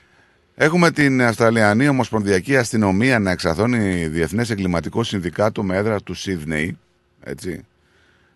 Έχουμε την Αυστραλιανή Ομοσπονδιακή Αστυνομία να εξαθώνει Διεθνές Εγκληματικό Συνδικάτο με έδρα του Σίδνεϊ. Έτσι.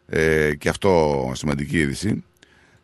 Ε, και αυτό σημαντική είδηση.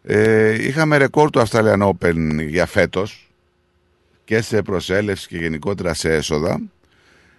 Ε, είχαμε ρεκόρ του Australian Open για φέτος και σε προσέλευση και γενικότερα σε έσοδα.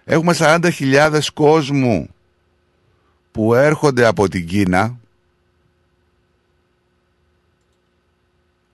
Έχουμε 40.000 κόσμου που έρχονται από την Κίνα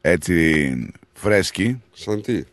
έτσι φρέσκοι. Σαν τι;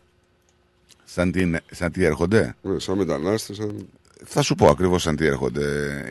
Σαν τι, σαν τι έρχονται; Ναι, σαν μετανάστες, σαν... Θα σου πω ακριβώς σαν τι έρχονται.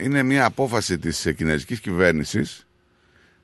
Είναι μια απόφαση της ε, κινέζικης κυβέρνησης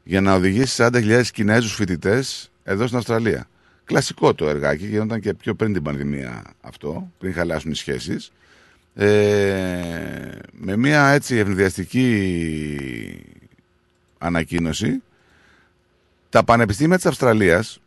για να οδηγήσει 40.000 Κινέζους φοιτητές εδώ στην Αυστραλία. Κλασικό το εργάκι, γινόταν και πιο πριν την πανδημία αυτό, πριν χαλάσουν οι σχέσεις. Ε, με μια έτσι ευνηδιαστική ανακοίνωση, τα πανεπιστήμια της Αυστραλίας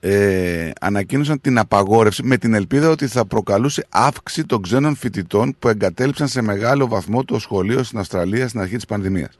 ε, ανακοίνωσαν την απαγόρευση με την ελπίδα ότι θα προκαλούσε αύξηση των ξένων φοιτητών που εγκατέλειψαν σε μεγάλο βαθμό το σχολείο στην Αυστραλία στην αρχή της πανδημίας.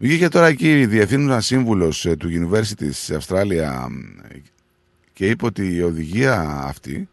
Βγήκε τώρα εκεί η διευθύνουσα σύμβουλος ε, του University της Αυστράλια ε, και είπε ότι η οδηγία αυτή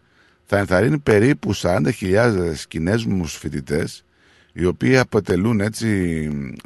θα ενθαρρύνει περίπου 40.000 Κινέζους φοιτητές, οι οποίοι αποτελούν έτσι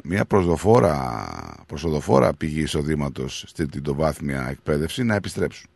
μια προσδοφόρα, προσοδοφόρα πηγή εισοδήματος στην τριτοβάθμια εκπαίδευση να επιστρέψουν.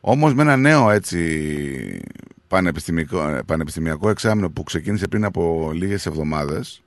Όμως με ένα νέο έτσι πανεπιστημιακό, πανεπιστημιακό εξάμεινο που ξεκίνησε πριν από λίγες εβδομάδες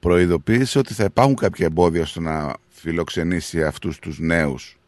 προειδοποίησε ότι θα υπάρχουν κάποια εμπόδια στο να φιλοξενήσει αυτούς τους νέους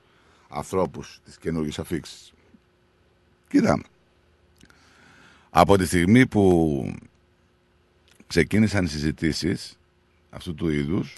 ανθρώπους της καινούργιας αφήξης. Κοίτα, από τη στιγμή που ξεκίνησαν οι συζητήσεις αυτού του είδους,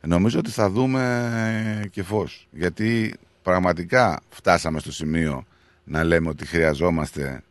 νομίζω ότι θα δούμε και φως. Γιατί πραγματικά φτάσαμε στο σημείο να λέμε ότι χρειαζόμαστε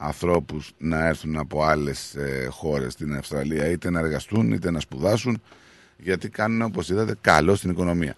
ανθρώπους να έρθουν από άλλες ε, χώρες στην Αυστραλία είτε να εργαστούν είτε να σπουδάσουν γιατί κάνουν όπως είδατε καλό στην οικονομία.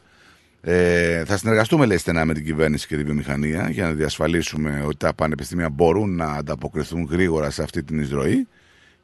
Ε, θα συνεργαστούμε λέει στενά με την κυβέρνηση και τη βιομηχανία για να διασφαλίσουμε ότι τα πανεπιστήμια μπορούν να ανταποκριθούν γρήγορα σε αυτή την εισρωή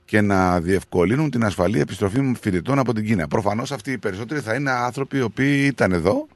και να διευκολύνουν την ασφαλή επιστροφή φοιτητών από την Κίνα. Προφανώς αυτοί οι περισσότεροι θα είναι άνθρωποι οι οποίοι ήταν εδώ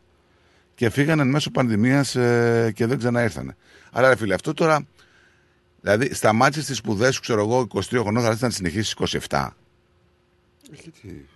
και φύγανε εν μέσω πανδημίας ε, και δεν ξαναήρθανε. Άρα, ρε φίλε, αυτό τώρα. Δηλαδή, σταμάτησες τις σπουδές σου, ξέρω εγώ, 23 χρονών, θα έρθεις να τις συνεχίσεις 27. Γιατί.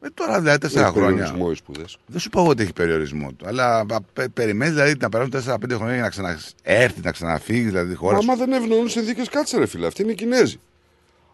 Ε, τώρα δηλαδή 4 Έχει χρόνια. περιορισμό οι σπουδές. Δεν σου πω εγώ ότι έχει περιορισμό του. Αλλά πε, περιμένεις δηλαδή να περάσουν 4-5 χρόνια για να ξαναέρθει, να ξαναφύγεις δηλαδή τη χώρα. Μα σου. άμα δεν ευνοούν συνθήκες, κάτσε ρε φίλε. Αυτοί είναι οι Κινέζοι.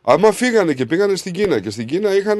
Άμα φύγανε και πήγανε στην Κίνα και στην Κίνα είχαν.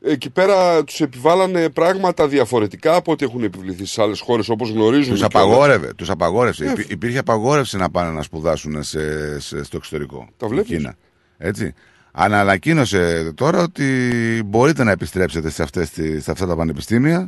Εκεί πέρα τους επιβάλλανε πράγματα διαφορετικά από ό,τι έχουν επιβληθεί στις άλλες χώρες όπως γνωρίζουν. Τους απαγόρευε. Τους απαγόρευσε. Υπή- Υπήρχε απαγόρευση να πάνε να σπουδάσουν σε, σε- στο εξωτερικό. Τα στην βλέπεις; Κίνα. Έτσι. Ανακοίνωσε τώρα ότι μπορείτε να επιστρέψετε σε, αυτές, τις- σε αυτά τα πανεπιστήμια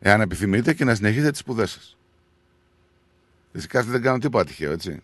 εάν επιθυμείτε και να συνεχίσετε τις σπουδές σας. Φυσικά αυτοί δεν κάνουν τίποτα τυχαίο, έτσι.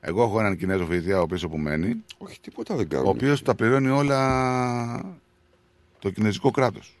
Εγώ έχω έναν Κινέζο φοιτητή ο οποίος που μένει, Όχι, τίποτα δεν ο κάνουν. οποίος τα πληρώνει όλα το κινέζικο κράτος.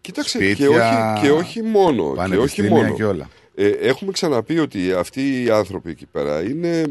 Κοίταξε, Σπίτια, και, όχι, και όχι μόνο. Και όχι πανεπιστήμια μόνο. και όλα. Ε, έχουμε ξαναπεί ότι αυτοί οι άνθρωποι εκεί πέρα είναι.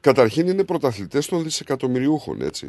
Καταρχήν είναι πρωταθλητές των δισεκατομμυριούχων, έτσι.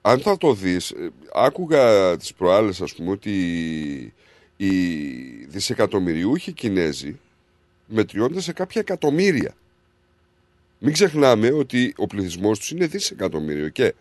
Αν θα το δεις, ε, άκουγα τις προάλλες, ας πούμε, ότι οι δισεκατομμυριούχοι Κινέζοι μετριώνται σε κάποια εκατομμύρια. Μην ξεχνάμε ότι ο πληθυσμός τους είναι δισεκατομμύριο και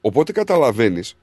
οπότε καταλαβαίνεις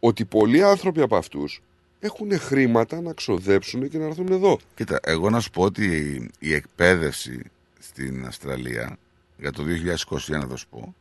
ότι πολλοί άνθρωποι από αυτούς έχουν χρήματα να ξοδέψουν και να έρθουν εδώ. Κοίτα, εγώ να σου πω ότι η εκπαίδευση στην Αυστραλία για το 2021 θα σου πω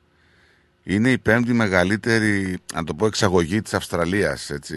είναι η πέμπτη μεγαλύτερη, αν το πω, εξαγωγή της Αυστραλίας. Έτσι.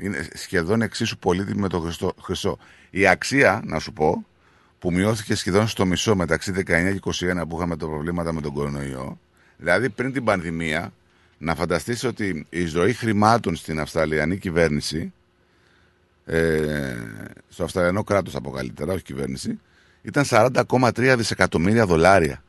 Είναι σχεδόν εξίσου πολύτιμη με το χρυσό, χρυσό. Η αξία, να σου πω, που μειώθηκε σχεδόν στο μισό μεταξύ 19 και 21 που είχαμε τα προβλήματα με τον κορονοϊό, δηλαδή πριν την πανδημία, να φανταστείς ότι η εισρωή χρημάτων στην Αυστραλιανή κυβέρνηση ε, στο Αυστραλιανό κράτος από καλύτερα, όχι κυβέρνηση, ήταν 40,3 δισεκατομμύρια δολάρια.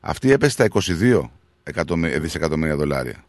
Αυτή έπεσε στα 22 εκατομμύ- ε, δισεκατομμύρια δολάρια.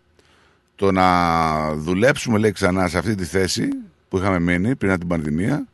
Το να δουλέψουμε, λέει ξανά, σε αυτή τη θέση που είχαμε μείνει πριν από την πανδημία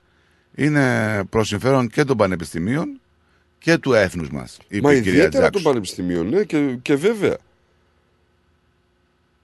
είναι προς συμφέρον και των πανεπιστημίων και του έθνους μας, είπε Μα η κυρία ιδιαίτερα Τζάξου. των πανεπιστημίων, ναι, και, και βέβαια.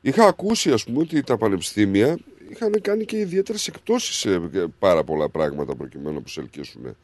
Είχα ακούσει, ας πούμε, ότι τα πανεπιστήμια είχαν κάνει και ιδιαίτερες εκπτώσεις σε πάρα πολλά πράγματα προκειμένου να προσελκύσουν.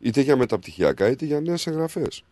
Είτε για μεταπτυχιακά, είτε για νέες εγγραφές.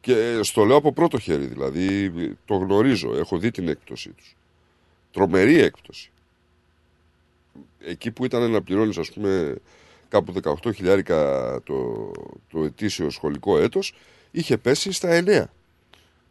Και στο λέω από πρώτο χέρι, δηλαδή το γνωρίζω, έχω δει την έκπτωσή τους. Τρομερή έκπτωση. Εκεί που ήταν να πληρώνεις, ας πούμε, κάπου 18 χιλιάρικα το, το ετήσιο σχολικό έτος, είχε πέσει στα 9.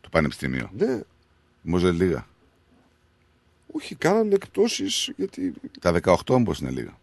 Το πανεπιστήμιο. Ναι. Μου δεν λίγα. Όχι, κάνανε εκπτώσεις γιατί Τα 18 όμως είναι λίγα.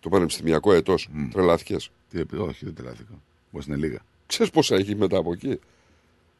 το πανεπιστημιακό έτος Μμ. τρελάθηκες. Τι, επί- όχι, δεν τρελάθηκα. Πώς είναι λίγα. Ξέρεις πόσα έχει μετά από εκεί;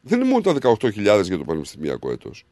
Δεν είναι μόνο τα 18.000 για το πανεπιστημιακό έτος.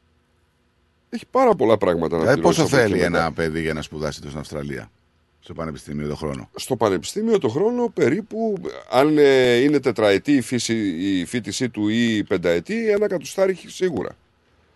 Έχει πάρα πολλά πράγματα να Δηλαδή, πληρώσεις πόσο από εκεί θέλει μετά. ένα παιδί για να σπουδάσει εδώ στην Αυστραλία, στο πανεπιστήμιο το χρόνο; Στο πανεπιστήμιο το χρόνο περίπου, αν ε, είναι τετραετή η, φύση, η φίτησή του ή πενταετή, ένα κατουστάρι σίγουρα.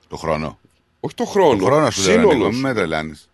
Το χρόνο. Όχι το χρόνο. Το χρόνο σου λέω, σύνολος. Νίκο, μην με τρελάνεις.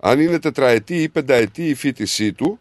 Αν είναι τετραετή ή πενταετή η φίτησή του,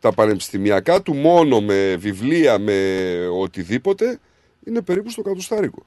τα πανεπιστημιακά του μόνο με βιβλία, με οτιδήποτε, είναι περίπου στο κατουστάρικο.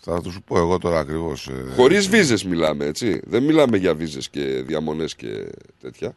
Θα του σου πω εγώ τώρα ακριβώς. ε, Χωρίς βίζες μιλάμε, έτσι. Δεν μιλάμε για βίζες και διαμονές και τέτοια.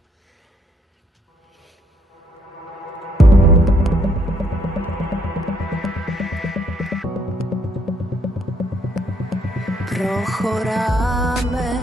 Προχωράμε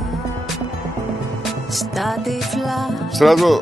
στα τυφλά Στράτο,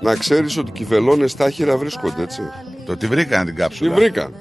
να ξέρεις ότι και οι βελόνες στα άχυρα βρίσκονται, έτσι. Το τι βρήκαν την κάψουλα; Τι βρήκαν.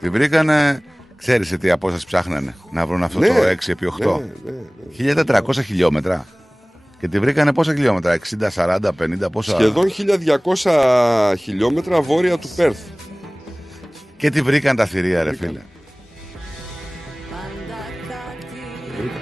Τη βρήκανε, ξέρεις σε τι απόσταση ψάχνανε να βρουν αυτό Ναι, το 6 επί 8. ναι, ναι, 1400 χιλιόμετρα. Και τη βρήκανε πόσα χιλιόμετρα, 60, 40, 50, πόσα; Σχεδόν 1200 χιλιόμετρα βόρεια του Πέρθ. Και τη βρήκαν τα θηρία, ρε φίλε.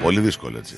Πολύ δύσκολο έτσι.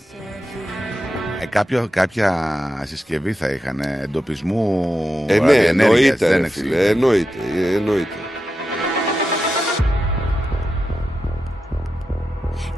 Ε, κάποιο, κάποια συσκευή θα είχαν ε, εντοπισμού Ε, ναι, ραδιενέργειας, εννοείται, δεν ρε εξηγεί. φίλε, εννοείται, ε, εννοείται.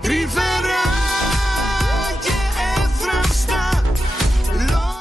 Τρυφερά και εύθραυστα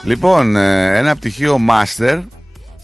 Λοιπόν, ε, ένα πτυχίο master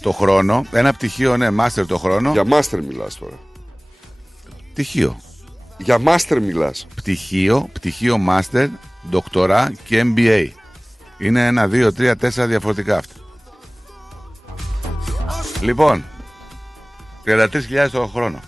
το χρόνο. Ένα πτυχίο, ναι, master το χρόνο. Για master μιλάς τώρα. Πτυχίο. Για master μιλάς. Πτυχίο, πτυχίο master, ντοκτορά και MBA. Είναι ένα, δύο, τρία, τέσσερα διαφορετικά αυτά. Λοιπόν, 33.000 το χρόνο.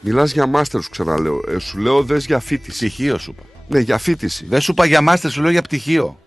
Μιλάς για master σου ξαναλέω. Ε, σου λέω δες για φίτηση. Πτυχίο σου είπα. Ναι, για φίτηση. Δεν σου είπα για master, σου λέω για πτυχίο.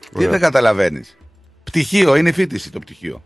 Τι Ωραία. δεν καταλαβαίνεις; Πτυχίο είναι η φίτηση το πτυχίο.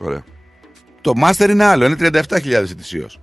Ωραία. Το master είναι άλλο, είναι 37.000 ετησίως.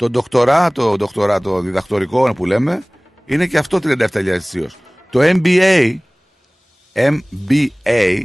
Το ντοκτορά, το ντοκτορά, το διδακτορικό που λέμε, είναι και αυτό 37.000 ετησίω. Το MBA, MBA,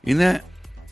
είναι,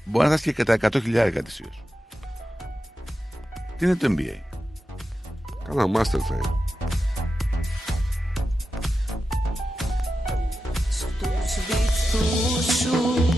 μπορεί να φτάσει και τα 100.000 ετησίω. Τι είναι το MBA. Κάνα master θα είναι. Στους βυθούς σου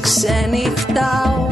Ξενυχτάω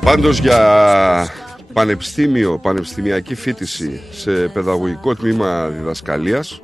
Πάντως για πανεπιστήμιο, πανεπιστημιακή φίτηση σε παιδαγωγικό τμήμα διδασκαλίας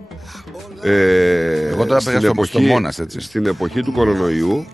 ε, Εγώ τώρα πήγα στο- στο Μόνας, έτσι. Στην εποχή του κορονοϊού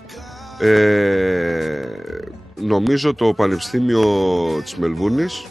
ε, νομίζω το Πανεπιστήμιο της Μελβούρνης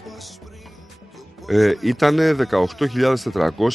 ε, ήταν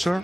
18.400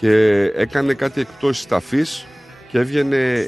και έκανε κάτι εκπτώσεις ταφής και έβγαινε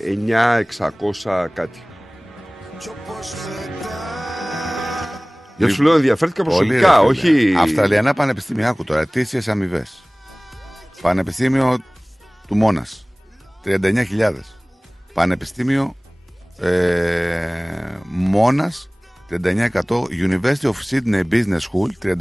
9.600 κάτι. Δεν σου λέω ενδιαφέρθηκα Πολύ, προσωπικά, ρε φίλε. όχι. Αυστραλιανά πανεπιστήμια, άκου τώρα, ετήσιε αμοιβές. Πανεπιστήμιο του Μόνας. 39.000. Πανεπιστήμιο ε, Μόνας. 39%. University of Sydney Business School 38.500.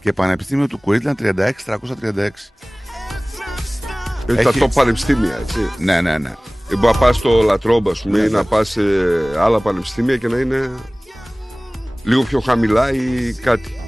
Και Πανεπιστήμιο του Queensland 36.336. Είναι τα top πανεπιστήμια, έτσι. Ναι, ναι, ναι. Ε, Μπορεί να πας στο Λατρόμπα, ας πούμε, Ναι, ή να ναι. πας σε άλλα πανεπιστήμια και να είναι λίγο πιο χαμηλά ή κάτι.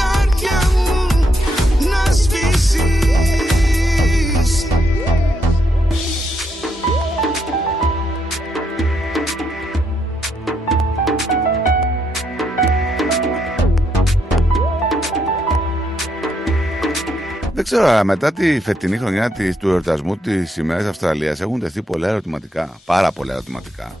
Ξέρω, αλλά μετά τη φετινή χρονιά της, του εορτασμού της ημέρας Αυστραλίας έχουν τεθεί πολλά ερωτηματικά. Πάρα πολλά ερωτηματικά.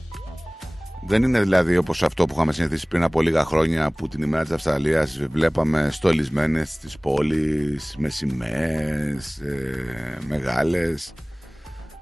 Δεν είναι δηλαδή όπως αυτό που είχαμε συνηθίσει πριν από λίγα χρόνια που την ημέρα της Αυστραλίας βλέπαμε στολισμένες στις πόλεις με σημαίες ε, μεγάλες,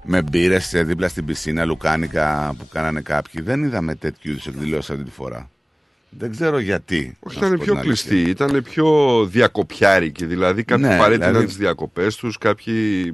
με μπύρες δίπλα στην πισίνα λουκάνικα που κάνανε κάποιοι. Δεν είδαμε τέτοιου είδους εκδηλώσεις αυτή τη φορά. Δεν ξέρω γιατί. Όχι, να σου ήταν πω πιο την αλήθεια. κλειστή, ήταν πιο διακοπιάρικη. Δηλαδή κάποιοι Ναι, παρέτειναν δηλαδή- τις διακοπές τους, κάποιοι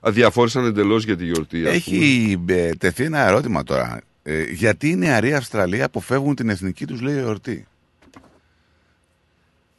αδιαφόρησαν εντελώς για τη γιορτή. ας πούμε. Έχει ε, τεθεί ένα ερώτημα τώρα. Ε, γιατί οι νεαροί Αυστραλοί αποφεύγουν την εθνική τους λέει εορτή;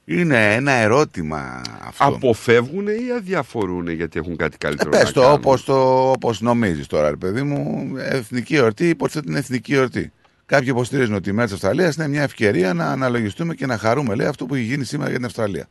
Είναι ένα ερώτημα αυτό. Αποφεύγουν ή αδιαφορούν γιατί έχουν κάτι καλύτερο Ε, Πες να το κάνουν; όπως, το όπως νομίζεις τώρα, ρε παιδί μου. Εθνική εορτή, υποθέτω την εθνική εορτή. Κάποιοι υποστηρίζουν ότι η μέρα της Αυστραλίας είναι μια ευκαιρία να αναλογιστούμε και να χαρούμε, λέει, αυτό που έχει γίνει σήμερα για την Αυστραλία.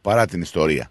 Παρά την ιστορία.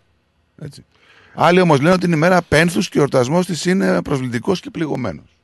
Έτσι. Άλλοι όμως λένε ότι είναι η μέρα πένθους και ο εορτασμό της είναι προσβλητικός και πληγωμένος.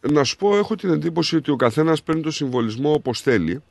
Να σου πω, έχω την εντύπωση ότι ο καθένας παίρνει το συμβολισμό όπως θέλει.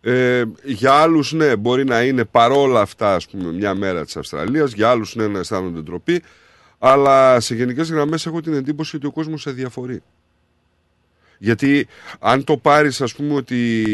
Ε, για άλλους, ναι, μπορεί να είναι παρόλα αυτά, ας πούμε, μια μέρα της Αυστραλίας. Για άλλους, ναι, να αισθάνονται ντροπή. Αλλά σε γενικές γραμμές έχω την εντύπωση ότι ο κόσμος αδιαφορεί. Γιατί αν το πάρεις, ας πούμε, ότι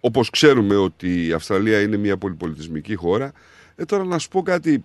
όπως ξέρουμε ότι η Αυστραλία είναι μια πολυπολιτισμική χώρα, ε, τώρα να σου πω κάτι,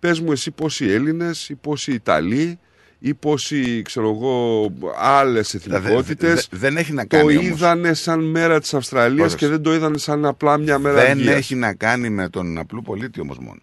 πες μου εσύ πόσοι Έλληνες ή πόσοι Ιταλοί ή πόσοι, ξέρω εγώ, άλλες εθνικότητες δε- δεν έχει να το κάνει όμως. είδανε σαν μέρα της Αυστραλίας Πρόσεξε. και δεν το είδανε σαν απλά μια μέρα Δεν αργίας. έχει να κάνει με τον απλό πολίτη όμως μόνο.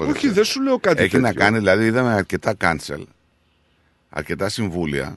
Όχι, δεν σου λέω κάτι Έχει τέτοιο. να κάνει, δηλαδή είδαμε αρκετά cancel, αρκετά συμβούλια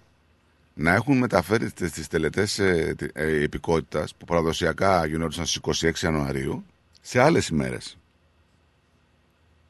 να έχουν μεταφέρει στις τελετές ε, τη- ε, επικότητας που παραδοσιακά γινόντουσαν στις 26 Ιανουαρίου σε άλλες ημέρες.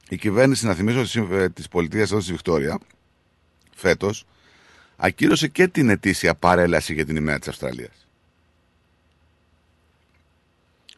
Η κυβέρνηση, να θυμίσω, της, ε, της πολιτείας εδώ στη Βικτόρια, φέτος, ακύρωσε και την ετήσια παρέλαση για την ημέρα της Αυστραλίας.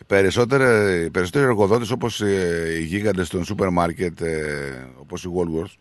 Περισσότεροι, οι περισσότεροι εργοδότες όπως ε, οι γίγαντες των σούπερ μάρκετ, ε, όπως η Woolworths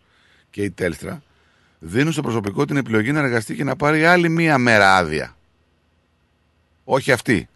και η Telstra, δίνουν στο προσωπικό την επιλογή να εργαστεί και να πάρει άλλη μία μέρα άδεια. Όχι αυτή.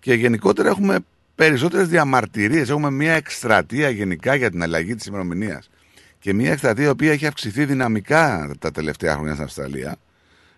Και γενικότερα έχουμε περισσότερες διαμαρτυρίες. Έχουμε μία εκστρατεία γενικά για την αλλαγή της ημερομηνίας. Και μία εκστρατεία η οποία έχει αυξηθεί δυναμικά τα τελευταία χρόνια στην Αυστραλία.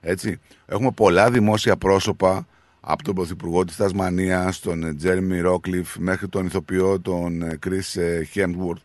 Έτσι. Έχουμε πολλά δημόσια πρόσωπα από τον Πρωθυπουργό της Τασμανίας, τον Τζέρμι Ρόκλιφ, μέχρι τον ηθοποιό τον Chris Hemsworth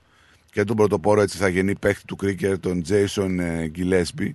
και τον πρωτοπόρο έτσι θα γεννή παίχτη του κρίκερ, τον Jason Gillespie,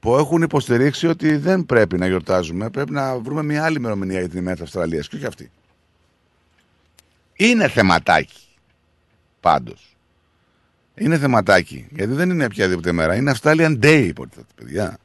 που έχουν υποστηρίξει ότι δεν πρέπει να γιορτάζουμε, πρέπει να βρούμε μια άλλη ημερομηνία για την ημέρα της Αυστραλίας και όχι αυτή. Είναι θεματάκι, πάντως. Είναι θεματάκι, γιατί δεν είναι οποιαδήποτε μέρα, είναι Australian Day, υποτίθεται, παιδιά.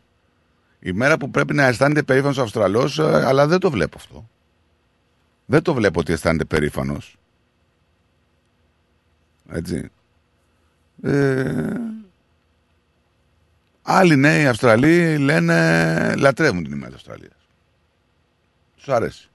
Η μέρα που πρέπει να αισθάνεται περήφανος ο Αυστραλός, ε, αλλά δεν το βλέπω αυτό. Δεν το βλέπω ότι αισθάνεται περήφανος. Έτσι. Ε, άλλοι νέοι Αυστραλοί λένε λατρεύουν την ημέρα της Αυστραλίας. Σου αρέσει.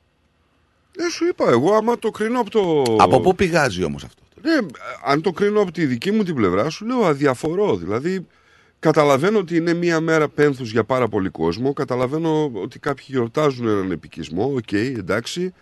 Δεν σου είπα εγώ, άμα το κρίνω από το. Από πού πηγάζει όμως αυτό; Ναι, αν το κρίνω από τη δική μου την πλευρά, σου λέω αδιαφορώ. Δηλαδή, καταλαβαίνω ότι είναι μία μέρα πένθους για πάρα πολύ κόσμο. Καταλαβαίνω ότι κάποιοι γιορτάζουν έναν επικισμό. Οκ, εντάξει.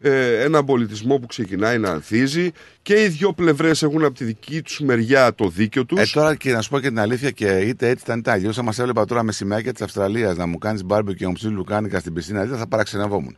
Ε, έναν πολιτισμό που ξεκινάει να ανθίζει και οι δύο πλευρές έχουν από τη δική τους μεριά το δίκιο τους Ε, τώρα και να σου πω και την αλήθεια και είτε έτσι ήταν είτε αλλιώς. Αν μα έβλεπα τώρα μεσημέρια της Αυστραλίας να μου κάνεις μπάρμπι και να μου ψήνει λουκάνικα στην πισίνα, δεν θα παραξενευόμουν.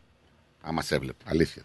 Αν μα έβλεπε. Αλήθεια.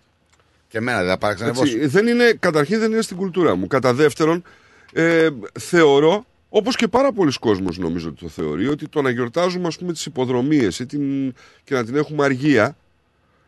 Και εμένα δεν θα παραξενευόσουν. Έτσι, δεν είναι, καταρχήν δεν είναι στην κουλτούρα μου. Κατά δεύτερον, ε, θεωρώ, όπως και πάρα πολλοί κόσμος νομίζω ότι το θεωρεί, ότι το να γιορτάζουμε ας πούμε τις υποδρομίες ή την, και να την έχουμε αργία,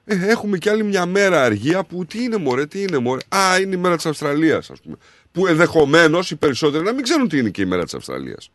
ε, έχουμε κι άλλη μια μέρα αργία που τι είναι μωρέ, τι είναι μωρέ. Α, είναι η μέρα της Αυστραλίας ας πούμε. Που ενδεχομένως οι περισσότεροι να μην ξέρουν τι είναι και η μέρα της Αυστραλίας.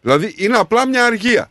Δηλαδή είναι απλά μια αργία.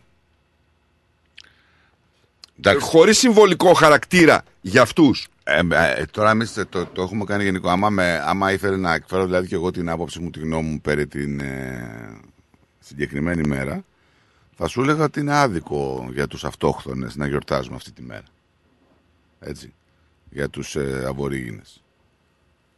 Χωρίς συμβολικό χαρακτήρα για αυτούς. Ε, ε, τώρα εμείς το, το έχουμε κάνει γενικό. Άμα, με, άμα ήθελε να εκφέρω δηλαδή και εγώ την άποψη μου, τη γνώμη μου περί την ε, συγκεκριμένη μέρα, θα σου έλεγα ότι είναι άδικο για τους αυτόχθονες να γιορτάζουμε αυτή τη μέρα. Έτσι. Για τους ε, αβορήγινες.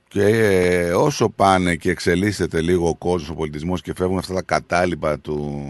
Και ε, όσο πάνε και εξελίσσεται λίγο ο κόσμος, ο πολιτισμός και φεύγουν αυτά τα κατάλοιπα του,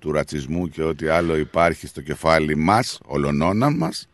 του ρατσισμού και ό,τι άλλο υπάρχει στο κεφάλι μας, ολονόνα μας,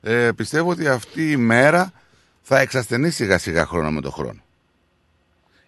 ε, πιστεύω ότι αυτή η μέρα θα εξασθενεί σιγά σιγά χρόνο με το χρόνο.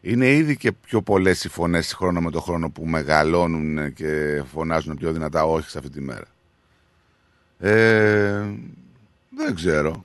Είναι ήδη και πιο πολλές οι φωνές χρόνο με το χρόνο που μεγαλώνουν και φωνάζουν πιο δυνατά όχι σε αυτή τη μέρα. Ε, δεν ξέρω.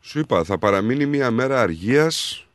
Σου είπα, θα παραμείνει μια μέρα αργίας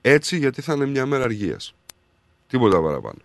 έτσι γιατί θα είναι μια μέρα αργίας. Τίποτα παραπάνω.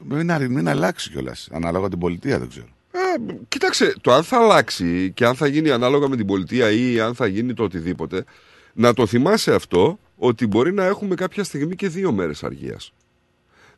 Μην, αρ- μην αλλάξει κιόλας. Ανάλογα την πολιτεία, δεν ξέρω. Ε, κοίταξε, το αν θα αλλάξει και αν θα γίνει ανάλογα με την πολιτεία ή αν θα γίνει το οτιδήποτε, να το θυμάσαι αυτό ότι μπορεί να έχουμε κάποια στιγμή και δύο μέρες αργίας.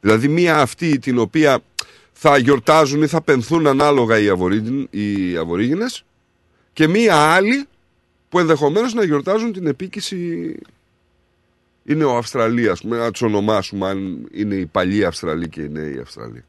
Δηλαδή μία αυτή την οποία θα γιορτάζουν ή θα πενθούν ανάλογα οι, αβορίγιν, οι αβορίγινες και μία άλλη που ενδεχομένως να γιορτάζουν την επίκηση είναι ο Αυστραλίας, ας πούμε, να τους ονομάσουμε αν είναι οι παλιοί Αυστραλοί και οι νέοι Αυστραλοί.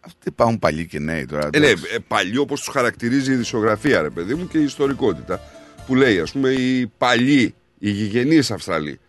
Αυτοί υπάρχουν παλιοί και νέοι τώρα. Ε, ναι, εντάξει. ε, παλιοί όπως τους χαρακτηρίζει η δισογραφία, ρε παιδί μου, και η ιστορικότητα. Που λέει, ας πούμε, οι παλιοί, οι γηγενείς Αυστραλοί.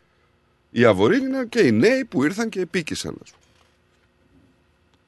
Οι Αβορήγινα και οι νέοι που ήρθαν και επίκησαν, ας πούμε.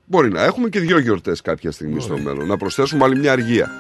Μπορεί να έχουμε και δύο γιορτές κάποια στιγμή στο μέλλον. Να προσθέσουμε άλλη μια αργία.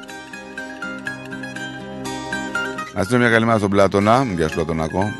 Να στείλω μια καλημέρα στον Πλάτωνα. Γεια σου, Πλατωνακό.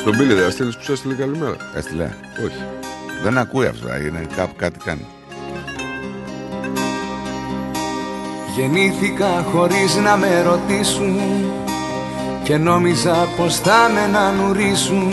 Στον Πίλε δεν στείλει που σου έστειλε καλημέρα; Έστειλε. Όχι. Δεν ακούει αυτό. Είναι κάπου κάτι κάνει. Γεννήθηκα χωρίς να με ρωτήσουν Και νόμιζα πως θα με να νουρίσουν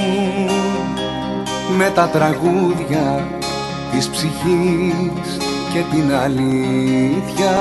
Με τα τραγούδια της ψυχής και την αλήθεια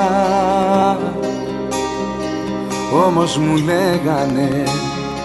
Όμως μου λέγανε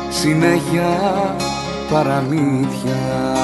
συνέχεια παραμύθια.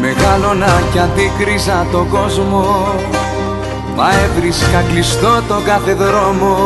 Μεγάλωνα κι αντίκριζα τον κόσμο Μα έβρισκα κλειστό τον κάθε δρόμο.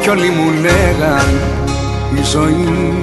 Κι όλοι μου λέγαν η ζωή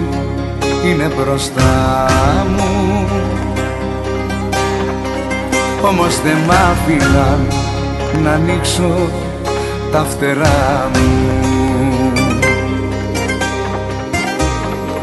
είναι μπροστά μου Όμως δεν μ' άφηναν να ανοίξω τα φτερά μου.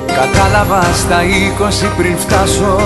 Κατάλαβα στα είκοσι πριν φτάσω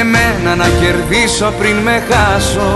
Εμένα να κερδίσω πριν με χάσω.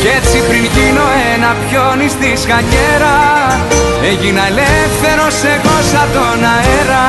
Κι έτσι πριν γίνω ένα πιόνι στη σκανιέρα Έγινα ελεύθερος εγώ σαν τον αέρα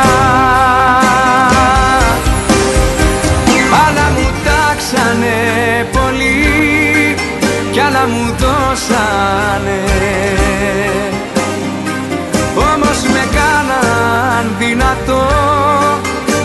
μου δώσανε Όμως με κάναν δυνατό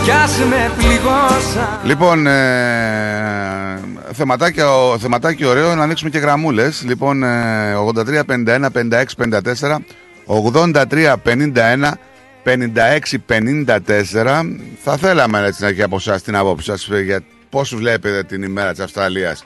Κι ας με πληγώσαν Λοιπόν, ε, θεματάκι, ο, θεματάκι ωραίο να ανοίξουμε και γραμμούλες. Λοιπόν, ε, 83, 51, 56, 54, 83, 51, 56, 54. Θα θέλαμε έτσι να και από εσά την άποψη σας ε, για πώς βλέπετε την ημέρα της Αυστραλίας.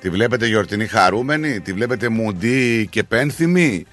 Τη βλέπετε γιορτινή χαρούμενη, τη βλέπετε μουντή και πένθυμη.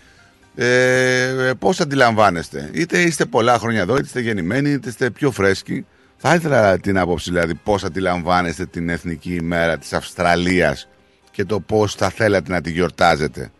Ε, πώς αντιλαμβάνεστε. Είτε είστε πολλά χρόνια εδώ, είτε είστε γεννημένοι, είτε είστε πιο φρέσκοι. Θα ήθελα την άποψη δηλαδή πώς αντιλαμβάνεστε την εθνική ημέρα της Αυστραλίας και το πώς θα θέλατε να τη γιορτάζετε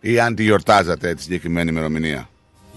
ή αν τη γιορτάζατε τη συγκεκριμένη ημερομηνία.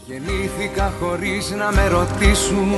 Γεννήθηκα χωρίς να με ρωτήσουν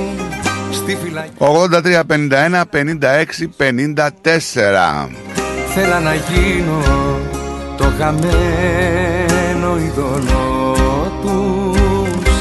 Στη φυλακή 83, 51, 56, 54. Θέλα να γίνω το χαμένο ειδωλό τους.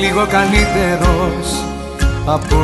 Λίγο καλύτερος από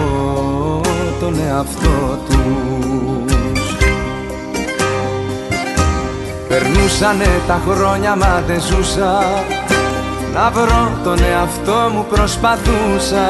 τον εαυτό τους. Περνούσανε τα χρόνια μα δεν ζούσα Να βρω τον εαυτό μου προσπαθούσα.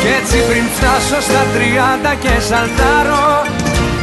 Κι έτσι πριν φτάσω στα τριάντα και σαλτάρω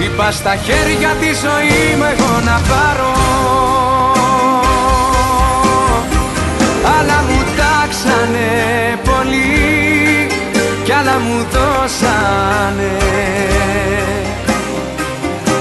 Είπα στα χέρια τη ζωή μου εγώ να πάρω. Άλλα μου τάξανε πολύ Κι άλλα μου δώσανε.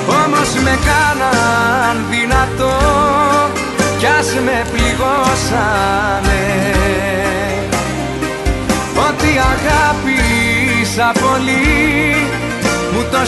Όμως με κάναν δυνατό Κι ας με πληγώσανε. Ό,τι αγάπησα πολύ Μου το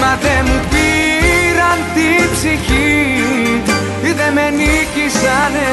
Μα δεν μου πήραν την ψυχή δεν με νίκησανε.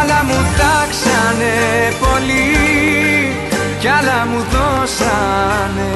Αλλά μου τάξανε πολύ κι άλλα μου δώσανε.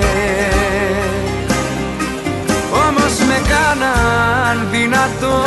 Όμως με κάναν δυνατό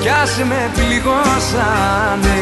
κι ας με πληγώσανε.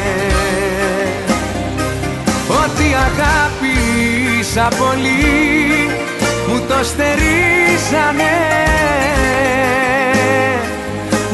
Ότι αγάπησα πολύ μου το στερήσανε.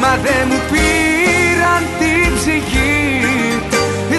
Μα δεν μου πήραν την ψυχή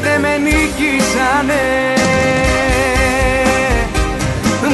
δεν με νίκησανε.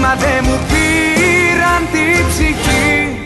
Μα δεν μου πήραν την ψυχή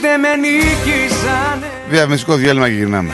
δεν με νίκησανε. Διαφημιστικό διάλειμμα και γυρνάμε.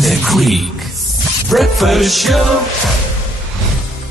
The Greek Breakfast Show.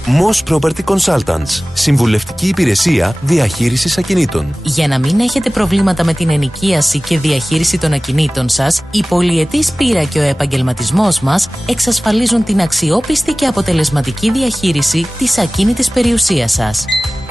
Moss Property Consultants. Συμβουλευτική υπηρεσία διαχείρισης ακινήτων. Για να μην έχετε προβλήματα με την ενοικίαση και διαχείριση των ακινήτων σας, η πολυετής πείρα και ο επαγγελματισμός μας εξασφαλίζουν την αξιόπιστη και αποτελεσματική διαχείριση της ακίνητης περιουσίας σας.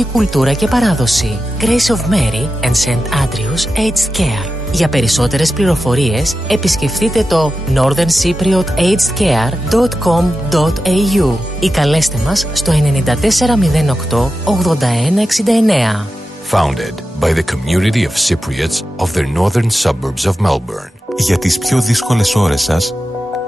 κουλτούρα και παράδοση. Grace of Mary and St. Andrews Aged Care. Για περισσότερες πληροφορίες επισκεφτείτε το northerncypriotagedcare.com.au ή καλέστε μας στο 9408 8169. Founded by the community of Cypriots of the northern suburbs of Melbourne. Για τις πιο δύσκολες ώρες σας,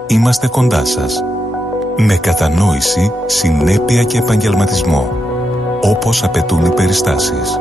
είμαστε κοντά σας. Με κατανόηση, συνέπεια και επαγγελματισμό. Όπως απαιτούν οι περιστάσεις.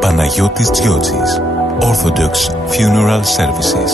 Παναγιώτης Τζιότσης. Orthodox Funeral Services.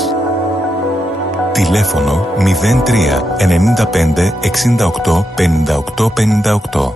Τηλέφωνο 03 95 68 58 58.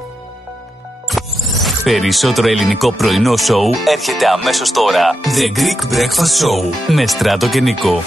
Περισσότερο ελληνικό πρωινό σοου έρχεται αμέσως τώρα. The Greek Breakfast Show με Στράτο και Νικό.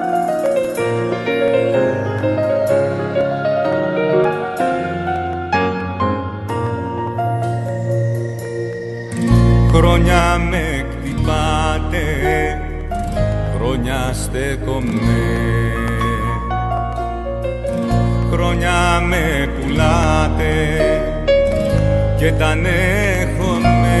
Ανέχομαι.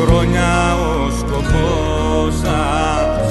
Χρόνια ο σκοπός σας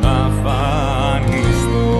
να φανιστώ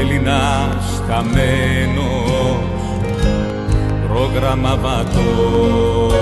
Έλληνας χαμένος πρόγραμμα βατός.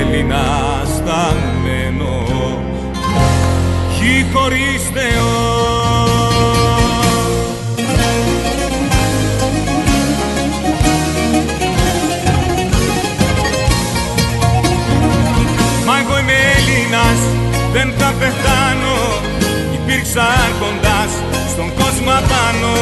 Έλληνας χαμένος χι χωρίς Θεός πεθάνω υπήρξα κοντάς στον κόσμο απάνω.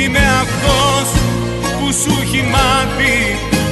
Είμαι αυτός που σου έχει μάθει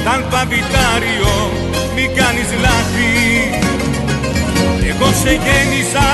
Ταν παβιτάριο μη κάνεις λάθη. Εγώ σε γέννησα,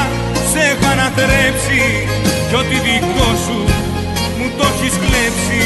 σε έχω αναθρέψει Κι ό,τι δικό σου μου το έχεις κλέψει.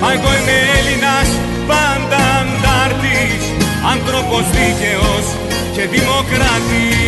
Μα εγώ είμαι Έλληνας, πάντα αντάρτης Άνθρωπος δίκαιος και δημοκράτης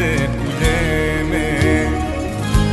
Τώρα ξεπουλέμαι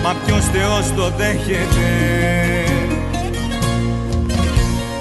μα ποιος Θεός το δέχεται.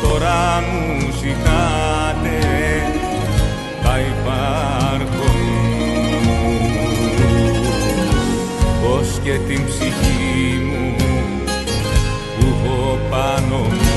Τώρα μου ζητάτε τα υπάρχον πως και την ψυχή μου που έχω πάνω μου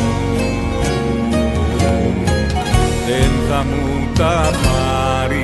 δεν θα μου τα πάρεις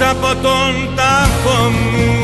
ούτε από τον τάφο μου.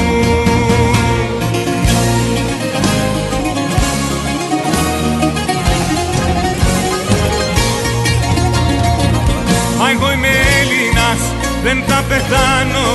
Μα εγώ είμαι Έλληνας, δεν θα πεθάνω.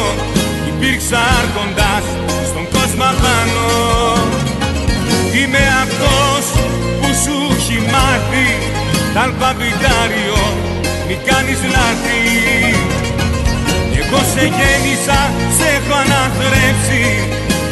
Υπήρξα άρχοντας στον κόσμο απάνω. Είμαι αυτός που σου έχει μάθει Τ' αλφαβητάριο μη κάνεις λάθη Εγώ σε γέννησα, σε έχω αναθρέψει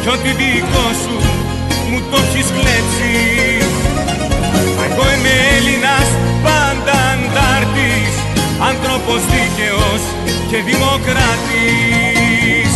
Κι ό,τι δικό σου μου το έχεις κλέψει. Μα Εγώ είμαι Έλληνας, πάντα αντάρτης. Άνθρωπος δίκαιος και δημοκράτης.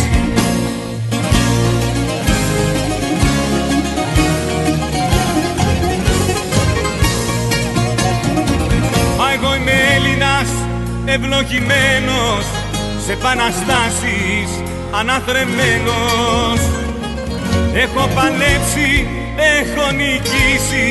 Μα εγώ είμαι Έλληνας ευλογημένος σε επαναστάσεις αναθρεμένος Έχω παλέψει, έχω νικήσει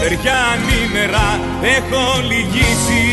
Παιδιά ανήμερα έχω λυγίσει.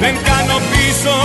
Δεν κάνω πίσω,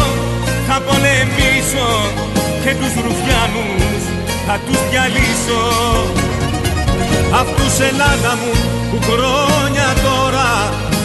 θα πολεμήσω Και τους ρουφιάνους θα τους διαλύσω. Αυτούς Ελλάδα μου που χρόνια τώρα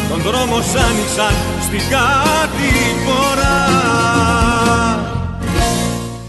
Τον δρόμο σ' άνοιξαν στην κατηφορά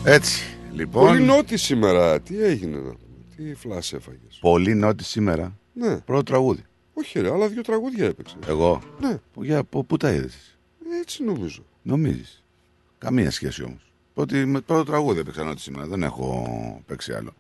Έτσι. Λοιπόν, Πολύ νότι σήμερα. Τι έγινε εδώ. Τι φλάς έφαγες. πολύ νότι σήμερα. Ναι. Πρώτο τραγούδι. Όχι ρε, άλλα δύο τραγούδια έπαιξε. Εγώ; Ναι. Που, για, που, πού τα είδες; Έτσι νομίζω. Νομίζεις. Καμία σχέση όμως. Ότι με πρώτο τραγούδι έπαιξα νότι σήμερα. Δεν έχω παίξει άλλο.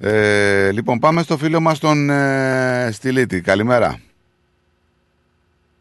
Ε, λοιπόν, πάμε στο φίλο μας τον ε, Στυλίτη. Καλημέρα.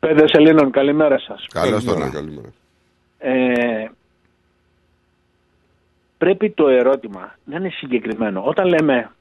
Πέντε Ελλήνων, καλημέρα σας. Καλώς τον Καλημέρα, καλημέρα. Ε, πρέπει το ερώτημα να είναι συγκεκριμένο. Όταν λέμε,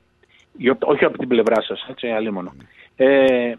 γιορ- όχι από την πλευρά σας, έτσι, αλίμονο. Ε,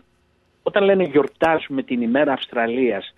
όταν λένε γιορτάζουμε την ημέρα Αυστραλίας,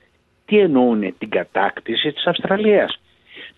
τι εννοούν την κατάκτηση της Αυστραλίας;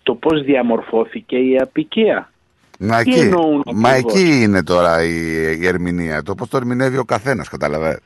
Το πώς διαμορφώθηκε η απικία; Μα Τι εκεί, εννοούν μα ακριβώς; εκεί είναι τώρα η, η ερμηνεία. Το πώς το ερμηνεύει ο καθένας, καταλαβαίνετε.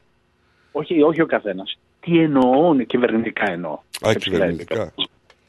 Όχι, όχι ο καθένας. Τι εννοούν κυβερνητικά εννοώ. Α, Έτσι κυβερνητικά.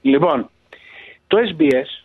Λοιπόν, το SBS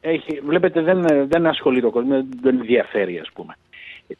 έχει, βλέπετε δεν, δεν ασχολείται ο κόσμος, δεν ενδιαφέρει ας πούμε.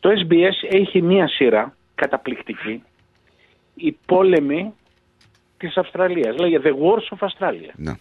Το SBS έχει μία σειρά καταπληκτική, οι πόλεμοι της Αυστραλίας, λέγεται The Wars of Australia. Ναι.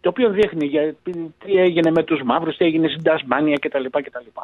Το οποίο δείχνει για, τι έγινε με τους μαύρους, τι έγινε στην Τασμάνια κτλ. κτλ.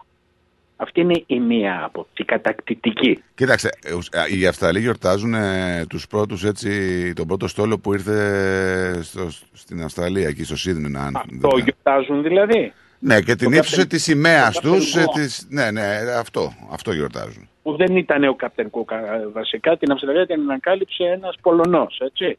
Αυτή είναι η μία από την κατακτητική. Κοίταξε, ε, ουσ- ε, οι Αυστραλοί γιορτάζουν ε, τους πρώτους έτσι, τον πρώτο στόλο που ήρθε στο, στην Αυστραλία, εκεί στο Σίδνεϊ. να- Το γιορτάζουν δηλαδή; Ναι, και την Το ύψωσε Captain- της σημαίας το τους. Captain ε, Cook. της- Ναι, ναι, αυτό, αυτό γιορτάζουν. Που δεν ήταν ο Κάπτερ Κούκ βασικά. Την Αυστραλία την ανακάλυψε ένας Πολωνός, έτσι.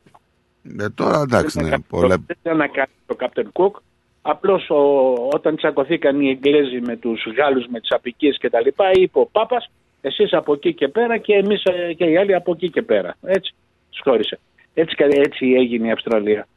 Ε, τώρα εντάξει, ναι, πολλά... Δεν την ανακάλυψε ο Κάπτερ Κούκ. Απλώς ο- όταν τσακωθήκαν οι Εγγλέζοι με τους Γάλλους με τις απικίες και τα λοιπά, είπε ο Πάπας, εσείς από εκεί και πέρα και εμείς ε, και οι άλλοι από εκεί και πέρα. Έτσι, τους χώρισε. Έτσι, κα- έτσι έγινε η Αυστραλία.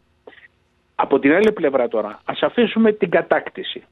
Από την άλλη πλευρά τώρα, ας αφήσουμε την κατάκτηση.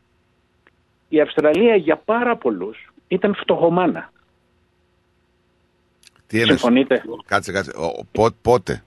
Η Αυστραλία για πάρα πολλούς ήταν φτωχομάνα. Τι είναι. Συμφωνείτε; Κάτσε, κάτσε. Ο, πο- πότε;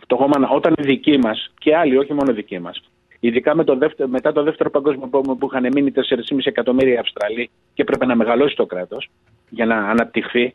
φτωχόμανα, όταν οι δικοί μας και άλλοι, όχι μόνο οι δικοί μας, ειδικά με το δεύτερο, μετά το δεύτερο παγκόσμιο πόλεμο που είχαν μείνει 4,5 εκατομμύρια Αυστραλοί και έπρεπε να μεγαλώσει το κράτος για να αναπτυχθεί.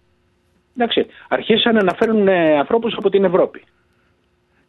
Εντάξει, αρχίσανε να φέρουν ε, ανθρώπους από την Ευρώπη.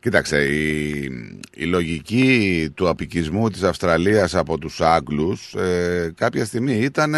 Κοίταξε, η, η λογική του απικισμού της Αυστραλίας από τους Άγγλους ε, κάποια στιγμή ήταν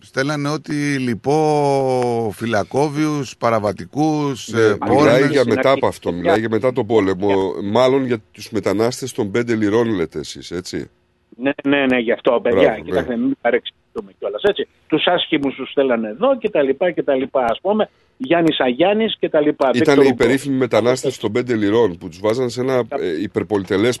στέλνανε ότι λοιπό φυλακόβιους, παραβατικούς, ε, Ναι, μιλάει πόρνες. για μετά από αυτό, μιλάει για μετά τον πόλεμο. Μάλλον για τους μετανάστες των πέντε λιρών λέτε εσείς, έτσι; Ναι, ναι, ναι, γι' αυτό, παιδιά. Μπράβο, Κοιτάξτε, μην παρεξηγηθούμε κιόλας. Τους άσχημους τους στέλνανε εδώ και τα λοιπά και τα λοιπά. Α πούμε, Γιάννης Αγιάννης και τα λοιπά. Ήταν Βίκτορ οι περίφημοι μετανάστες των πέντε λιρών που τους βάζαν σε ένα ε, υπερπολιτελές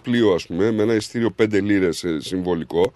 πλοίο, ας πούμε, με ένα ειστήριο πέντε λίρες ε, συμβολικό,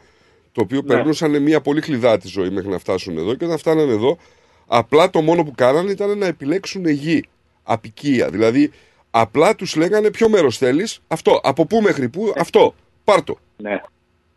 το οποίο Ναι. περνούσαν μια πολύ κλειδάτη ζωή μέχρι να φτάσουν εδώ και όταν φτάνανε εδώ, απλά το μόνο που κάνανε ήταν να επιλέξουν γη, απικία. Δηλαδή, απλά τους λέγανε ποιο μέρος θέλεις, αυτό, από πού μέχρι πού, αυτό, πάρτο. Ναι.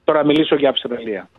Τώρα μιλήσω για Αυστραλία.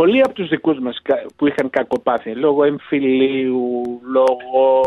Πολλοί από τους δικούς μας κα- που είχαν κακοπάθει λόγω εμφυλίου, λόγω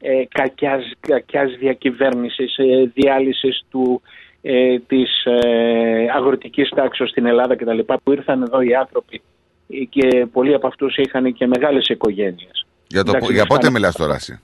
ε, κακιάς, κακιάς διακυβέρνησης, ε, διάλυσης του, ε, της ε, αγροτικής τάξης στην Ελλάδα κτλ. που ήρθαν εδώ οι άνθρωποι ε, και πολλοί από αυτούς είχαν και μεγάλες οικογένειες. Για, το, Εντάξει, για πότε φτάνει- μιλάς τώρα εσύ.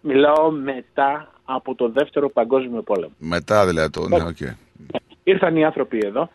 Μιλάω μετά από το δεύτερο παγκόσμιο πόλεμο. Μετά δηλαδή το, ναι, οκ. Ήρθαν οι άνθρωποι εδώ.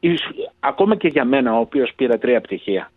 Ίσ- Ακόμα και για μένα, ο οποίος πήρα τρία πτυχία,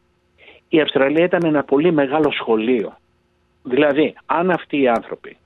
η Αυστραλία ήταν ένα πολύ μεγάλο σχολείο. Δηλαδή, αν αυτοί οι άνθρωποι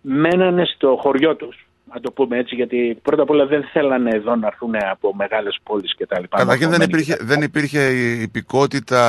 μένανε στο χωριό τους, να το πούμε έτσι, γιατί πρώτα απ' όλα δεν θέλανε εδώ να έρθουν από μεγάλες πόλεις και τα λοιπά. Καταρχήν δεν Μορφωμένοι υπήρχε, δεν υπήρχε η υπηκότητα,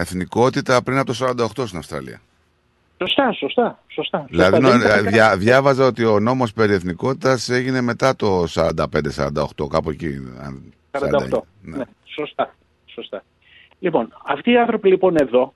εθνικότητα πριν από το 48 στην Αυστραλία. Σωστά, σωστά, σωστά. Δηλαδή Σωστά, νο- δεν ήταν δια- διάβαζα ότι ο νόμος περί εθνικότητας έγινε μετά το 45-48, κάπου εκεί. αν- 48. Ναι. σωστά, σωστά. Λοιπόν, αυτοί οι άνθρωποι λοιπόν εδώ,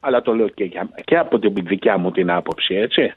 αλλά το λέω και, για, και από την δικιά μου την άποψη, έτσι,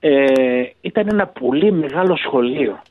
ε, ήταν ένα πολύ μεγάλο σχολείο.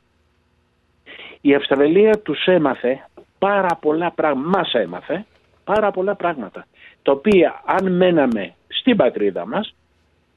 Η Αυστραλία τους έμαθε πάρα πολλά πράγματα, μας έμαθε πάρα πολλά πράγματα, τα οποία αν μέναμε στην πατρίδα μας,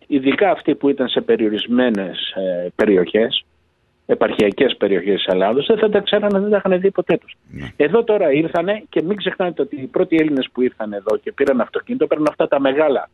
ειδικά αυτοί που ήταν σε περιορισμένες ε, περιοχές, επαρχιακές περιοχές της Ελλάδος, δεν θα τα ξέρανε, δεν τα είχαν δει ποτέ τους. Εδώ τώρα ήρθανε και μην ξεχνάτε ότι οι πρώτοι Έλληνες που ήρθαν εδώ και πήραν αυτοκίνητο παίρνουν αυτά τα μεγάλα.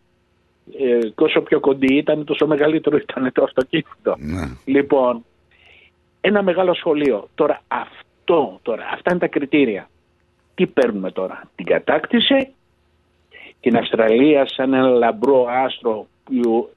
Ε, και όσο πιο κοντή ήταν, τόσο μεγαλύτερο ήταν το αυτοκίνητο. Λοιπόν, ένα μεγάλο σχολείο. Τώρα αυτό, τώρα, αυτά είναι τα κριτήρια. Τι παίρνουμε τώρα, την κατάκτηση, την Αυστραλία σαν ένα λαμπρό άστρο που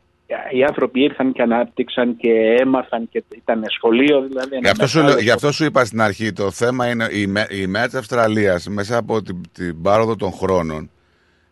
οι άνθρωποι ήρθαν και ανάπτυξαν και έμαθαν και ήταν σχολείο δηλαδή. Γι' ένα αυτό, σου, μεγάλο λέω- γι' αυτό σου είπα στην αρχή, το θέμα είναι η, με- η μέρα της Αυστραλίας μέσα από την, την πάροδο των χρόνων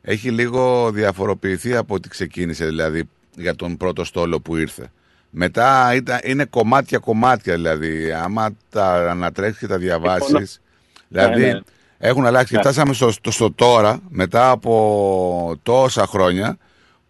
έχει λίγο διαφοροποιηθεί από ό,τι ξεκίνησε δηλαδή για τον πρώτο στόλο που ήρθε. Μετά ήταν, είναι κομμάτια-κομμάτια δηλαδή. Άμα τα ανατρέξεις και τα διαβάσεις Δηλαδή Ναι, ναι. Έχουν αλλάξει και Ναι. φτάσαμε στο, στο, στο τώρα μετά από τόσα χρόνια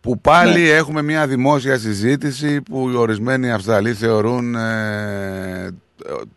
που πάλι Ναι. έχουμε μια δημόσια συζήτηση που οι ορισμένοι Αυστραλοί θεωρούν ε,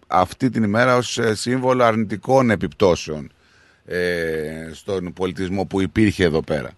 αυτή την ημέρα ως ε, σύμβολο αρνητικών επιπτώσεων ε, στον πολιτισμό που υπήρχε εδώ πέρα.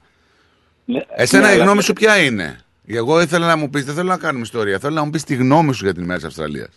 Ναι, Εσένα ναι, η αλλά- γνώμη σου ποια είναι; Εγώ ήθελα να μου πεις, δεν θέλω να κάνουμε ιστορία, θέλω να μου πεις τη γνώμη σου για την ημέρα της Αυστραλίας.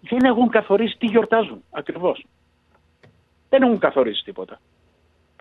δεν έχουν καθορίσει τι γιορτάζουν ακριβώς. Δεν έχουν καθορίσει τίποτα.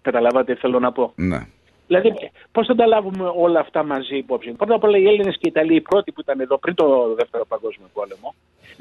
Καταλάβατε τι θέλω να πω; Ναι. Δηλαδή, πώς θα τα λάβουμε όλα αυτά μαζί υπόψη; Πρώτα απ' όλα, οι Έλληνες και οι Ιταλοί, οι πρώτοι που ήταν εδώ πριν το Δεύτερο Παγκόσμιο Πόλεμο,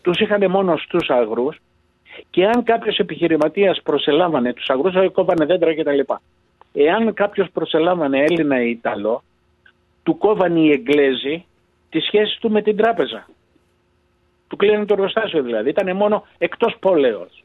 τους είχαν μόνο στους αγρούς και αν κάποιος επιχειρηματίας προσελάμβανε τους αγρούς, κόβανε δέντρα κτλ. Εάν κάποιος προσελάμβανε Έλληνα ή Ιταλό, του κόβανε οι Εγγλέζοι τη σχέση του με την τράπεζα. Του κλείνανε το εργοστάσιο δηλαδή. Ήταν μόνο εκτός πόλεως.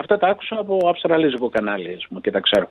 Αυτά τα άκουσα από αυστραλίζικο κανάλι ας πούμε, και τα ξέρω.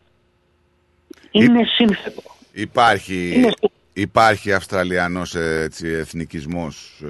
Είναι σύνθετο. Υπάρχει, Είναι υπάρχει Αυστραλιανός ε, έτσι, εθνικισμός. Ε,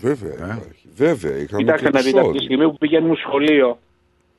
Βέβαια, υπάρχει. Βέβαια, είχαμε Κοιτάξτε και να δείτε, από τη εξόδου. στιγμή που πηγαίνουν σχολείο,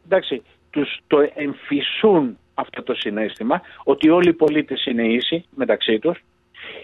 εντάξει, τους το εμφυσούν αυτό το συνέστημα ότι όλοι οι πολίτες είναι ίσοι μεταξύ τους,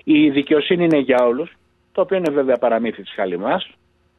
η δικαιοσύνη είναι για όλους, το οποίο είναι βέβαια παραμύθι της χαλιμάς,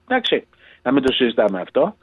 εντάξει, να μην το συζητάμε αυτό,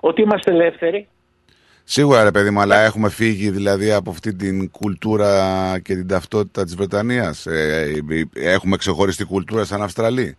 ότι είμαστε ελεύθεροι, Σίγουρα ρε παιδί μου, αλλά έχουμε φύγει δηλαδή από αυτή την κουλτούρα και την ταυτότητα της Βρετανίας. Ε, ε, έχουμε ξεχωριστή κουλτούρα σαν Αυστραλή.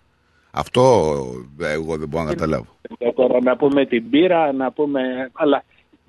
Αυτό ε, εγώ δεν μπορώ να καταλάβω. Ε, Τώρα να πούμε την πύρα, να πούμε... Αλλά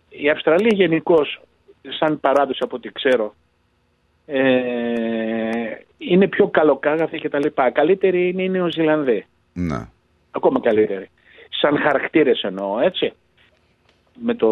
η Αυστραλία γενικώς, σαν παράδοση από ό,τι ξέρω, ε, είναι πιο καλοκάγαθη και τα λοιπά. Καλύτερη είναι οι Νεοζηλανδοί. Ναι. Ακόμα καλύτερη. Σαν χαρακτήρες εννοώ, έτσι. Με, το,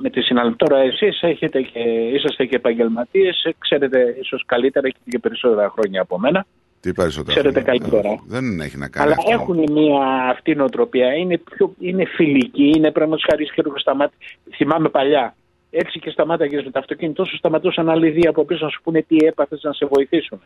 με τη συναλλαγή. Τώρα εσείς έχετε και, είσαστε και επαγγελματίες, ξέρετε ίσως καλύτερα και, και περισσότερα χρόνια από μένα. Τι περισσότερο. Ξέρετε καλύτερα. Δεν έχει να κάνει Αλλά αυτό. έχουν μια αυτή νοοτροπία. Είναι, πιο, είναι φιλική, είναι πράγματι χάρη χέρι σταμάτη. Θυμάμαι παλιά. Έτσι και σταμάταγε με το αυτοκίνητο, σου σταματούσαν άλλοι δύο από πίσω να σου πούνε τι έπαθες να σε βοηθήσουν.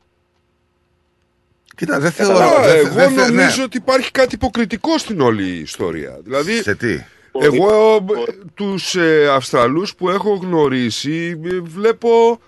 Κοίτα, δεν Καλά, θεωρώ. δεν- εγώ δεν- ναι. νομίζω ότι υπάρχει κάτι υποκριτικό στην όλη ιστορία. Δηλαδή, Σε τι; Εγώ ε, τους ε, Αυστραλούς που έχω γνωρίσει ε, βλέπω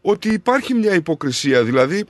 ότι υπάρχει μια υποκρισία. Δηλαδή,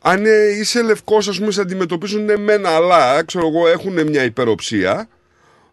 αν ε, είσαι λευκός, ας πούμε, σε αντιμετωπίζουν εμένα, αλλά ξέρω εγώ, έχουν μια υπεροψία.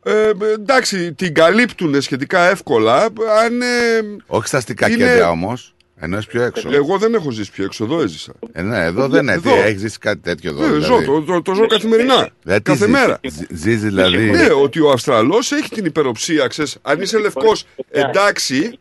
Ε, εντάξει, την καλύπτουν σχετικά εύκολα. Αν, ε, Όχι στα αστικά είναι- κέντρα όμως. Ενώ πιο έξω. Εγώ δεν έχω ζήσει πιο έξω, εδώ έζησα. Ε, ναι, εδώ δεν είναι. Εδώ. Τι, Έχεις ζήσει κάτι τέτοιο εδώ. Ε, δηλαδή. ζω, το, το, το ζω καθημερινά. Ε, τι κάθε ζεις, μέρα. ζ- Ζεις δηλαδή. Ναι, ότι ο Αυστραλός έχει την υπεροψία, ξέρεις. Αν είσαι λευκός, εντάξει,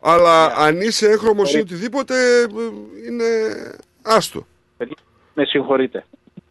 αλλά αν είσαι έγχρωμος ή οτιδήποτε, ε, είναι άστο. Με συγχωρείτε.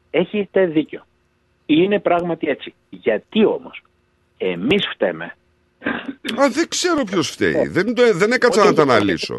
Έχετε δίκιο. Είναι πράγματι έτσι. Γιατί όμως εμείς φταίμε. Α, δεν ξέρω ποιος φταίει. Δεν, το- δεν έκατσα να το αναλύσω.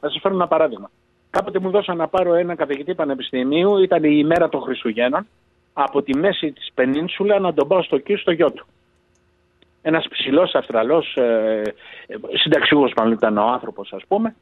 Θα σας φέρω ένα παράδειγμα. Κάποτε μου δώσαν να πάρω ένα καθηγητή πανεπιστημίου, ήταν η ημέρα των Χριστουγέννων, από τη μέση της πενίνσουλα να τον πάω στο κύριο στο γιο του. Ένας ψηλός Αυστραλός, ε, ε, συνταξιούχος μάλλον ήταν ο άνθρωπος ας πούμε,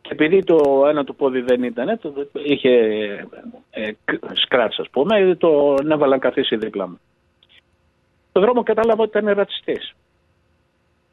και επειδή το ένα του πόδι δεν ήταν, το, είχε ε, σκράτς ας πούμε, τον έβαλαν καθίσει δίπλα μου. Στον δρόμο κατάλαβα ότι ήταν ρατσιστής.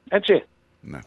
Έτσι. Ναι.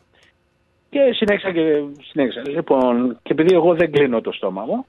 Και συνέχισα και συνέχισα. Λοιπόν, και επειδή εγώ δεν κλείνω το στόμα μου,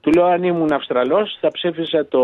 του λέω αν ήμουν Αυστραλός θα ψήφισα το...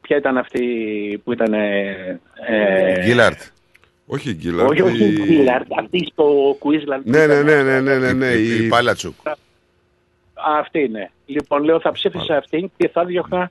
Ποια ήταν αυτή που ήταν... Ε, ε, Γκίλαρτ. Όχι η Γκίλαρτ. όχι, όχι η η- Γκίλαρτ, αυτή στο Queensland. που Ναι, ναι, ήταν. ναι, ναι, ναι, ναι, ναι, Η η- Πάλατσουκ. Αυτή είναι. Λοιπόν, λέω θα ψήφισα αυτή και θα διώχνα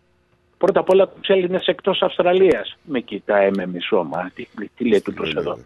πρώτα απ' όλα τους Έλληνες εκτός Αυστραλίας. Με κοιτάει με μισό μάτι. Τι λέει τούτος εδώ.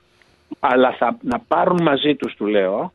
Αλλά θα, να πάρουν μαζί τους, του λέω,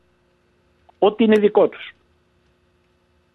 ό,τι είναι δικό τους.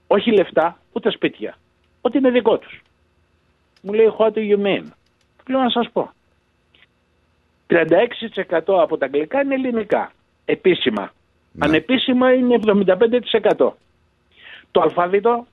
Όχι λεφτά, ούτε σπίτια. Ό,τι είναι δικό τους. Μου λέει, what do you mean? Του λέω να σας πω. 36% από τα αγγλικά είναι ελληνικά. Επίσημα. Ανεπίσημα είναι 75%. Το αλφάβητο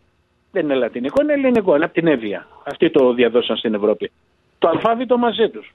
δεν είναι λατινικό, είναι ελληνικό, είναι από την Εύβοια. Αυτοί το διαδώσαν στην Ευρώπη. Το αλφάβητο μαζί τους.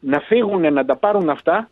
Να φύγουν να τα πάρουν αυτά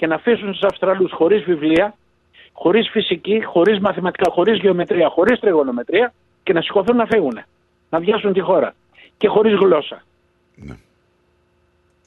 και να αφήσουν τους Αυστραλούς χωρίς βιβλία, χωρίς φυσική, χωρίς μαθηματικά, χωρίς γεωμετρία, χωρίς τριγωνομετρία και να σηκωθούν να φύγουν. Να βιάσουν τη χώρα. Και χωρίς γλώσσα.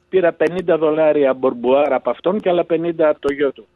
Πήρα 50 δολάρια μπορμπουάρα από αυτόν και άλλα 50 από το γιο του.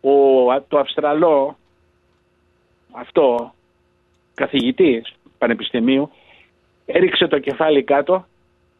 Ο, το Αυστραλό, αυτό, καθηγητής πανεπιστημίου, έριξε το κεφάλι κάτω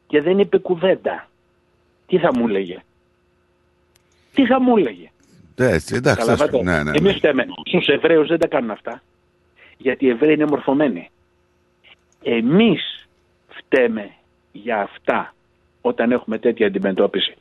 και δεν είπε κουβέντα. Τι θα μου έλεγε. Τι θα μου έλεγε; Ναι, έτσι, εντάξει. Καταλαβαίνετε. Ναι, ναι, ναι. Εμείς φταίμε. Στους Εβραίους δεν τα κάνουν αυτά. Γιατί οι Εβραίοι είναι μορφωμένοι. Εμείς φταίμε για αυτά όταν έχουμε τέτοια αντιμετώπιση.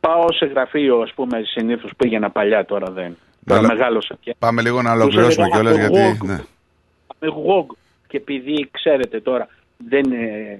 Πάω σε γραφείο, ας πούμε, συνήθως πήγαινα παλιά τώρα δεν. Τώρα Αλλά- μεγάλωσα πια. Πάμε λίγο να Τους ολοκληρώσουμε έλεγα, κιόλας γιατί. εγώ- Ναι. Εγώ και επειδή ξέρετε τώρα δεν είναι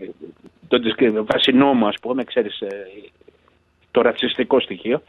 το discrimination, βάσει νόμου ας πούμε, ξέρεις ε, το ρατσιστικό στοιχείο,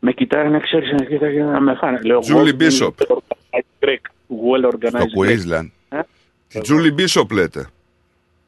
με κοιτάνε να ξέρεις να κοιτάνε να με φάνε. Λέω, Julie εγώ, Bishop. well organized Greek, well organized Στο Greek. Queensland. Ε, Τη Τζούλι Μπίσοπ λέτε;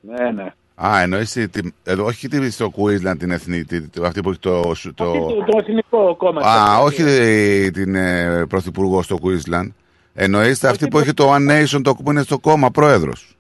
Ναι, ναι. Α, εννοείς τη- τη- εδώ, όχι τη- στο Queensland την εθνή, τη- τη- αυτή που έχει το... σου- το... Το, το εθνικό κόμμα. Α, το- όχι ε, την ε, πρωθυπουργό στο Queensland. Εννοείστε αυτή που έχει το One Nation, το που είναι στο κόμμα πρόεδρος;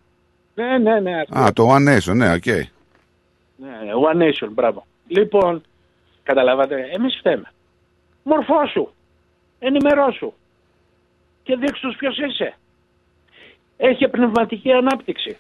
Ναι, ναι, ναι. αυτό. Α, το One Nation, ναι, οκ. Ναι, One Nation, μπράβο. Λοιπόν, καταλάβατε, εμείς φταίμε. Μορφώσου, ενημερώσου και δείξου ποιος είσαι. Έχει πνευματική ανάπτυξη.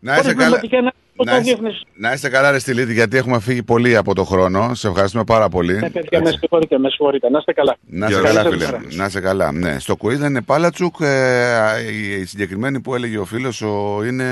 Να είσαι Χωρίς καλά. πνευματική ανάπτυξη Πώς Να το είστε, διεθνές... να είστε καλά, ρε Στυλίτη, γιατί έχουμε φύγει πολύ από το χρόνο. Σε ευχαριστούμε πάρα πολύ. Ναι, παιδιά, με συγχωρείτε, με συγχωρείτε. Να είστε καλά. Να είσαι Καλή καλά, σας φίλε. μέρα. Να είσαι καλά. Ναι. Στο quiz δεν είναι Πάλατσουκ. Ε, η, η συγκεκριμένη που έλεγε ο φίλος είναι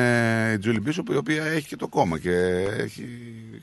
η Τζούλη Μπίσοπ, η οποία έχει και το κόμμα και, έχει,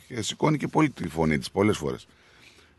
και σηκώνει και πολύ τη φωνή της πολλές φορές.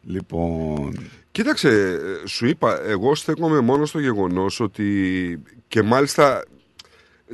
Λοιπόν. Κοίταξε, ε, σου είπα, εγώ στέκομαι μόνο στο γεγονός ότι και μάλιστα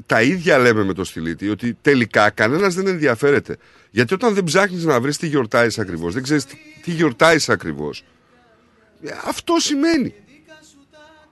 τα ίδια λέμε με το στυλίτη, ότι τελικά κανένας δεν ενδιαφέρεται. Γιατί όταν δεν ψάχνεις να βρεις τι γιορτάζεις ακριβώς, δεν ξέρεις τι, τι γιορτάζεις ακριβώς, ε, αυτό σημαίνει.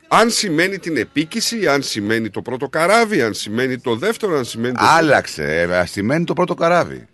Αν σημαίνει την επίκηση, αν σημαίνει το πρώτο καράβι, αν σημαίνει το δεύτερο, αν σημαίνει το... Άλλαξε. Ε, σημαίνει το πρώτο καράβι.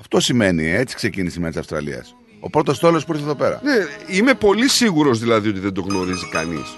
Αυτό σημαίνει. Έτσι ξεκίνησε η μέρα της Αυστραλίας. Ο πρώτος τόλο που ήρθε εδώ πέρα. Ναι, είμαι πολύ σίγουρος δηλαδή ότι δεν το γνωρίζει κανείς.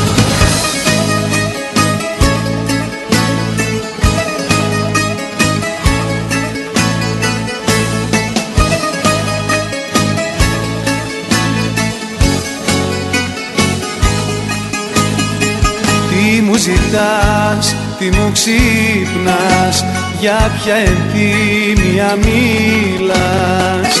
Μου ζητάς, τι μου ξύπνας Για ποια ενθύμια μιλάς.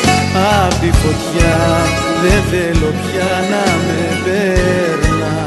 Απ' τη φωτιά δεν θέλω πια να με περνάς.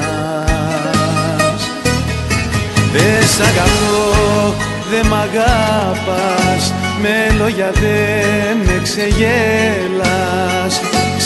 Δεν σ' αγαπώ, δεν μ' αγάπας Με λόγια δεν με ξεγέλας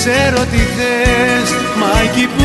Ξέρω τι θες, μα εκεί που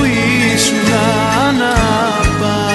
ήσουν να πας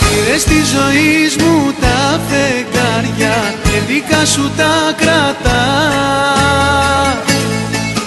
Πήρες τη ζωή μου τα φεγγάρια και δικά σου τα κρατάς.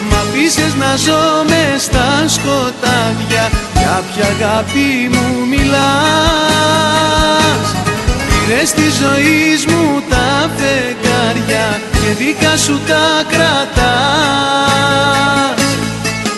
Μ' αφήσες να ζω μες στα σκοτάδια για ποια αγάπη μου μιλάς. Πήρες τη ζωή μου τα φεγγάρια και δικά σου τα κρατάς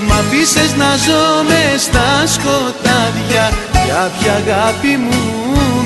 Μ' αφήσες να ζω μες στα σκοτάδια για ποια αγάπη μου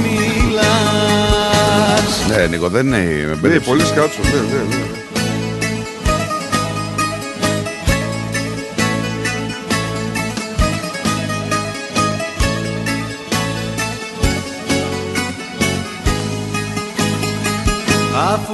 μιλάς Ναι, Νίκο, δεν είναι. Με Ναι, μπέρδεψε. πολύ σκάτσο, ναι, ναι, ναι.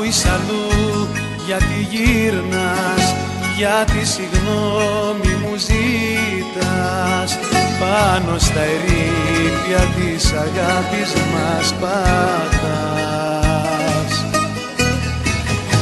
Αφού είσαι αλλού. Γιατί γύρνας Γιατί συγγνώμη μου ζήτας Πάνω στα ερήπια της αγάπης μας πατάς.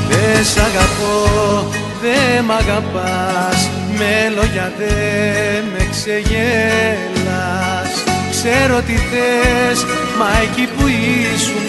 Δεν σ' αγαπώ, δεν μ' αγαπάς. Με λόγια δεν με ξεγέλας Ξέρω τι θες, μα εκεί που ήσουν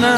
να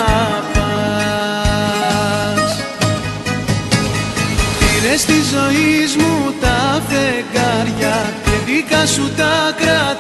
Πήρες τη ζωή μου τα φεγγάρια και δικά σου τα κρατάς.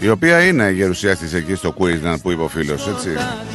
Η οποία είναι γερουσιαστής εκεί στο quiz, να που είπε ο φίλος, έτσι.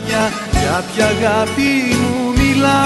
Για, για ποια αγάπη μου μιλάς.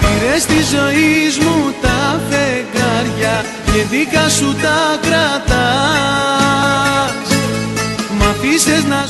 Πήρες τη ζωή μου τα φεγγάρια και δικά σου τα κρατάς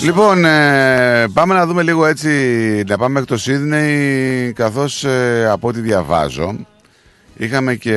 Λοιπόν, ε, πάμε να δούμε λίγο έτσι, να πάμε μέχρι το Σίδνεϊ, καθώς ε, από ό,τι διαβάζω, είχαμε και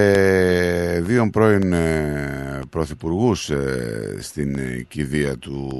δύο πρώην ε, πρωθυπουργούς ε, στην ε, κηδεία του,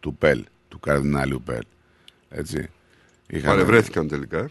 του ΠΕΛ, του καρδινάλιου ΠΕΛ. Έτσι. Είχαμε- Παρευρέθηκαν τελικά.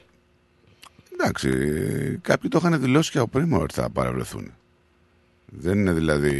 Εντάξει, κάποιοι το είχαν δηλώσει και από πριν ότι θα παρευρεθούν. Δεν είναι δηλαδή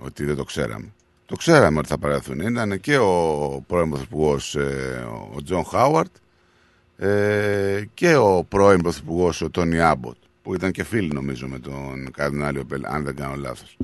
ότι δεν το ξέραμε. Το ξέραμε ότι θα παρευρεθούν. Ήταν και ο πρώην Πρωθυπουργός ο Τζον Χάουαρντ ε, και ο πρώην Πρωθυπουργός ο Τόνι Άμποτ, που ήταν και φίλοι νομίζω με τον Καρδινάλιο Πελ, αν δεν κάνω λάθος.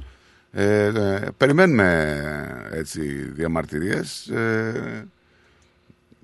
Ε, ε, περιμένουμε έτσι διαμαρτυρίες. Ε,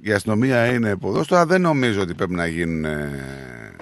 η αστυνομία είναι επί ποδός τώρα. Δεν νομίζω ότι πρέπει να γίνουν. Ε,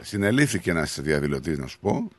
συνελήφθηκε ένας διαδηλωτής, να σου πω.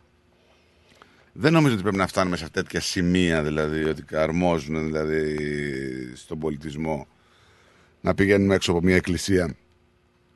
Δεν νομίζω ότι πρέπει να φτάνουμε σε τέτοια σημεία, δηλαδή, ότι αρμόζουν δηλαδή, στον πολιτισμό να πηγαίνουμε έξω από μια εκκλησία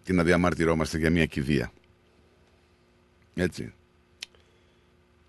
και να διαμαρτυρόμαστε για μια κηδεία. Έτσι.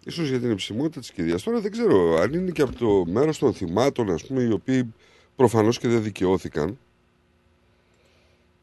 Ίσως για την εψημότητα της κηδείας. Τώρα δεν ξέρω αν είναι και από το μέρος των θυμάτων, ας πούμε, οι οποίοι προφανώς και δεν δικαιώθηκαν.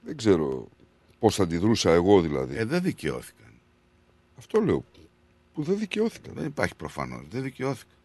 Δεν ξέρω πώς θα αντιδρούσα εγώ δηλαδή. Ε, δεν δικαιώθηκαν. Αυτό λέω. Που δεν δικαιώθηκαν. Δεν υπάρχει προφανώς. Δεν δικαιώθηκαν.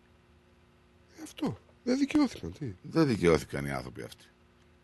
Ε, αυτό. Δεν δικαιώθηκαν. Τι; Δεν δικαιώθηκαν οι άνθρωποι αυτοί.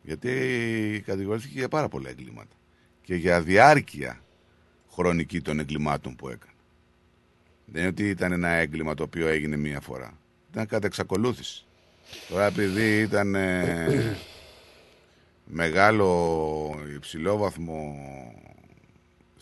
Γιατί κατηγορήθηκε για πάρα πολλά εγκλήματα. Και για διάρκεια χρονική των εγκλημάτων που έκανε. Δεν είναι ότι ήταν ένα έγκλημα το οποίο έγινε μία φορά. Ήταν κατά εξακολούθηση. Τώρα επειδή ήταν ε, μεγάλο υψηλόβαθμο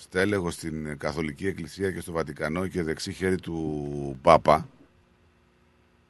στέλεχο στην Καθολική Εκκλησία και στο Βατικανό και δεξί χέρι του Πάπα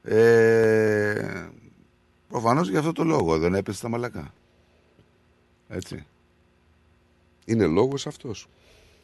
ε, προφανώς για αυτό το λόγο δεν έπεσε στα μαλακά. Έτσι. Είναι λόγος αυτός.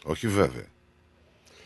Όχι βέβαια.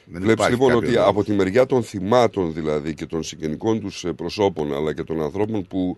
Δεν Βλέπεις υπάρχει λοιπόν κάποιος ότι λόγος. από τη μεριά των θυμάτων δηλαδή και των συγγενικών τους ε, προσώπων αλλά και των ανθρώπων που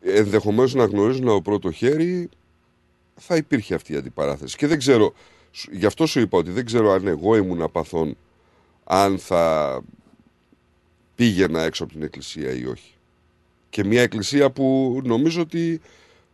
ενδεχομένως να γνωρίζουν από πρώτο χέρι θα υπήρχε αυτή η αντιπαράθεση. Και δεν ξέρω, σου- γι' αυτό σου είπα ότι δεν ξέρω αν εγώ ήμουν απαθών αν θα πήγαινα έξω από την εκκλησία ή όχι. Και μια εκκλησία που νομίζω ότι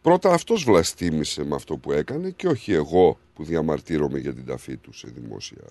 πρώτα αυτός βλαστήμησε με αυτό που έκανε και όχι εγώ που διαμαρτύρομαι για την ταφή του σε δημόσια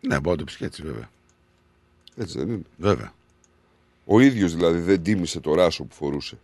Ναι, μπορεί να το πεις και έτσι βέβαια. Έτσι δεν είναι. Βέβαια. Ο ίδιος δηλαδή δεν τίμησε το ράσο που φορούσε.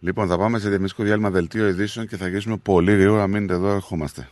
Λοιπόν, θα πάμε σε διαφημιστικό διάλειμμα δελτίο ειδήσεων και θα γυρίσουμε πολύ γρήγορα. Μείνετε εδώ, ερχόμαστε.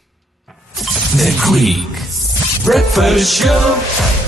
The Greek Breakfast Show.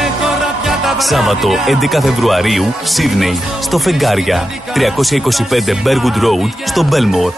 Σάββατο 11 Φεβρουαρίου, Σίδνεϊ, στο Φεγγάρια. 325 Bergwood Road, στο Μπέλμορ.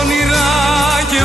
όνειρα και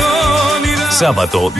όνειρα Σάββατο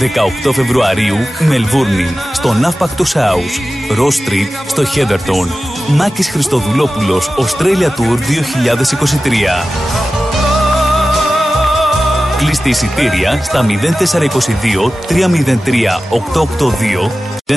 18 Φεβρουαρίου, Μελβούρνη, στο Ναύπακτος House. Ρο Street, στο Χέδερτον. Μάκης Χριστοδουλόπουλος, Australia Tour 2023. Κλείστε εισιτήρια στα 0422 303 882 0409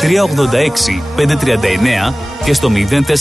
386 539 και στο 0413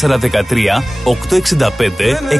865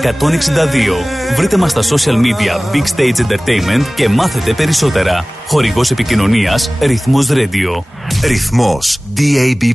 162. Βρείτε μας στα social media Big Stage Entertainment και μάθετε περισσότερα. Χορηγός επικοινωνίας Ρυθμός Radio. Ρυθμός DAB+.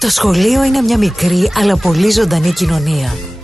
Το σχολείο είναι μια μικρή αλλά πολύ ζωντανή κοινωνία.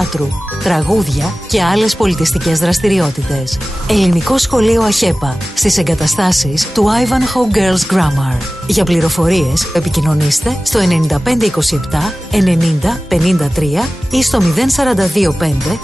θεάτρου. Τραγούδια και άλλες πολιτιστικές δραστηριότητες. Ελληνικό σχολείο ΑΧΕΠΑ στις εγκαταστάσεις του Ivanhoe Girls Grammar. Για πληροφορίες επικοινωνήστε στο 9527 90 53 ή στο 0425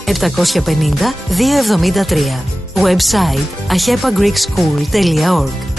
750 273. Website ahepagreekschool.org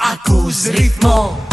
ακούς ρυθμό.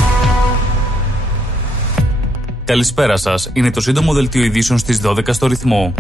Καλησπέρα σας. Είναι το σύντομο δελτίο ειδήσεων στις 12 στο ρυθμό.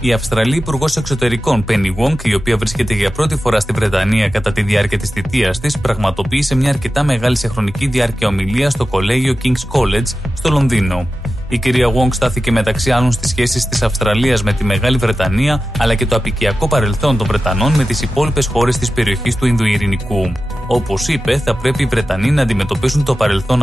Η Αυστραλή Υπουργός Εξωτερικών Penny Wong, η οποία βρίσκεται για πρώτη φορά στη Βρετανία κατά τη διάρκεια της θητείας της, πραγματοποίησε μια αρκετά μεγάλη σε χρονική διάρκεια ομιλία στο κολέγιο King's College στο Λονδίνο. Η κυρία Wong στάθηκε μεταξύ άλλων στις σχέσεις της Αυστραλίας με τη Μεγάλη Βρετανία, αλλά και το απικιακό παρελθόν των Βρετανών με τις υπόλοιπες χώρες της περιοχής του Ινδουειρηνικού. Όπως είπε, θα πρέπει οι Βρετανοί να αντιμετωπίσουν το παρελθόν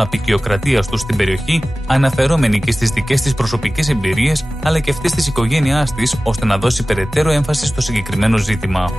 απεικιοκρατίας τους στην περιοχή, αναφερόμενοι και στις δικές της προσωπικές εμπειρίες, αλλά και αυτέ της οικογένειάς της, ώστε να δώσει περαιτέρω έμφαση στο συγκεκριμένο ζήτημα.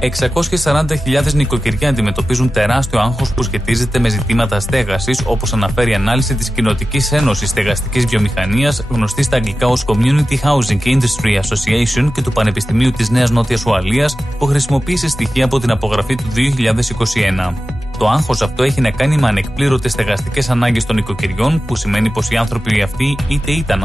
640.000 νοικοκυριά αντιμετωπίζουν τεράστιο άγχος που σχετίζεται με ζητήματα στέγασης, όπως αναφέρει η ανάλυση της Κοινοτικής Ένωσης Στεγαστικής Βιομηχανίας, γνωστή στα αγγλικά ως Community Housing Industry Association και του Πανεπιστημίου της Νέας Νότιας Ουαλίας, που χρησιμοποίησε στοιχεία από την απογραφή του 2021. Το άγχος αυτό έχει να κάνει με ανεκπλήρωτες στεγαστικές ανάγκες των οικοκυριών, που σημαίνει πως οι άνθρωποι αυτοί είτε ήταν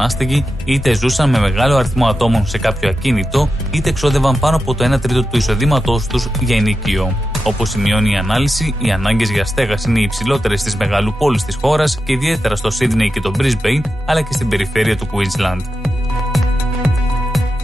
άστεγοι, είτε ζούσαν με μεγάλο αριθμό ατόμων σε κάποιο ακίνητο, είτε εξόδευαν πάνω από το 1 τρίτο του εισοδήματός τους για ενοικείο. Όπως σημειώνει η ανάλυση, οι ανάγκες για στέγαση είναι οι υψηλότερες στις μεγαλού πόλει της χώρας και ιδιαίτερα στο Σίδνεϊ και το Brisbane, αλλά και στην περιφέρεια του Queensland.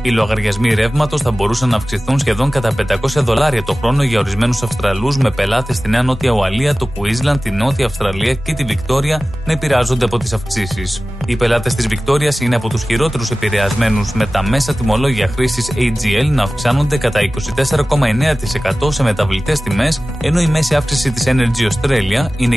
Οι λογαριασμοί ρεύματος θα μπορούσαν να αυξηθούν σχεδόν κατά 500 δολάρια το χρόνο για ορισμένους Αυστραλούς με πελάτες στη Νέα Νότια Ουαλία, το Queensland, τη Νότια Αυστραλία και τη Βικτόρια να επηρεάζονται από τις αυξήσεις. Οι πελάτες της Βικτόριας είναι από τους χειρότερους επηρεασμένους με τα μέσα τιμολόγια χρήσης AGL να αυξάνονται κατά 24,9% σε μεταβλητές τιμές, ενώ η μέση αύξηση της Energy Australia είναι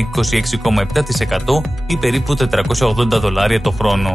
26,7% ή περίπου 480 δολάρια το χρόνο.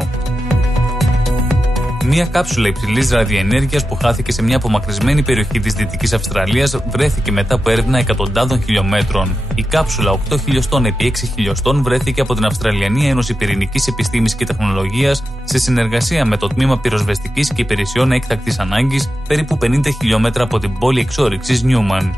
Μία κάψουλα υψηλής ραδιενέργειας που χάθηκε σε μια απομακρυσμένη περιοχή της Δυτικής Αυστραλίας βρέθηκε μετά από έρευνα εκατοντάδων χιλιόμετρων. Η κάψουλα 8 χιλιοστών επί 6 χιλιοστών βρέθηκε από την Αυστραλιανή Ένωση Πυρηνικής Επιστήμης και Τεχνολογίας σε συνεργασία με το Τμήμα Πυροσβεστικής και Υπηρεσιών Έκτακτης Ανάγκης περίπου 50 χιλιόμετρα από την πόλη εξόριξη Νιούμαν.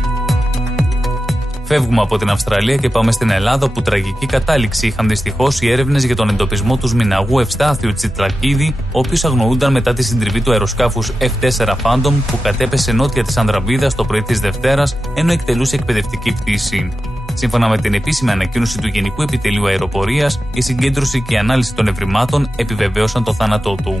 Φεύγουμε από την Αυστραλία και πάμε στην Ελλάδα, όπου τραγική κατάληξη είχαν δυστυχώς οι έρευνες για τον εντοπισμό τους Μιναγού Ευστάθιου Τσιτλακίδη, ο οποίος αγνοούνταν μετά τη συντριβή του αεροσκάφους F4 Phantom που κατέπεσε νότια της Ανδραβίδας το πρωί της Δευτέρας, ενώ εκτελούσε εκπαιδευτική πτήση. Σύμφωνα με την επίσημη ανακοίνωση του Γενικού Επιτελείου Αεροπορίας, η συγκέντρωση και η ανάλυση των ευρημάτων επιβεβαίωσαν το θάνατό του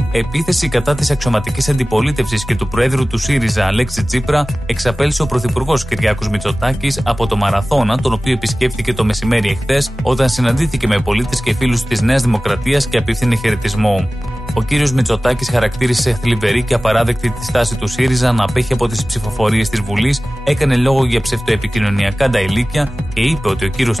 επίθεση κατά της αξιωματικής αντιπολίτευσης και του Προέδρου του ΣΥΡΙΖΑ Αλέξη Τσίπρα εξαπέλυσε ο Πρωθυπουργός Κυριάκος Μητσοτάκης από το Μαραθώνα, τον οποίο επισκέφθηκε το μεσημέρι εχθές, όταν συναντήθηκε με πολίτες και φίλους της Νέας Δημοκρατίας και απίθυνε χαιρετισμό. Ο κύριος Μητσοτάκης χαρακτήρισε θλιβερή και απαράδεκτη τη στάση του ΣΥΡΙΖΑ να απέχει από τις ψηφοφορίες της Βουλής, έκανε λόγο για ψευτοεπικοινωνιακά νταηλίκια και είπε ότι ο κύριος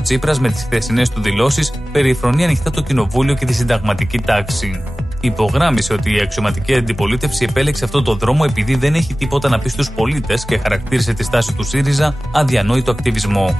Τσίπρας με τις χθεσινές του δηλώσεις περιφρονεί ανοιχτά το κοινοβούλιο και τη συνταγματική τάξη υπογράμμισε ότι η αξιωματική αντιπολίτευση επέλεξε αυτόν τον δρόμο επειδή δεν έχει τίποτα να πει στους πολίτες και χαρακτήρισε τη στάση του ΣΥΡΙΖΑ αδιανόητο ακτιβισμό.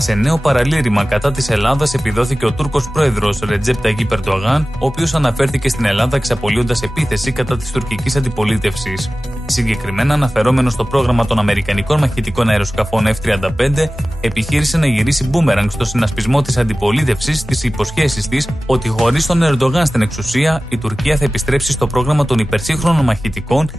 Σε νέο παραλήρημα κατά της Ελλάδας επιδόθηκε ο Τούρκος πρόεδρος Ρετζέπ Ταγί Περτογάν, ο οποίος αναφέρθηκε στην Ελλάδα εξαπολύοντας επίθεση κατά της τουρκικής αντιπολίτευσης. Συγκεκριμένα αναφερόμενος στο πρόγραμμα των Αμερικανικών μαχητικών αεροσκαφών F-35, επιχείρησε να γυρίσει μπούμεραγκ στο συνασπισμό της αντιπολίτευσης στις υποσχέσεις της ότι χωρίς τον Ερντογάν στην εξουσία, η Τουρκία θα επιστρέψει στο πρόγραμμα των υπερσύγχρονων μαχητικών,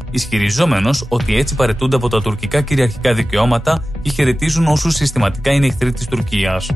ισχυριζόμενος ότι έτσι παρετούνται από τα τουρκικά κυριαρχικά δικαιώματα και χαιρετίζουν όσους συστηματικά είναι εχθροί της Τουρκίας.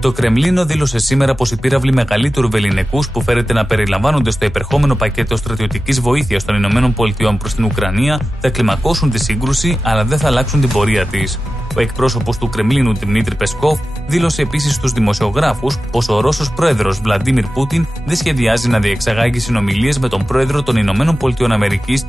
Το Κρεμλίνο δήλωσε σήμερα πως οι πύραυλοι μεγαλύτερου βεληνικούς που φέρεται να περιλαμβάνονται στο υπερχόμενο πακέτο στρατιωτικής βοήθειας των ΗΠΑ προς την Ουκρανία θα κλιμακώσουν τη σύγκρουση αλλά δεν θα αλλάξουν την πορεία της. Ο εκπρόσωπος του Κρεμλίνου Δημήτρη Πεσκόφ δήλωσε επίσης στους δημοσιογράφους πως ο Ρώσος πρόεδρος Βλαντίμιρ Πούτιν δεν σχεδιάζει να διεξαγάγει συνομιλίες με τον πρόεδρο των ΗΠΑ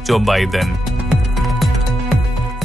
Τζο Μπάιντεν.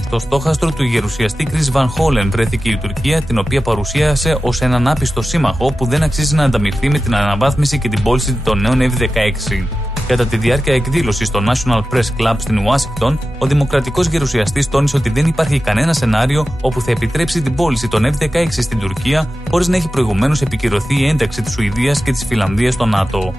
Στο στόχαστρο του γερουσιαστή Κρι Βαν Χόλεν βρέθηκε η Τουρκία, την οποία παρουσίασε ως έναν άπιστο σύμμαχο που δεν αξίζει να ανταμυφθεί με την αναβάθμιση και την πώληση των νέων F-16. Κατά τη διάρκεια εκδήλωση στο National Press Club στην Ουάσιγκτον, ο δημοκρατικός γερουσιαστής τόνισε ότι δεν υπάρχει κανένα σενάριο όπου θα επιτρέψει την πώληση των F-16 στην Τουρκία χωρίς να έχει προηγουμένως επικυρωθεί η ένταξη της Σουηδίας και της Φιλανδίας στο ΝΑΤΟ.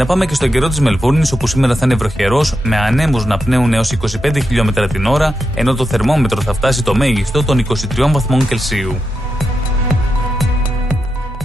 Να πάμε και στον καιρό της Μελβούρνης, όπου σήμερα θα είναι βροχερός, με ανέμους να πνέουν έως 25 χιλιόμετρα την ώρα, ενώ το θερμόμετρο θα φτάσει το μέγιστο των 23 βαθμών Κελσίου.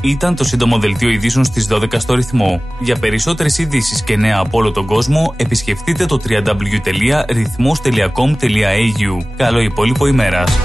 Ήταν το σύντομο δελτίο ειδήσεων στις 12 στο ρυθμό. Για περισσότερες ειδήσεις και νέα από όλο τον κόσμο, επισκεφτείτε το www.rhythmos.com.au. Καλό υπόλοιπο ημέρας.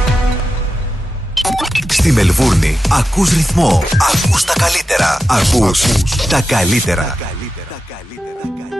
Στη Μελβούρνη ακούς ρυθμό, ακούς τα καλύτερα, ακούς τα καλύτερα. Έχω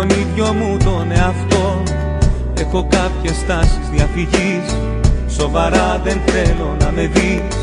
τον ίδιο μου τον εαυτό. Έχω κάποιες στάσεις διαφυγής Σοβαρά δεν θέλω να με δεις.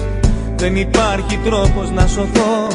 Δεν υπάρχει τρόπος να σωθώ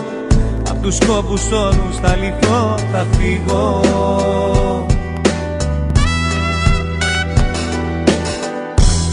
Απ' τους σκόπους όλους θα λυθώ Θα φύγω.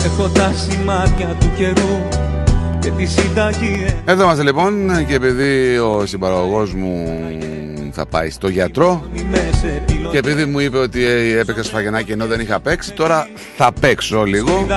Έχω τα σημάδια του καιρού και τη συνταγή Εδώ είμαστε λοιπόν και επειδή ο συμπαραγωγός μου θα πάει στο γιατρό. Και επειδή μου είπε ότι έπαιξα σφαγενάκι ενώ δεν είχα παίξει τώρα θα παίξω λίγο.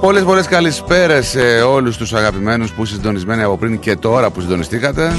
Πολλές πολλές καλησπέρες σε όλους τους αγαπημένους που συντονισμένοι από πριν και τώρα που συντονιστήκατε.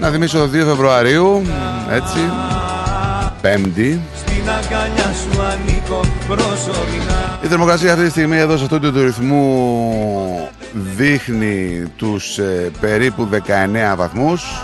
Να θυμίσω 2 Φεβρουαρίου έτσι Πέμπτη. Η θερμοκρασία αυτή τη στιγμή εδώ σε αυτό το ρυθμού δείχνει τους ε, περίπου 19 βαθμούς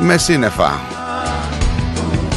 με σύννεφα.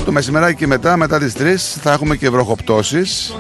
Το μεσημεράκι και μετά, μετά τις 3 θα έχουμε και βροχοπτώσεις.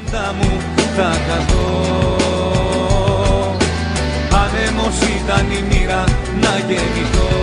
Άνεμος ήταν η μοίρα να γεννηθώ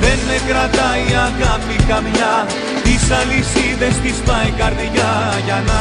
Δεν με κρατάει αγάπη καμιά Τις αλυσίδες της πάει η καρδιά για να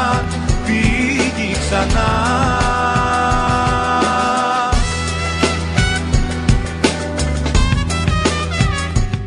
φύγει ξανά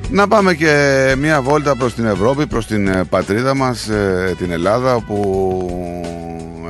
Να πάμε και μια βόλτα προς την Ευρώπη, προς την ε, πατρίδα μας, ε, την Ελλάδα, όπου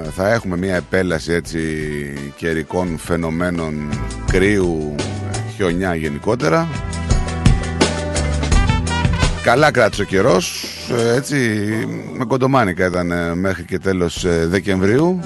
ε, θα έχουμε μια επέλαση έτσι καιρικών φαινομένων κρύου, χιονιά γενικότερα. Καλά κράτησε ο καιρός. Έτσι, με κοντομάνικα ήταν ε, μέχρι και τέλος ε, Δεκεμβρίου.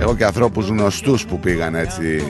Έχω και ανθρώπους γνωστούς που πήγαν έτσι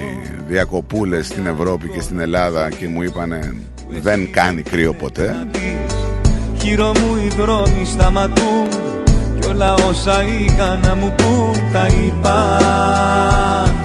διακοπούλες στην Ευρώπη και στην Ελλάδα και μου είπανε δεν κάνει κρύο ποτέ. Γύρω μου οι δρόμοι σταματούν κι όλα όσα είχα να μου πούν τα είπαν.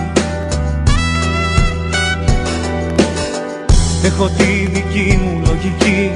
Έχω τη δική μου λογική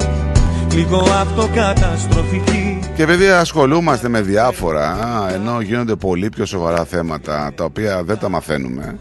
Λίγο αυτοκαταστροφική Και επειδή ασχολούμαστε με διάφορα Ενώ γίνονται πολύ πιο σοβαρά θέματα Τα οποία δεν τα μαθαίνουμε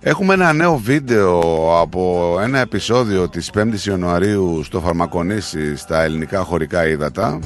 Έχουμε ένα νέο βίντεο Από ένα επεισόδιο της 5ης Ιανουαρίου Στο Φαρμακονήσι Στα ελληνικά χωρικά ύδατα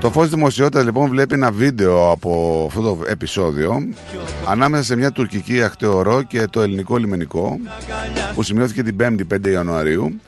το φως δημοσιότητα λοιπόν βλέπει ένα βίντεο από αυτό το επεισόδιο ανάμεσα σε μια τουρκική ακτεωρό και το ελληνικό λιμενικό που σημειώθηκε την 5η 5 Ιανουαρίου.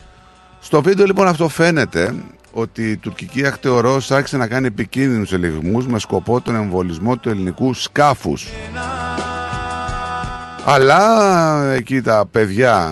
Στο βίντεο λοιπόν αυτό φαίνεται ότι η τουρκική ακτεωρός άρχισε να κάνει επικίνδυνους ελιγμούς με σκοπό τον εμβολισμό του ελληνικού σκάφους. Αλλά εκεί τα παιδιά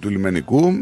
του λιμενικού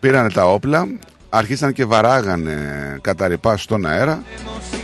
πήραν τα όπλα αρχίσαν και βαράγανε καταρρυπά στον αέρα.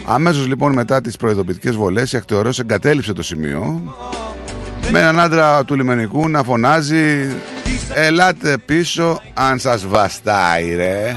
Αμέσως λοιπόν μετά τις προειδοποιητικές βολές η ακτεωρός εγκατέλειψε το σημείο με έναν άντρα του λιμενικού να φωνάζει «Ελάτε πίσω αν σας βαστάει ρε».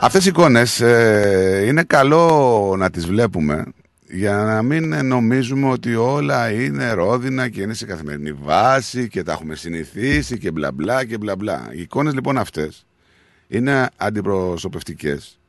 Αυτές οι εικόνες ε, είναι καλό να τις βλέπουμε για να μην νομίζουμε ότι όλα είναι ρόδινα και είναι σε καθημερινή βάση και τα έχουμε συνηθίσει και μπλα μπλα και μπλα μπλα. Οι εικόνες λοιπόν αυτές είναι αντιπροσωπευτικές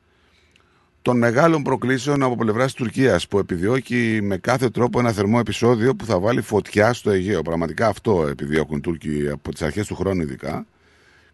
των μεγάλων προκλήσεων από πλευράς της Τουρκίας που επιδιώκει με κάθε τρόπο ένα θερμό επεισόδιο που θα βάλει φωτιά στο Αιγαίο. Πραγματικά αυτό επιδιώκουν οι Τούρκοι από τις αρχές του χρόνου, ειδικά.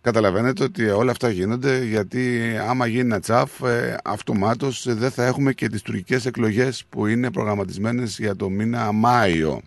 Καταλαβαίνετε ότι όλα αυτά γίνονται γιατί άμα γίνει ένα τσαφ ε, αυτομάτως δεν θα έχουμε και τις τουρκικές εκλογές που είναι προγραμματισμένες για το μήνα Μάιο.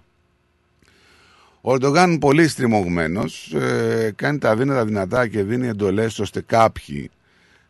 Ο Ερντογάν πολύ στριμωγμένος ε, κάνει τα δύνατα δυνατά και δίνει εντολές ώστε κάποιοι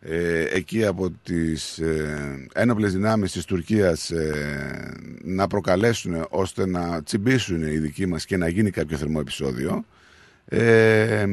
ε, εκεί από τις ε, ένοπλες δυνάμεις της Τουρκίας ε, να προκαλέσουν ώστε να τσιμπήσουν οι δικοί μας και να γίνει κάποιο θερμό επεισόδιο. Ε,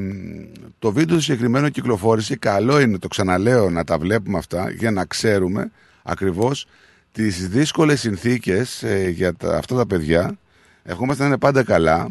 το βίντεο συγκεκριμένο κυκλοφόρησε. Καλό είναι, το ξαναλέω, να τα βλέπουμε αυτά για να ξέρουμε ακριβώς τις δύσκολες συνθήκες ε, για τα, αυτά τα παιδιά. Ερχόμαστε να είναι πάντα καλά.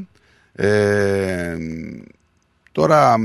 Ε, τώρα,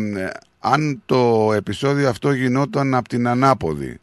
αν το επεισόδιο αυτό γινόταν από την ανάποδη,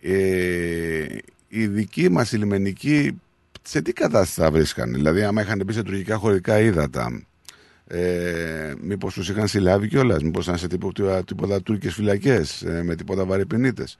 ε, οι δικοί μας οι λιμενικοί σε τι κατάσταση θα βρίσκαν. Δηλαδή, άμα είχαν μπει σε τουρκικά χωρικά ύδατα, ε, μήπως τους είχαν συλλάβει κιόλας, μήπως ήταν σε τίποτα, τίποτα τουρκικές φυλακές, ε, με τίποτα βαρυπινίτες.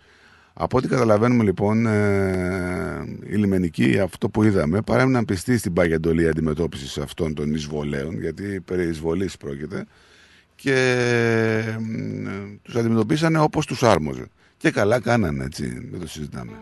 Από ό,τι καταλαβαίνουμε λοιπόν, ε, οι λιμενικοί αυτό που είδαμε παρέμειναν πιστοί στην παγιαντολή αντιμετώπισης αυτών των εισβολέων, γιατί περί εισβολής πρόκειται, και ε, τους αντιμετωπίσανε όπως τους άρμοζε. Και καλά κάνανε έτσι, δεν το συζητάμε.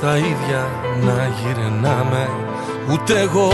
Στα ίδια να γυρνάμε. Ούτε εγώ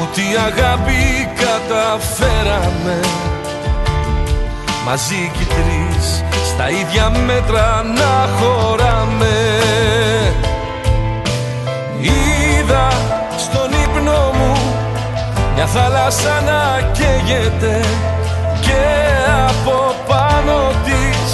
ούτε η αγάπη καταφέραμε. Μαζί κι οι τρεις στα ίδια μέτρα να χωράμε. Είδα στον ύπνο μου μια θάλασσα να καίγεται και από πάνω της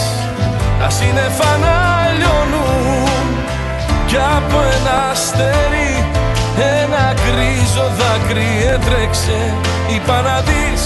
τα σύννεφα να λιώνουν κι από ένα αστέρι ένα γκρίζο δάκρυ έτρεξε είπα να δεις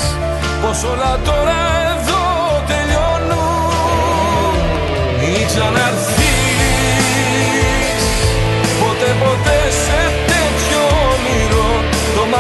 πως όλα τώρα εδώ τελειώνουν. Μην ξαναρθείς ποτέ ποτέ σε τέτοιο όνειρο το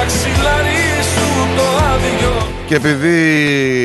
μαξιλάρι σου το άδειο Και επειδή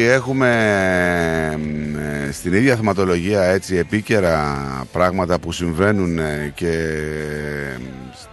έχουμε ε, στην ίδια θεματολογία έτσι επίκαιρα πράγματα που συμβαίνουν ε, και ε,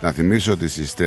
να θυμίσω ότι στις 31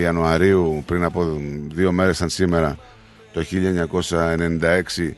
Ιανουαρίου πριν από δύο μέρες σαν σήμερα το 1996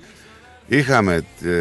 είχαμε ε,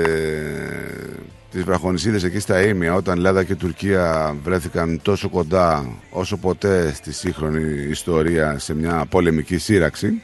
τις βραχονισίδες εκεί στα Ήμια όταν Ελλάδα και Τουρκία βρέθηκαν τόσο κοντά όσο ποτέ στη σύγχρονη ιστορία σε μια πολεμική σύραξη.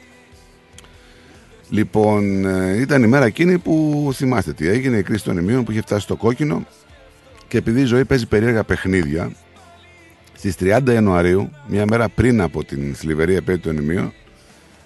Λοιπόν, ε, ήταν η μέρα εκείνη που θυμάστε τι έγινε, η κρίση των ημείων που είχε φτάσει στο κόκκινο και επειδή η ζωή παίζει περίεργα παιχνίδια, στις 30 Ιανουαρίου, μια μέρα πριν από την θλιβερή επέτειο των ημείων,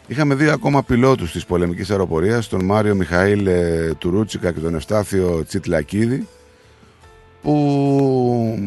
είχαμε δύο ακόμα πιλότους της πολεμικής αεροπορίας, τον Μάριο Μιχαήλ ε, Τουρούτσικα και τον Ευστάθιο Τσιτλακίδη, που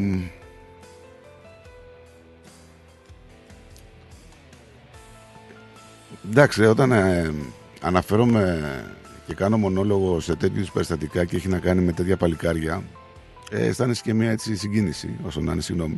Εντάξει, όταν ε, αναφέρομαι και κάνω μονόλογο σε τέτοιους περιστατικά και έχει να κάνει με τέτοια παλικάρια, ε, αισθάνεσαι και μια έτσι συγκίνηση, όσο να είναι συγγνώμη.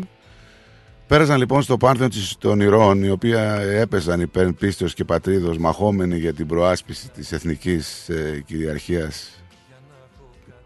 Πέρασαν λοιπόν στο Πάρθενο των Ηρώων, οι οποίοι έπαιζαν υπέρ πίστεως και πατρίδος, μαχόμενοι για την προάσπιση της εθνικής ε, κυριαρχίας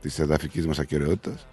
της εδαφικής μας ακαιρεότητας.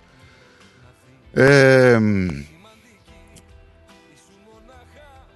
Ε,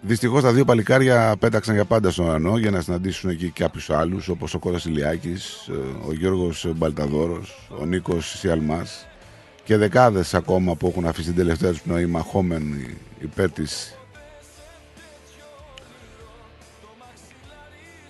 Δυστυχώς τα δύο παλικάρια πέταξαν για πάντα στον ουρανό για να συναντήσουν εκεί κάποιους άλλους όπως ο Κώστας Ηλιάκης, ο Γιώργος Μπαλταδόρος, ο Νίκος Σιαλμάς και δεκάδες ακόμα που έχουν αφήσει την τελευταία τους πνοή μαχόμενοι υπέρ της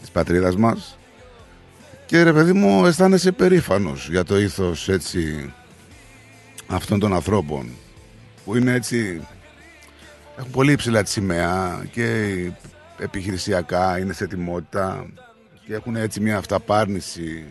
της πατρίδας μας. Και ρε παιδί μου αισθάνεσαι περήφανος για το ήθος έτσι αυτών των ανθρώπων που είναι έτσι έχουν πολύ υψηλά τη σημαία και επιχειρησιακά είναι σε ετοιμότητα και έχουν έτσι μια αυταπάρνηση.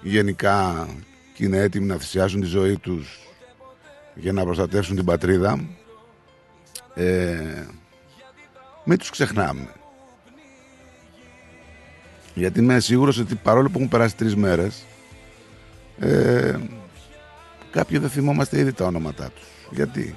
Γενικά και είναι έτοιμοι να θυσιάσουν τη ζωή τους για να προστατεύσουν την πατρίδα. Ε, μην τους ξεχνάμε. Γιατί είμαι σίγουρος ότι παρόλο που έχουν περάσει τρεις μέρες ε, κάποιοι δεν θυμόμαστε ήδη τα ονόματά τους γιατί;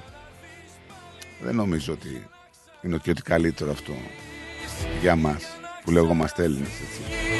Δεν νομίζω ότι είναι και ότι καλύτερο αυτό για μας που λέγομαστε Έλληνες έτσι.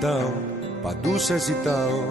Κοιτάω, παντού σε ζητάω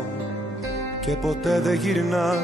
και ποτέ δεν γυρνάς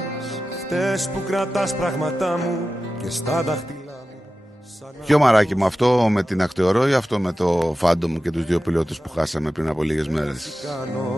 Φταις που κρατάς πράγματά μου και στα δάχτυλά Ποιο, Μαράκι με αυτό με την ακτεωρό ή αυτό με το Phantom και τους δύο πιλότους που χάσαμε πριν από λίγες μέρες;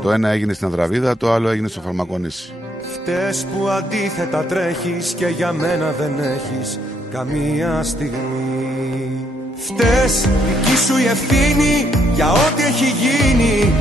Το ένα έγινε στην Ανδραβίδα, το άλλο έγινε στο Φαρμακονήσι. Φταις που αντίθετα τρέχεις και για μένα δεν έχεις καμία στιγμή Φταίς δική σου η ευθύνη για ό,τι έχει γίνει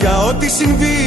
Για ό,τι συμβεί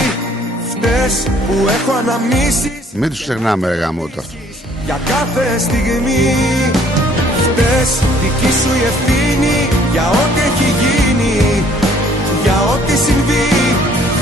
Φταίς που έχω αναμνήσεις. Μην τους ξεχνάμε ρε γάμο το αυτό. για κάθε στιγμή Φταίς δική σου η ευθύνη. Για ό,τι έχει γίνει Για ό,τι συμβεί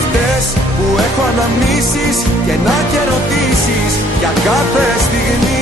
Φταίς που έχω αναμνήσεις. Και να και ερωτήσεις για κάθε στιγμή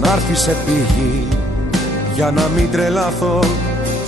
να ξανάρθει σε πήγη Για να μην τρελαθώ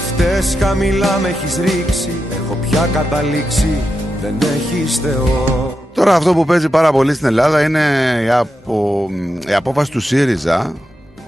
Φταίς χαμηλά με έχεις ρίξει Έχω πια καταλήξει Δεν έχεις Θεό Τώρα αυτό που παίζει πάρα πολύ στην Ελλάδα είναι η, απο... η απόφαση του ΣΥΡΙΖΑ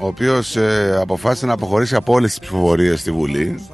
ο οποίος ε, αποφάσισε να αποχωρήσει από όλες τις ψηφοφορίες στη Βουλή.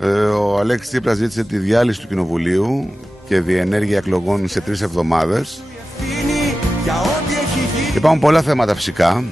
Ε, ο Αλέξης Τσίπρας ζήτησε τη διάλυση του Κοινοβουλίου και διενέργεια εκλογών σε τρεις εβδομάδες. Για ό,τι έχει γίνει Υπάρχουν πολλά θέματα φυσικά.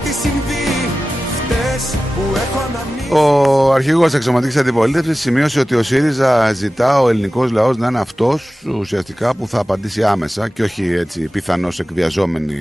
Ό,τι συμβεί Φταίς που έχω αναμνήσεις Ο αρχηγός εξωματικής αντιπολίτευσης σημείωσε ότι ο ΣΥΡΙΖΑ ζητά ο ελληνικός λαός να είναι αυτός ουσιαστικά που θα απαντήσει άμεσα και όχι έτσι πιθανώς εκβιαζόμενοι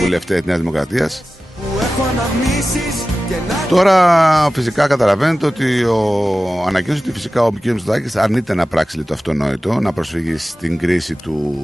βουλευτές της Νέας Δημοκρατίας. που έχω αναμνήσεις και να Τώρα φυσικά καταλαβαίνετε ότι ο... ανακοίνωσε ότι φυσικά ο κ. Μητσοτάκης αρνείται να πράξει το αυτονόητο, να προσφύγει στην κρίση του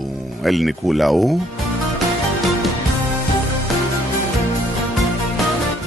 ελληνικού λαού.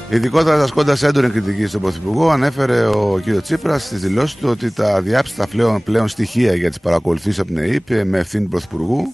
Ειδικότερα ασκώντα έντονη κριτική στον Πρωθυπουργό, ανέφερε ο κ. Τσίπρας στις δηλώσεις του ότι τα διάψτα πλέον, πλέον στοιχεία για τις παρακολουθήσεις από την ΕΕΠ με ευθύνη Πρωθυπουργού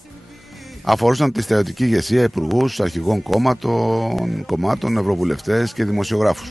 αφορούσαν τη στερεωτική ηγεσία, υπουργούς, αρχηγών κόμματων, κομμάτων, ευρωβουλευτές και δημοσιογράφους.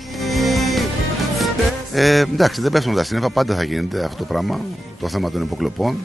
Ε, εντάξει, δεν πέφτουμε τα σύννεφα, πάντα θα γίνεται αυτό το πράγμα, το θέμα των υποκλοπών.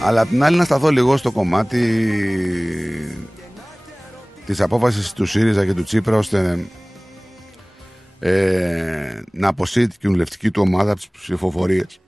Αλλά απ' την άλλη να σταθώ λίγο στο κομμάτι της απόφασης του ΣΥΡΙΖΑ και του Τσίπρα ώστε ε, να αποσύρει την κοινοβουλευτική του ομάδα από τις ψηφοφορίες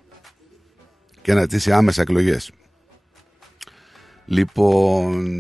και να ζητήσει άμεσα εκλογές. Λοιπόν,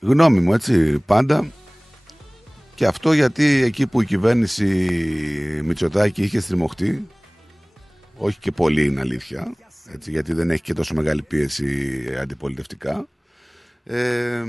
γνώμη μου έτσι πάντα και αυτό γιατί εκεί που η κυβέρνηση Μητσοτάκη είχε στριμωχτεί όχι και πολύ είναι αλήθεια έτσι, γιατί δεν έχει και τόσο μεγάλη πίεση αντιπολιτευτικά ε,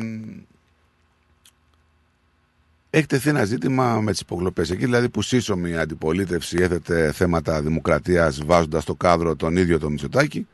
έχει τεθεί ένα ζήτημα με τις υποκλοπές. Εκεί δηλαδή που σύσσωμη αντιπολίτευση έθετε θέματα δημοκρατίας βάζοντας στο κάδρο τον ίδιο τον Μητσοτάκη,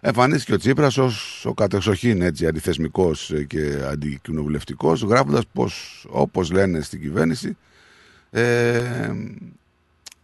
εμφανίστηκε ο Τσίπρας ως ο κατεξοχήν έτσι αντιθεσμικός και αντικοινοβουλευτικός, γράφοντας πως όπως λένε στην κυβέρνηση, ε,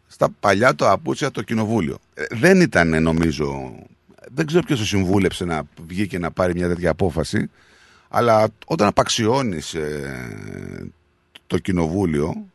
στα παλιά το απούτσια το κοινοβούλιο. Ε, δεν ήταν νομίζω, δεν ξέρω ποιος το συμβούλεψε να βγει και να πάρει μια τέτοια απόφαση, αλλά όταν απαξιώνεις ε, το κοινοβούλιο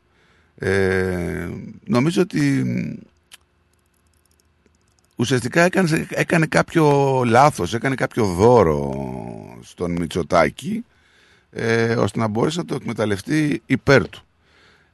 ε, νομίζω ότι ουσιαστικά έκανες, έκανε κάποιο λάθος, έκανε κάποιο δώρο στον Μητσοτάκη ε, ώστε να μπορέσει να το εκμεταλλευτεί υπέρ του.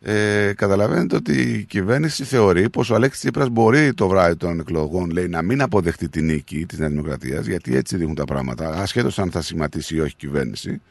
Ε, καταλαβαίνετε ότι η κυβέρνηση θεωρεί πως ο Αλέξης Τσίπρας μπορεί το βράδυ των εκλογών λέει, να μην αποδεχτεί την νίκη της Νέας Δημοκρατίας γιατί έτσι δείχνουν τα πράγματα ασχέτως αν θα σχηματίσει ή όχι η κυβέρνηση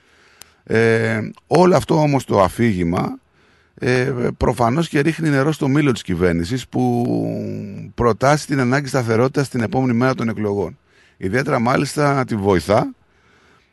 ε, όλο αυτό όμως το αφήγημα ε, προφανώς και ρίχνει νερό στο μήλο της κυβέρνησης που προτάσει την ανάγκη σταθερότητας την επόμενη μέρα των εκλογών. Ιδιαίτερα μάλιστα να τη βοηθά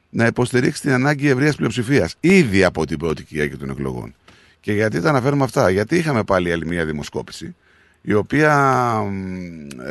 να υποστηρίξει την ανάγκη ευρείας πλειοψηφίας ήδη από την πρώτη Κυριακή των εκλογών. Και γιατί τα αναφέρουμε αυτά, Γιατί είχαμε πάλι άλλη μια δημοσκόπηση η οποία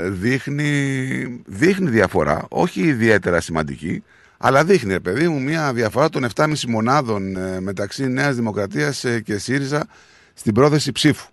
δείχνει, δείχνει διαφορά, όχι ιδιαίτερα σημαντική, αλλά δείχνει, ρε παιδί μου, μια διαφορά των 7,5 μονάδων ε, μεταξύ Νέας Δημοκρατίας ε, και ΣΥΡΙΖΑ στην πρόθεση ψήφου.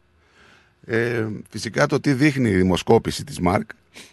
Ε, φυσικά το τι δείχνει η δημοσκόπηση της ΜΑΡΚ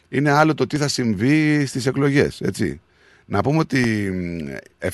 είναι άλλο το τι θα συμβεί στις εκλογές, έτσι. Να πούμε ότι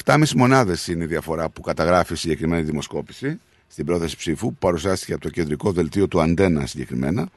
7,5 μονάδες είναι η διαφορά που καταγράφει η συγκεκριμένη δημοσκόπηση στην πρόθεση ψήφου, που παρουσιάστηκε από το κεντρικό δελτίο του Αντένα συγκεκριμένα.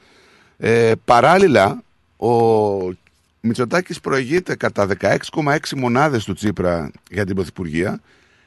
Ε, παράλληλα, ο Μητσοτάκης προηγείται κατά 16,6 μονάδες του Τσίπρα για την Πρωθυπουργία,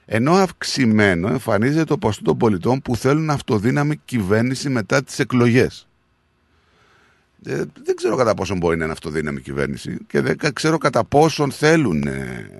ενώ αυξημένο εμφανίζεται το ποσοστό των πολιτών που θέλουν αυτοδύναμη κυβέρνηση μετά τις εκλογές. Ε, δεν ξέρω κατά πόσον μπορεί να είναι αυτοδύναμη κυβέρνηση και δεν κα- ξέρω κατά πόσον θέλουν ε,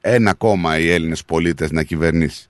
ένα κόμμα οι Έλληνες πολίτες να κυβερνήσει.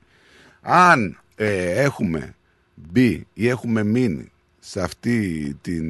Αν ε, έχουμε μπει ή έχουμε μείνει σε αυτή τη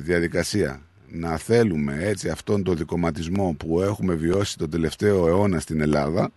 διαδικασία να θέλουμε έτσι αυτόν τον δικοματισμό που έχουμε βιώσει τον τελευταίο αιώνα στην Ελλάδα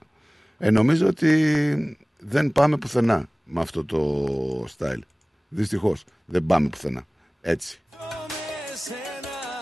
ε, νομίζω ότι δεν πάμε πουθενά με αυτό το style. Δυστυχώς δεν πάμε πουθενά. Έτσι.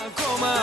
ακόμα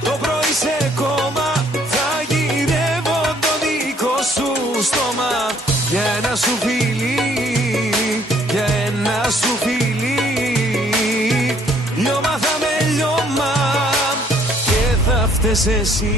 Το πρωί σε κόμμα Θα γυρεύω το δικό σου στόμα Για ένα σου φιλί Για ένα σου φιλί θα φταίς εσύ.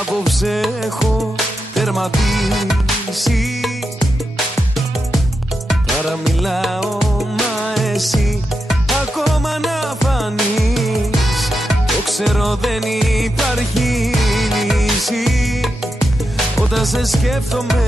Απόψε έχω τερματίσει. Τώρα μιλάω μα εσύ ακόμα να φανείς. Το ξέρω δεν υπάρχει λύση. Όταν σε σκέφτομαι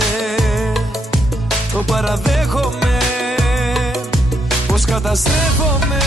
το παραδέχομαι Πως καταστρέφομαι.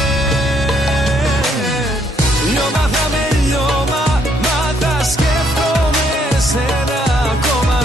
Λιώμα θα με λιώμα Μα τα σκέφτομαι σένα ακόμα.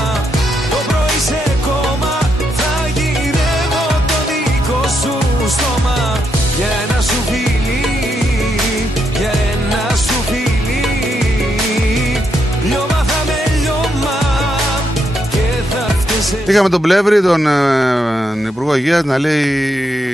Το πρωί σε κόμμα Θα γυρεύω το δικό σου στόμα Είχαμε τον Πλεύρη, τον ε, Υπουργό Υγείας, να λέει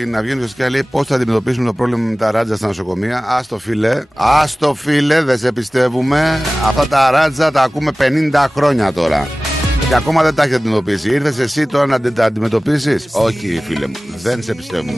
να βγαίνει ουσιαστικά λέει πώς θα αντιμετωπίσουμε το πρόβλημα με τα ράτζα στα νοσοκομεία. Α το φίλε, ας το φίλε, δεν σε πιστεύουμε. Αυτά τα ράτζα τα ακούμε 50 χρόνια τώρα. Και ακόμα δεν τα έχεις αντιμετωπίσει. Ήρθες εσύ τώρα να τα αντιμετωπίσεις; Όχι, φίλε μου, δεν σε πιστεύουμε.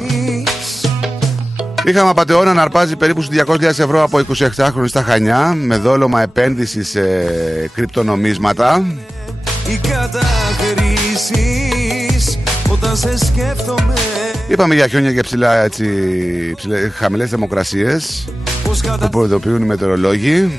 Είχαμε απαταιώνα να αρπάζει περίπου στους 200.000 ευρώ από 26χρονη στα Χανιά με δόλωμα επένδυσης σε κρυπτονομίσματα. Οι κατακρίσεις Όταν σε σκέφτομαι Είπαμε για χιόνια και ψηλά, έτσι, ψηλά, χαμηλές θερμοκρασίες Πως που κατα... προειδοποιούν οι μετεωρολόγοι.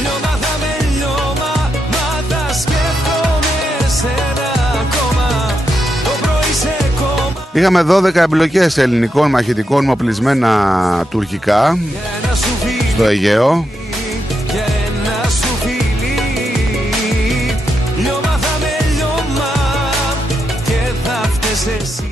Λιώμα θα με λιώμα Μα τα σκέφτομαι σένα ακόμα Το πρωί σε κόμμα Είχαμε 12 εμπλοκές ελληνικών μαχητικών με οπλισμένα τουρκικά Ένα σου φιλί στο Αιγαίο.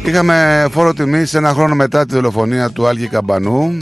Είχαμε φόρο τιμή ένα χρόνο μετά τη δολοφονία του Άλγη Καμπανού.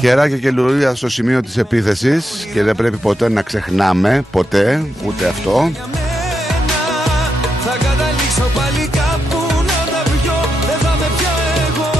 Κεράκια και λουλούδια στο σημείο της επίθεσης και δεν πρέπει ποτέ να ξεχνάμε, ποτέ, ούτε αυτό. Θα καταλήξω πάλι κάπου να τα πιω Δεν θα με πια εγώ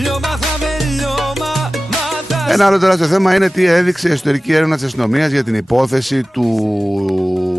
Λιώμα θα με λιώμα Μα θα Ένα άλλο τεράστιο θέμα είναι τι έδειξε η εσωτερική έρευνα της αστυνομίας για την υπόθεση του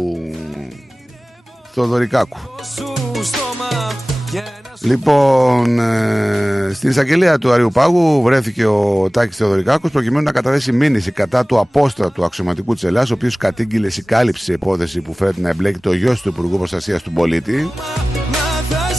Θεοδωρικάκου. σου στόμα Για ένας Λοιπόν, ε, στην εισαγγελία του Αρείου Πάγου βρέθηκε ο Τάκης Θεοδωρικάκος προκειμένου να καταθέσει μήνυση κατά του απόστρατου αξιωματικού της ΕΛ.ΑΣ. ο οποίος κατήγγειλε συγκάλυψη υπόθεση που φέρεται να εμπλέκει το γιος του Υπουργού Προστασίας του Πολίτη.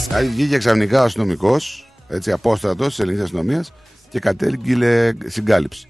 Δηλαδή βγήκε ξαφνικά ο αστυνομικός, έτσι, απόστρατος της ελληνικής αστυνομίας και κατήγγειλε συγκάλυψη.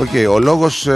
Οκ, ο λόγος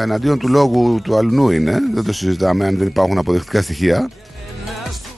εναντίον του λόγου του αλλουνού είναι, δεν το συζητάμε αν δεν υπάρχουν αποδεικτικά στοιχεία.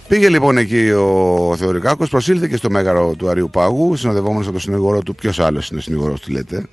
Πήγε λοιπόν εκεί ο Θεοδωρικάκος, προσήλθε και στο μέγαρο του Αριού Πάγου, συνοδευόμενος από τον συνήγορο του. Ποιος άλλος είναι ο συνήγορος του, λέτε;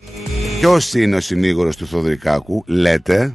Ποιος είναι ο συνήγορος του Θεοδωρικάκου, λέτε;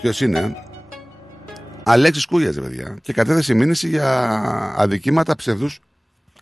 Ποιος είναι; Αλέξης Κούγιας, ρε παιδιά. Και κατέθεσε μήνυση για αδικήματα ψευδούς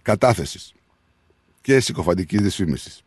κατάθεσης και συκοφαντικής δυσφήμισης.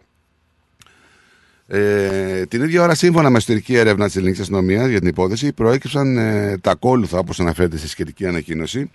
Ε, την ίδια ώρα, σύμφωνα με εσωτερική έρευνα της ελληνικής αστυνομίας για την υπόθεση, προέκυψαν ε, τα ακόλουθα όπως αναφέρεται στη σχετική ανακοίνωση.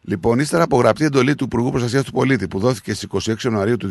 Λοιπόν, ύστερα από γραπτή εντολή του Υπουργού Προστασίας του Πολίτη που δόθηκε στις 26 Ιανουαρίου του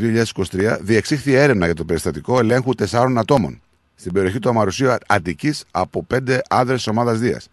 2023, διεξήχθη έρευνα για το περιστατικό ελέγχου τεσσάρων ατόμων στην περιοχή του Αμαρουσίου Αττικής από πέντε άντρες της ομάδας Δίας.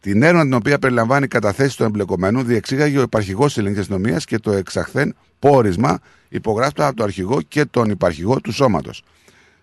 Την έρευνα την οποία περιλαμβάνει καταθέσεις των εμπλεκομένων διεξήγαγε ο υπαρχηγός της ελληνικής αστυνομίας και το εξαχθέν πόρισμα υπογράφτο από το αρχηγό και τον υπαρχηγό του σώματος.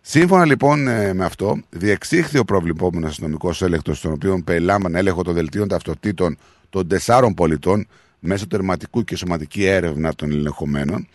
Σύμφωνα λοιπόν ε, με αυτό, διεξήχθη ο προβληπόμενος αστυνομικός έλεγχος, στον οποίο περιλάμβανε έλεγχο των δελτίων ταυτοτήτων των τεσσάρων πολιτών μέσω τερματικού και σωματική έρευνα των ελεγχομένων,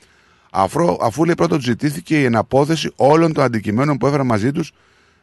αφού, αφού λέει πρώτον ζητήθηκε η εναπόθεση όλων των αντικειμένων που έφεραν μαζί τους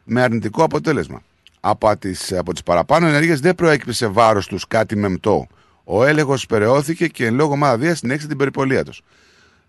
με αρνητικό αποτέλεσμα. Από τις, από τις παραπάνω ενέργειες δεν προέκυψε σε βάρος τους κάτι μεμτό. Ο έλεγχος περαιώθηκε και εν λόγω ομάδας Δίας συνέχισε την περιπολία τους.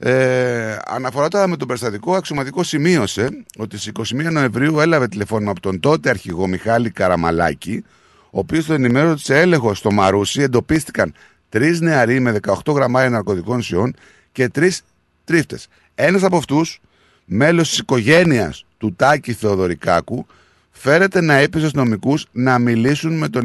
Ε, αναφορά με τον περιστατικό, αξιωματικό σημείωσε ότι στις 21 Νοεμβρίου έλαβε τηλεφώνημα από τον τότε αρχηγό Μιχάλη Καραμαλάκη, ο οποίος τον ενημέρωσε ότι σε έλεγχο στο Μαρούσι εντοπίστηκαν τρεις νεαροί με 18 γραμμάρια ναρκωτικών ουσιών και τρεις τρίφτες. Ένας από αυτούς, μέλος της οικογένειας του Τάκη Θεοδωρικάκου, φέρεται να έπεισε στους νομικούς να μιλήσουν με τον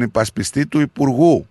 υπασπιστή του Υπουργού.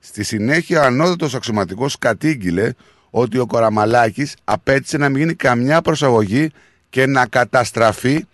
Στη συνέχεια, ο ανώτατος αξιωματικός κατήγγειλε ότι ο Κοραμαλάκης απέτησε να μην γίνει καμιά προσαγωγή και να καταστραφεί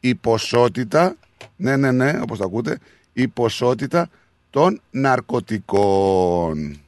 η ποσότητα, ναι, ναι, ναι, όπως το ακούτε, η ποσότητα των ναρκωτικών.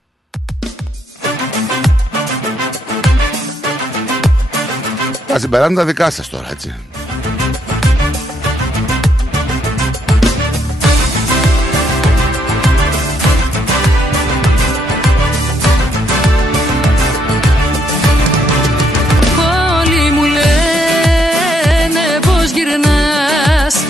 Τα συμπεράσματα δικά σας τώρα, έτσι.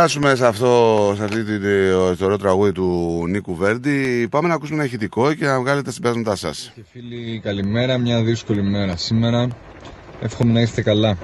Περάσουμε σε αυτό, σε αυτή την ε, το ωραίο τραγούδι του Νίκου Βέρντι, πάμε να ακούσουμε ένα ηχητικό και να βγάλετε τα συμπέρασματά σας. Φίλοι, καλημέρα. Μια δύσκολη μέρα σήμερα. Εύχομαι να είστε καλά.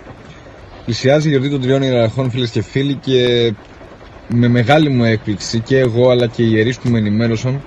Πλησιάζει η γιορτή των τριών ιεραρχών, φίλες και φίλοι, και με μεγάλη μου έκπληξη και εγώ αλλά και οι ιερείς που με ενημέρωσαν,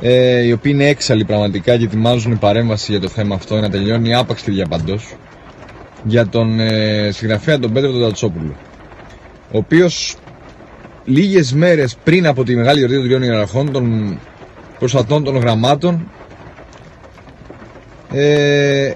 ε, οι οποίοι είναι έξαλλοι πραγματικά και ετοιμάζουν παρέμβαση για το θέμα αυτό να τελειώνει άπαξ και διαπαντό, για τον ε, συγγραφέα τον Πέτρο τον Τατσόπουλο. Ο οποίος λίγες μέρες πριν από τη μεγάλη γιορτή των τριών ιεραρχών, των προσατών των γραμμάτων, ε,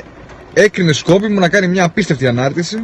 έκρινε σκόπιμο να κάνει μια απίστευτη ανάρτηση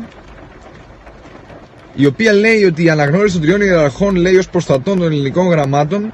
η οποία λέει ότι η αναγνώριση των τριών ιεραρχών λέει ως προστατών των ελληνικών γραμμάτων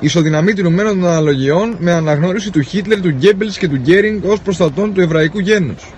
ισοδυναμεί την των αναλογιών με αναγνώριση του Χίτλερ, του Γκέμπελς και του Γκέρινγκ ως προστατών του εβραϊκού γένους.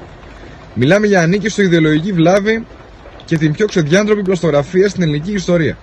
Μιλάμε για ανήκει στο ιδεολογική βλάβη και την πιο ξεδιάντροπη πλαστογραφία στην ελληνική ιστορία.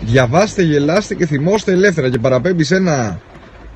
Διαβάστε, γελάστε και θυμώστε ελεύθερα και παραπέμπει σε ένα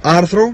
άρθρο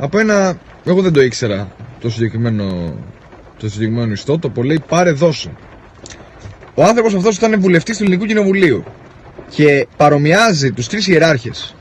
από ένα. Εγώ δεν το ήξερα το συγκεκριμένο, το συγκεκριμένο ιστότοπο. Λέει πάρε δώσε. Ο άνθρωπος αυτός ήταν βουλευτής του Ελληνικού Κοινοβουλίου και παρομοιάζει τους τρεις ιεράρχες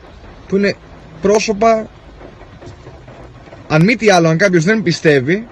που είναι πρόσωπα. Αν μη τι άλλο, αν κάποιος δεν πιστεύει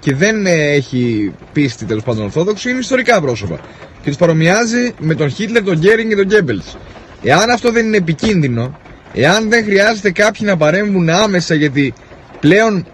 και δεν ε, έχει πίστη τέλος πάντων Ορθόδοξη, είναι ιστορικά πρόσωπα. Και τους παρομοιάζει με τον Χίτλερ, τον Γκέρινγκ και τον Γκέμπελς. Εάν αυτό δεν είναι επικίνδυνο, εάν δεν χρειάζεται κάποιοι να παρέμβουν άμεσα γιατί πλέον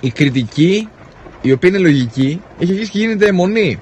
η κριτική, η οποία είναι λογική, έχει αρχίσει και γίνεται αιμονή.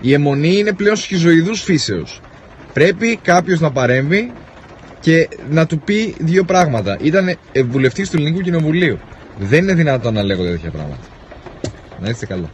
Η αιμονή είναι πλέον σχιζοειδούς φύσεως. Πρέπει κάποιος να παρέμβει και να του πει δύο πράγματα. Ήταν βουλευτής του Ελληνικού Κοινοβουλίου. Δεν είναι δυνατόν να λέγονται τέτοια πράγματα. Να είστε καλά.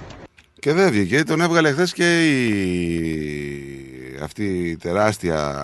Και δεν βγήκε. Τον έβγαλε χθες και η... αυτή η τεράστια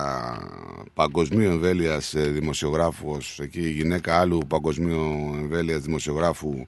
παγκοσμίου εμβέλειας δημοσιογράφος, εκεί η γυναίκα άλλου παγκοσμίου εμβέλειας δημοσιογράφου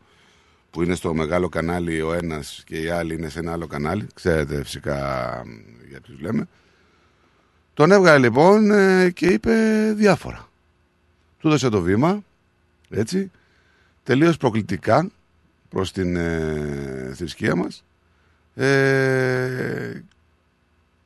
που είναι στο μεγάλο κανάλι ο ένας και η άλλη είναι σε ένα άλλο κανάλι. Ξέρετε φυσικά για ποιους λέμε. Τον έβγαλε λοιπόν ε, και είπε διάφορα. Του έδωσε το βήμα, έτσι, τελείως προκλητικά προς την ε, θρησκεία μας ε,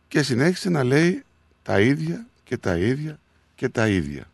και συνέχισε να λέει τα ίδια και τα ίδια και τα ίδια.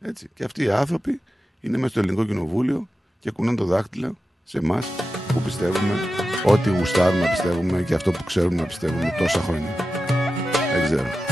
Έτσι. Και αυτοί οι άνθρωποι είναι μέσα στο Ελληνικό Κοινοβούλιο και κουνάνε το δάχτυλο σε εμάς που πιστεύουμε ό,τι γουστάρουμε να πιστεύουμε και αυτό που ξέρουμε να πιστεύουμε τόσα χρόνια. Δεν ξέρω.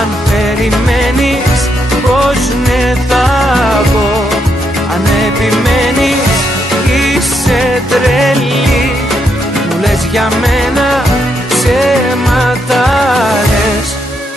αν περιμένεις πως ναι θα πω. Αν επιμένεις είσαι τρελή. Μου λες για μένα ψέματα λες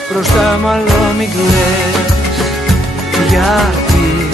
Μπροστά μου άλλο μην κλαις. Γιατί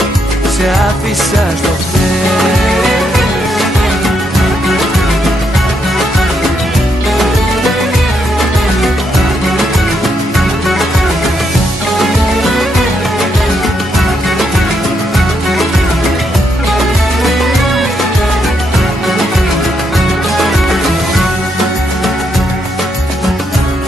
σε άφησα στο χθες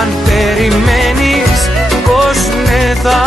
αν περιμένεις πως ναι θα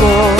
πω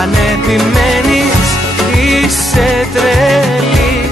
Αν επιμένεις είσαι τρελή.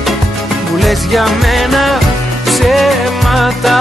Μου λες για μένα ψέματα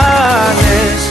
λες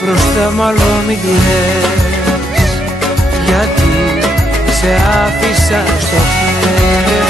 Μπροστά μου άλλο μην κλαις. Γιατί σε άφησα στο χθες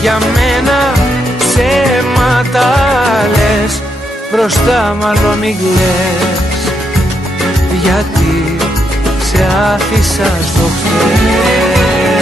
για μένα ψέματα λες Μπροστά μου άλλο μην κλαις. Γιατί σε άφησα στο χθες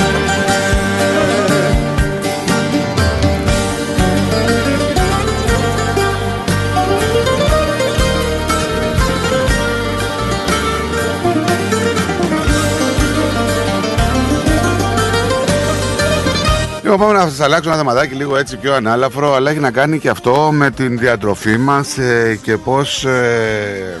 σα αλλάξω ένα θεματάκι λίγο έτσι πιο ανάλαφρο, αλλά έχει να κάνει και αυτό με την διατροφή μας και πώς. Ε,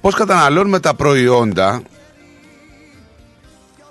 πώς καταναλώνουμε τα προϊόντα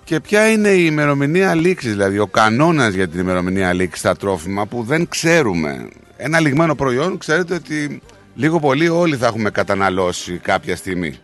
και ποια είναι η ημερομηνία λήξης, δηλαδή ο κανόνας για την ημερομηνία λήξης στα τρόφιμα που δεν ξέρουμε. Ένα λιγμένο προϊόν ξέρετε ότι λίγο πολύ όλοι θα έχουμε καταναλώσει κάποια στιγμή.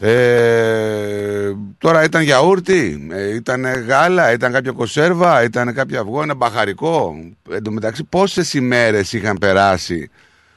Ε, τώρα ήταν γιαούρτι, ε, ήταν γάλα, ήταν κάποια κονσέρβα, ήταν κάποια αυγό, ένα μπαχαρικό. Εν τω μεταξύ πόσες ημέρες είχαν περάσει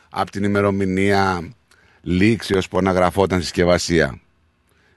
από την ημερομηνία λήξη ως που αναγραφόταν συσκευασία;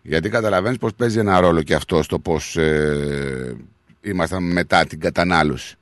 Γιατί καταλαβαίνεις πως παίζει ένα ρόλο και αυτό στο πως ε, ήμασταν μετά την κατανάλωση.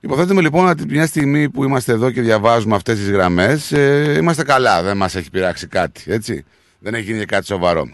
Υποθέτουμε λοιπόν ότι μια στιγμή που είμαστε εδώ και διαβάζουμε αυτές τις γραμμές ε, είμαστε καλά, δεν μας έχει πειράξει κάτι, έτσι. Δεν έχει γίνει και κάτι σοβαρό.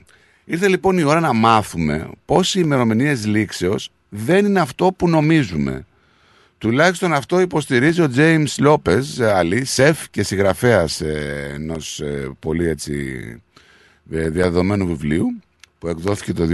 Ήρθε λοιπόν η ώρα να μάθουμε πως οι ημερομηνίες λήξεως δεν είναι αυτό που νομίζουμε. Τουλάχιστον αυτό υποστηρίζει ο James Lopez, Ali, σεφ και συγγραφέας ε, ενός ε, πολύ έτσι ε, διαδομένου βιβλίου που εκδόθηκε το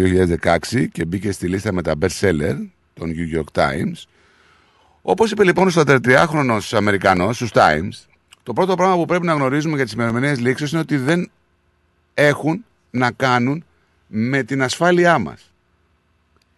2016 και μπήκε στη λίστα με τα best seller των New York Times. Όπως είπε λοιπόν ο 43χρονος Αμερικανός στους Times, το πρώτο πράγμα που πρέπει να γνωρίζουμε για τις ημερομηνίες λήξεως είναι ότι δεν έχουν να κάνουν με την ασφάλειά μας.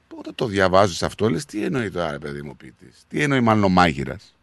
Πότε το διαβάζεις αυτό, λες τι εννοεί τώρα ρε παιδί μου ποιητής, τι εννοεί μάλλον ο μάγειρας;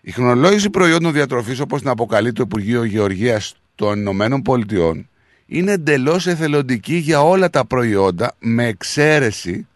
Η χρονολόγηση προϊόντων διατροφής όπως την αποκαλεί το Υπουργείο Γεωργίας των Ηνωμένων Πολιτειών είναι εντελώς εθελοντική για όλα τα προϊόντα με εξαίρεση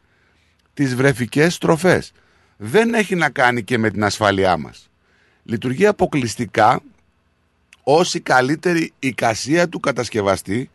τις βρεφικές τροφές. Δεν έχει να κάνει και με την ασφάλειά μας. Λειτουργεί αποκλειστικά ως η καλύτερη εικασία του κατασκευαστή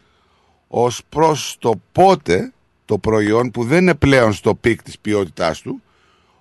ως προς το πότε το προϊόν που δεν είναι πλέον στο peak της ποιότητάς του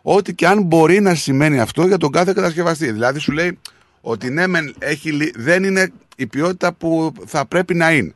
ό,τι και αν μπορεί να σημαίνει αυτό για τον κάθε κατασκευαστή. Δηλαδή σου λέει ότι ναι μεν έχει, λι- δεν είναι η ποιότητα που θα πρέπει να είναι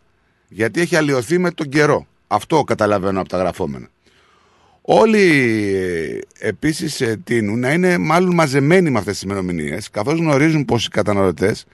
γιατί έχει αλλοιωθεί με τον καιρό. Αυτό καταλαβαίνω από τα γραφόμενα. Όλοι ε, επίσης ε, τείνουν να είναι μάλλον μαζεμένοι με αυτές τις ημερομηνίες, καθώς γνωρίζουν πως οι καταναλωτές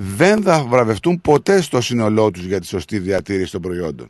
δεν θα βραβευτούν ποτέ στο σύνολό τους για τη σωστή διατήρηση των προϊόντων.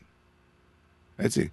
Έτσι.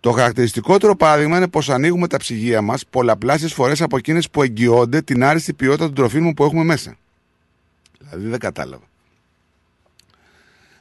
Το χαρακτηριστικότερο παράδειγμα είναι πως ανοίγουμε τα ψυγεία μας πολλαπλάσιες φορές από εκείνες που εγγυώνται την άριστη ποιότητα των τροφίμων που έχουμε μέσα. Δηλαδή δεν κατάλαβα.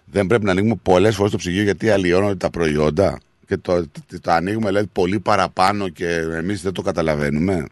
Δεν πρέπει να ανοίγουμε πολλές φορές το ψυγείο γιατί αλλοιώνονται τα προϊόντα και το, το, το ανοίγουμε δηλαδή, πολύ παραπάνω και εμείς δεν το καταλαβαίνουμε.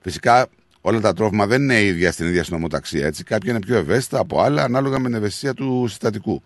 Φυσικά όλα τα τρόφιμα δεν είναι ίδια στην ίδια συνομοταξία. Έτσι. Κάποια είναι πιο ευαίσθητα από άλλα ανάλογα με την ευαισθησία του συστατικού.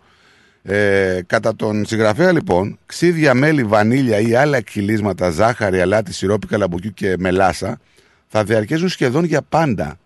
Ε, κατά τον συγγραφέα λοιπόν, ξύδια, μέλι, βανίλια ή άλλα εκχυλίσματα, ζάχαρη, αλάτι, σιρόπι καλαμποκιού και μελάσα θα διαρκέσουν σχεδόν για πάντα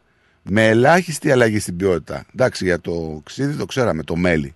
με ελάχιστη αλλαγή στην ποιότητα. Εντάξει, για το ξύδι το ξέραμε, το μέλι.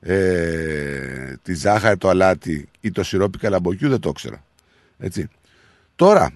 Ε, τη ζάχαρη, το αλάτι ή το σιρόπι καλαμποκιού δεν το ήξερα. Έτσι. Τώρα,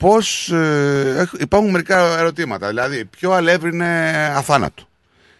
πώς, ε, έχ- υπάρχουν μερικά ερωτήματα. Δηλαδή, ποιο αλεύρι είναι αθάνατο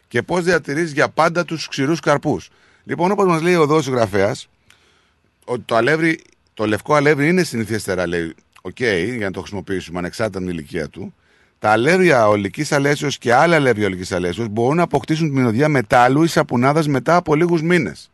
και πώς διατηρείς για πάντα τους ξηρούς καρπούς. Λοιπόν, όπως μας λέει ο εδώ συγγραφέας, ότι το αλεύρι, το λευκό αλεύρι είναι συνηθέστερα, λέει, οκ, για να το χρησιμοποιήσουμε ανεξάρτητα από την ηλικία του. Τα αλεύρια ολικής αλέσεως και άλλα αλεύρια ολικής αλέσεως μπορούν να αποκτήσουν τη μυρωδιά μετάλλου ή σαπουνάδας μετά από λίγους μήνες.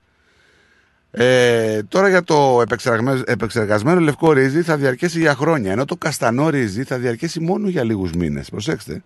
Ε, τώρα για το επεξεργασμένο, επεξεργασμένο λευκό ρύζι θα διαρκέσει για χρόνια, ενώ το καστανό ρύζι θα διαρκέσει μόνο για λίγους μήνες. Προσέξτε.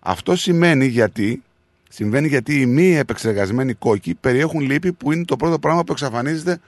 Αυτό σημαίνει γιατί, συμβαίνει γιατί οι μη επεξεργασμένοι κόκκι περιέχουν λίπη που είναι το πρώτο πράγμα που εξαφανίζεται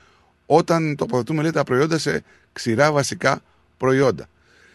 όταν τοποθετούμε λέει, τα προϊόντα σε ξηρά βασικά προϊόντα.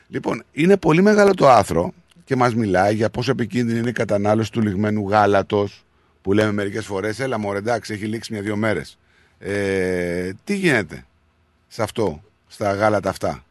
Λοιπόν, είναι πολύ μεγάλο το άθρο και μας μιλάει για πόσο επικίνδυνη είναι η κατανάλωση του λιγμένου γάλατος που λέμε μερικές φορές, έλα μωρέ εντάξει έχει λήξει μια-δυο μέρες. Ε, τι γίνεται σε αυτό, στα γάλατα αυτά;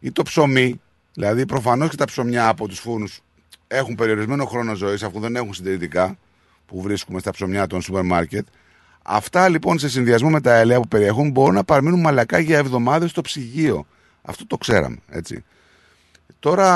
Ή το ψωμί, δηλαδή προφανώς και τα ψωμιά από τους φούρνους έχουν περιορισμένο χρόνο ζωής αφού δεν έχουν συντηρητικά που βρίσκουμε στα ψωμιά των σούπερ μάρκετ. Αυτά λοιπόν σε συνδυασμό με τα ελαία που περιέχουν μπορούν να παραμείνουν μαλακά για εβδομάδες στο ψυγείο. Αυτό το ξέραμε, έτσι. Τώρα,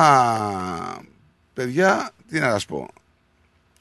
παιδιά, τι να σας πω.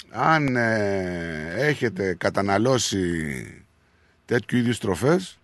Αν ε, έχετε καταναλώσει τέτοιου είδους τροφές,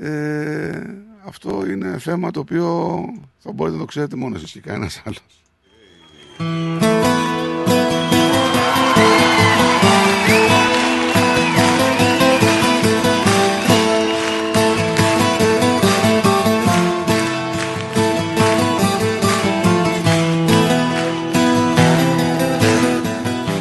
ε, αυτό είναι θέμα το οποίο θα μπορείτε να το ξέρετε μόνος εσείς και κανένας άλλος.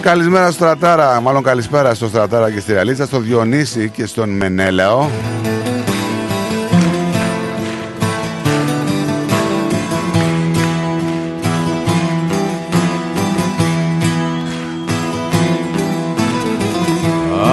Καλησπέρα στο Στρατάρα, μάλλον καλησπέρα στο Στρατάρα και στη Ραλίτσα, στο Διονύση και στον Μενέλαο.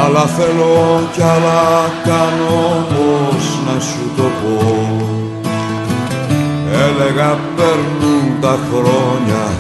Άλλα θέλω κι άλλα κάνω πως να σου το πω. Έλεγα παίρνουν τα χρόνια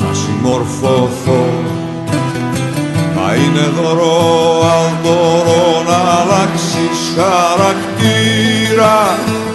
θα συμμορφωθώ Μα είναι δωρό αν μπορώ να αλλάξεις χαρακτήρα.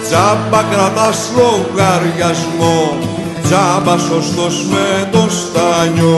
Τζάμπα κρατάς λογαριασμό Τζάμπα σωστός με το στάνιο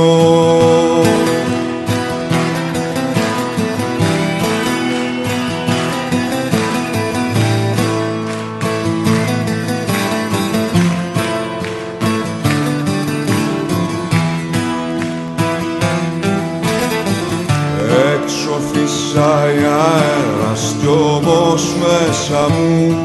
μέσα μου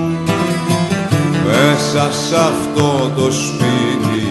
Μέσα σ' αυτό το σπίτι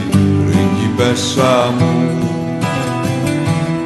πριγκιπέσα μου.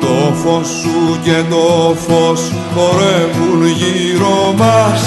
Το φως σου και το φως χορεύουν γύρω μας.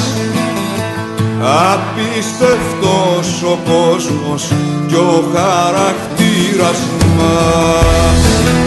Απίστευτος ο κόσμος κι ο χαρακτήρας μας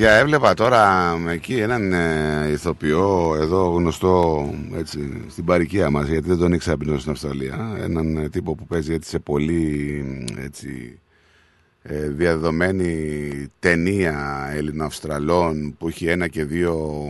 παιδιά, έβλεπα τώρα εκεί έναν ε, ηθοποιό εδώ γνωστό έτσι, στην παροικία μας, γιατί δεν τον ήξερα πριν στην Αυστραλία. Έναν ε, τύπο που παίζει έτσι, σε πολύ έτσι, ε, διαδεδομένη ταινία Ελληνοαυστραλών που έχει ένα και δύο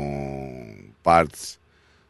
parts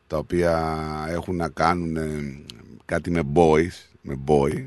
τα οποία έχουν να κάνουν ε, κάτι με boys, με boy,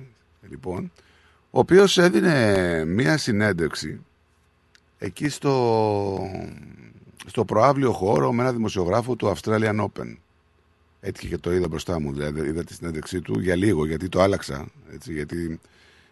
λοιπόν, ο οποίος έδινε μία συνέντευξη εκεί στο, στο προάβλιο χώρο με ένα δημοσιογράφο του Australian Open. Έτυχε και το είδα μπροστά μου, δηλαδή είδα τη συνέντευξή του για λίγο, γιατί το άλλαξα. Έτσι, γιατί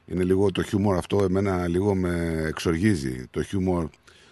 είναι λίγο το χιούμορ αυτό, εμένα λίγο με εξοργίζει. Το χιούμορ,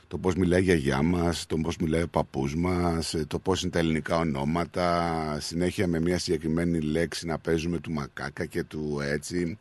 το πώς μιλάει για γιά μας, το πώς μιλάει ο παππούς μας, ε, το πώς είναι τα ελληνικά ονόματα, συνέχεια με μια συγκεκριμένη λέξη να παίζουμε του μακάκα και του έτσι.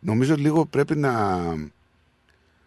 Νομίζω ότι λίγο πρέπει να,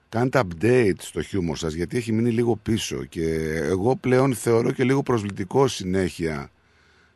κάντε update στο χιούμορ σας γιατί έχει μείνει λίγο πίσω και εγώ πλέον θεωρώ και λίγο προσβλητικό συνέχεια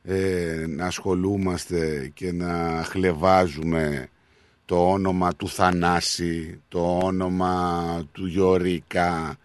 ε, να ασχολούμαστε και να χλεβάζουμε το όνομα του Θανάση, το όνομα του Γιωρίκα,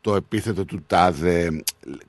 το επίθετο του Τάδε.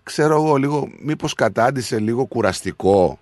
Ξέρω εγώ λίγο, μήπως κατάντησε λίγο κουραστικό,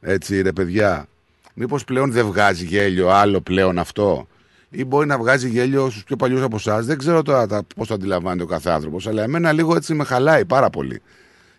έτσι ρε παιδιά. Μήπως πλέον δεν βγάζει γέλιο άλλο πλέον αυτό ή μπορεί να βγάζει γέλιο στους πιο παλιούς από εσάς. Δεν ξέρω τώρα πώς το αντιλαμβάνεται ο κάθε άνθρωπος, αλλά εμένα λίγο έτσι με χαλάει πάρα πολύ.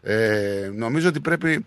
Ε, νομίζω ότι πρέπει.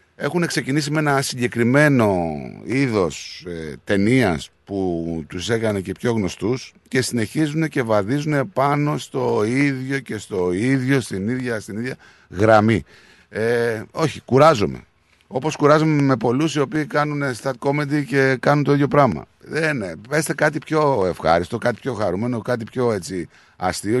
Έχουν ξεκινήσει με ένα συγκεκριμένο είδος ε, ταινίας που τους έκανε και πιο γνωστούς και συνεχίζουν και βαδίζουν πάνω στο ίδιο και στο ίδιο, στην ίδια, στην ίδια γραμμή. Ε, όχι, κουράζομαι. Όπως κουράζομαι με πολλούς οι οποίοι κάνουν stat comedy και κάνουν το ίδιο πράγμα. Δεν είναι. Πέστε κάτι πιο ευχάριστο, κάτι πιο χαρούμενο, κάτι πιο έτσι αστείο,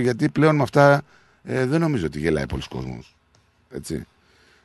γιατί πλέον με αυτά ε, δεν νομίζω ότι γελάει πολλοί κόσμος. Έτσι.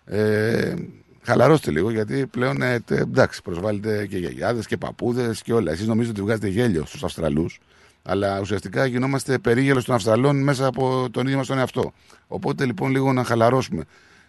Ε, χαλαρώστε λίγο, γιατί πλέον ε, τε, εντάξει, προσβάλλετε και γιαγιάδες και παππούδες και όλα. Εσείς νομίζετε ότι βγάζετε γέλιο στους Αυστραλούς, αλλά ουσιαστικά γινόμαστε περίγελος των Αυστραλών μέσα από τον ίδιο μας τον εαυτό. Οπότε λοιπόν λίγο να χαλαρώσουμε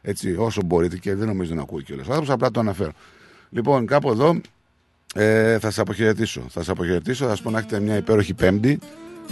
έτσι, όσο μπορείτε και δεν νομίζω να ακούει κιόλας. άνθρωπος, απλά το αναφέρω. Λοιπόν, κάπου εδώ ε, θα σας αποχαιρετήσω. Θα σας αποχαιρετήσω, θα σας πω να έχετε μια υπέροχη Πέμπτη,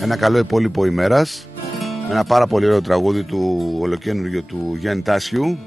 ένα καλό υπόλοιπο ημέρας, ένα πάρα πολύ ωραίο τραγούδι του ολοκένουργιου του Γιάννη Τάσιου.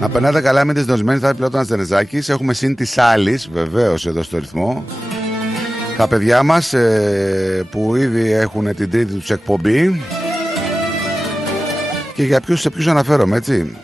Να περνάτε καλά με τι δοσμένε, θα είναι πλέον Στερεζάκη. Έχουμε συν της άλλης, βεβαίως εδώ στο ρυθμό. Τα παιδιά μας ε, που ήδη έχουν την τρίτη τους εκπομπή. Και για ποιους, σε ποιους αναφέρομαι, έτσι.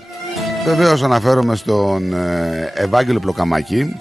Βεβαίως αναφέρομαι στον ε, Ευάγγελο Πλοκαμάκη.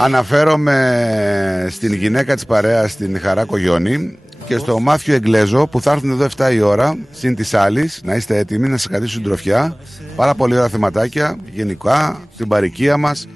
Αναφέρομαι στην γυναίκα της παρέας, την Χαρά Κογιόνη και στο Μάθιο Εγγλέζο που θα έρθουν εδώ 7 η ώρα, συν της άλλης, να είστε έτοιμοι να σας κρατήσουν τροφιά. Πάρα πολύ ωραία θεματάκια, γενικά, στην παροικία μας.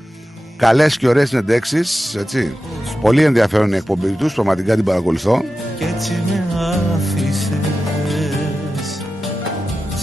Καλές και ωραίες συνεντέξεις, έτσι. Πολύ ενδιαφέρον η εκπομπή τους, πραγματικά την παρακολουθώ. Κι έτσι με άφησες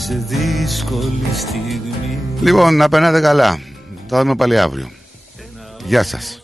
σε δύσκολη στιγμή Λοιπόν, να περνάτε καλά. Θα δούμε πάλι αύριο. Γεια σας.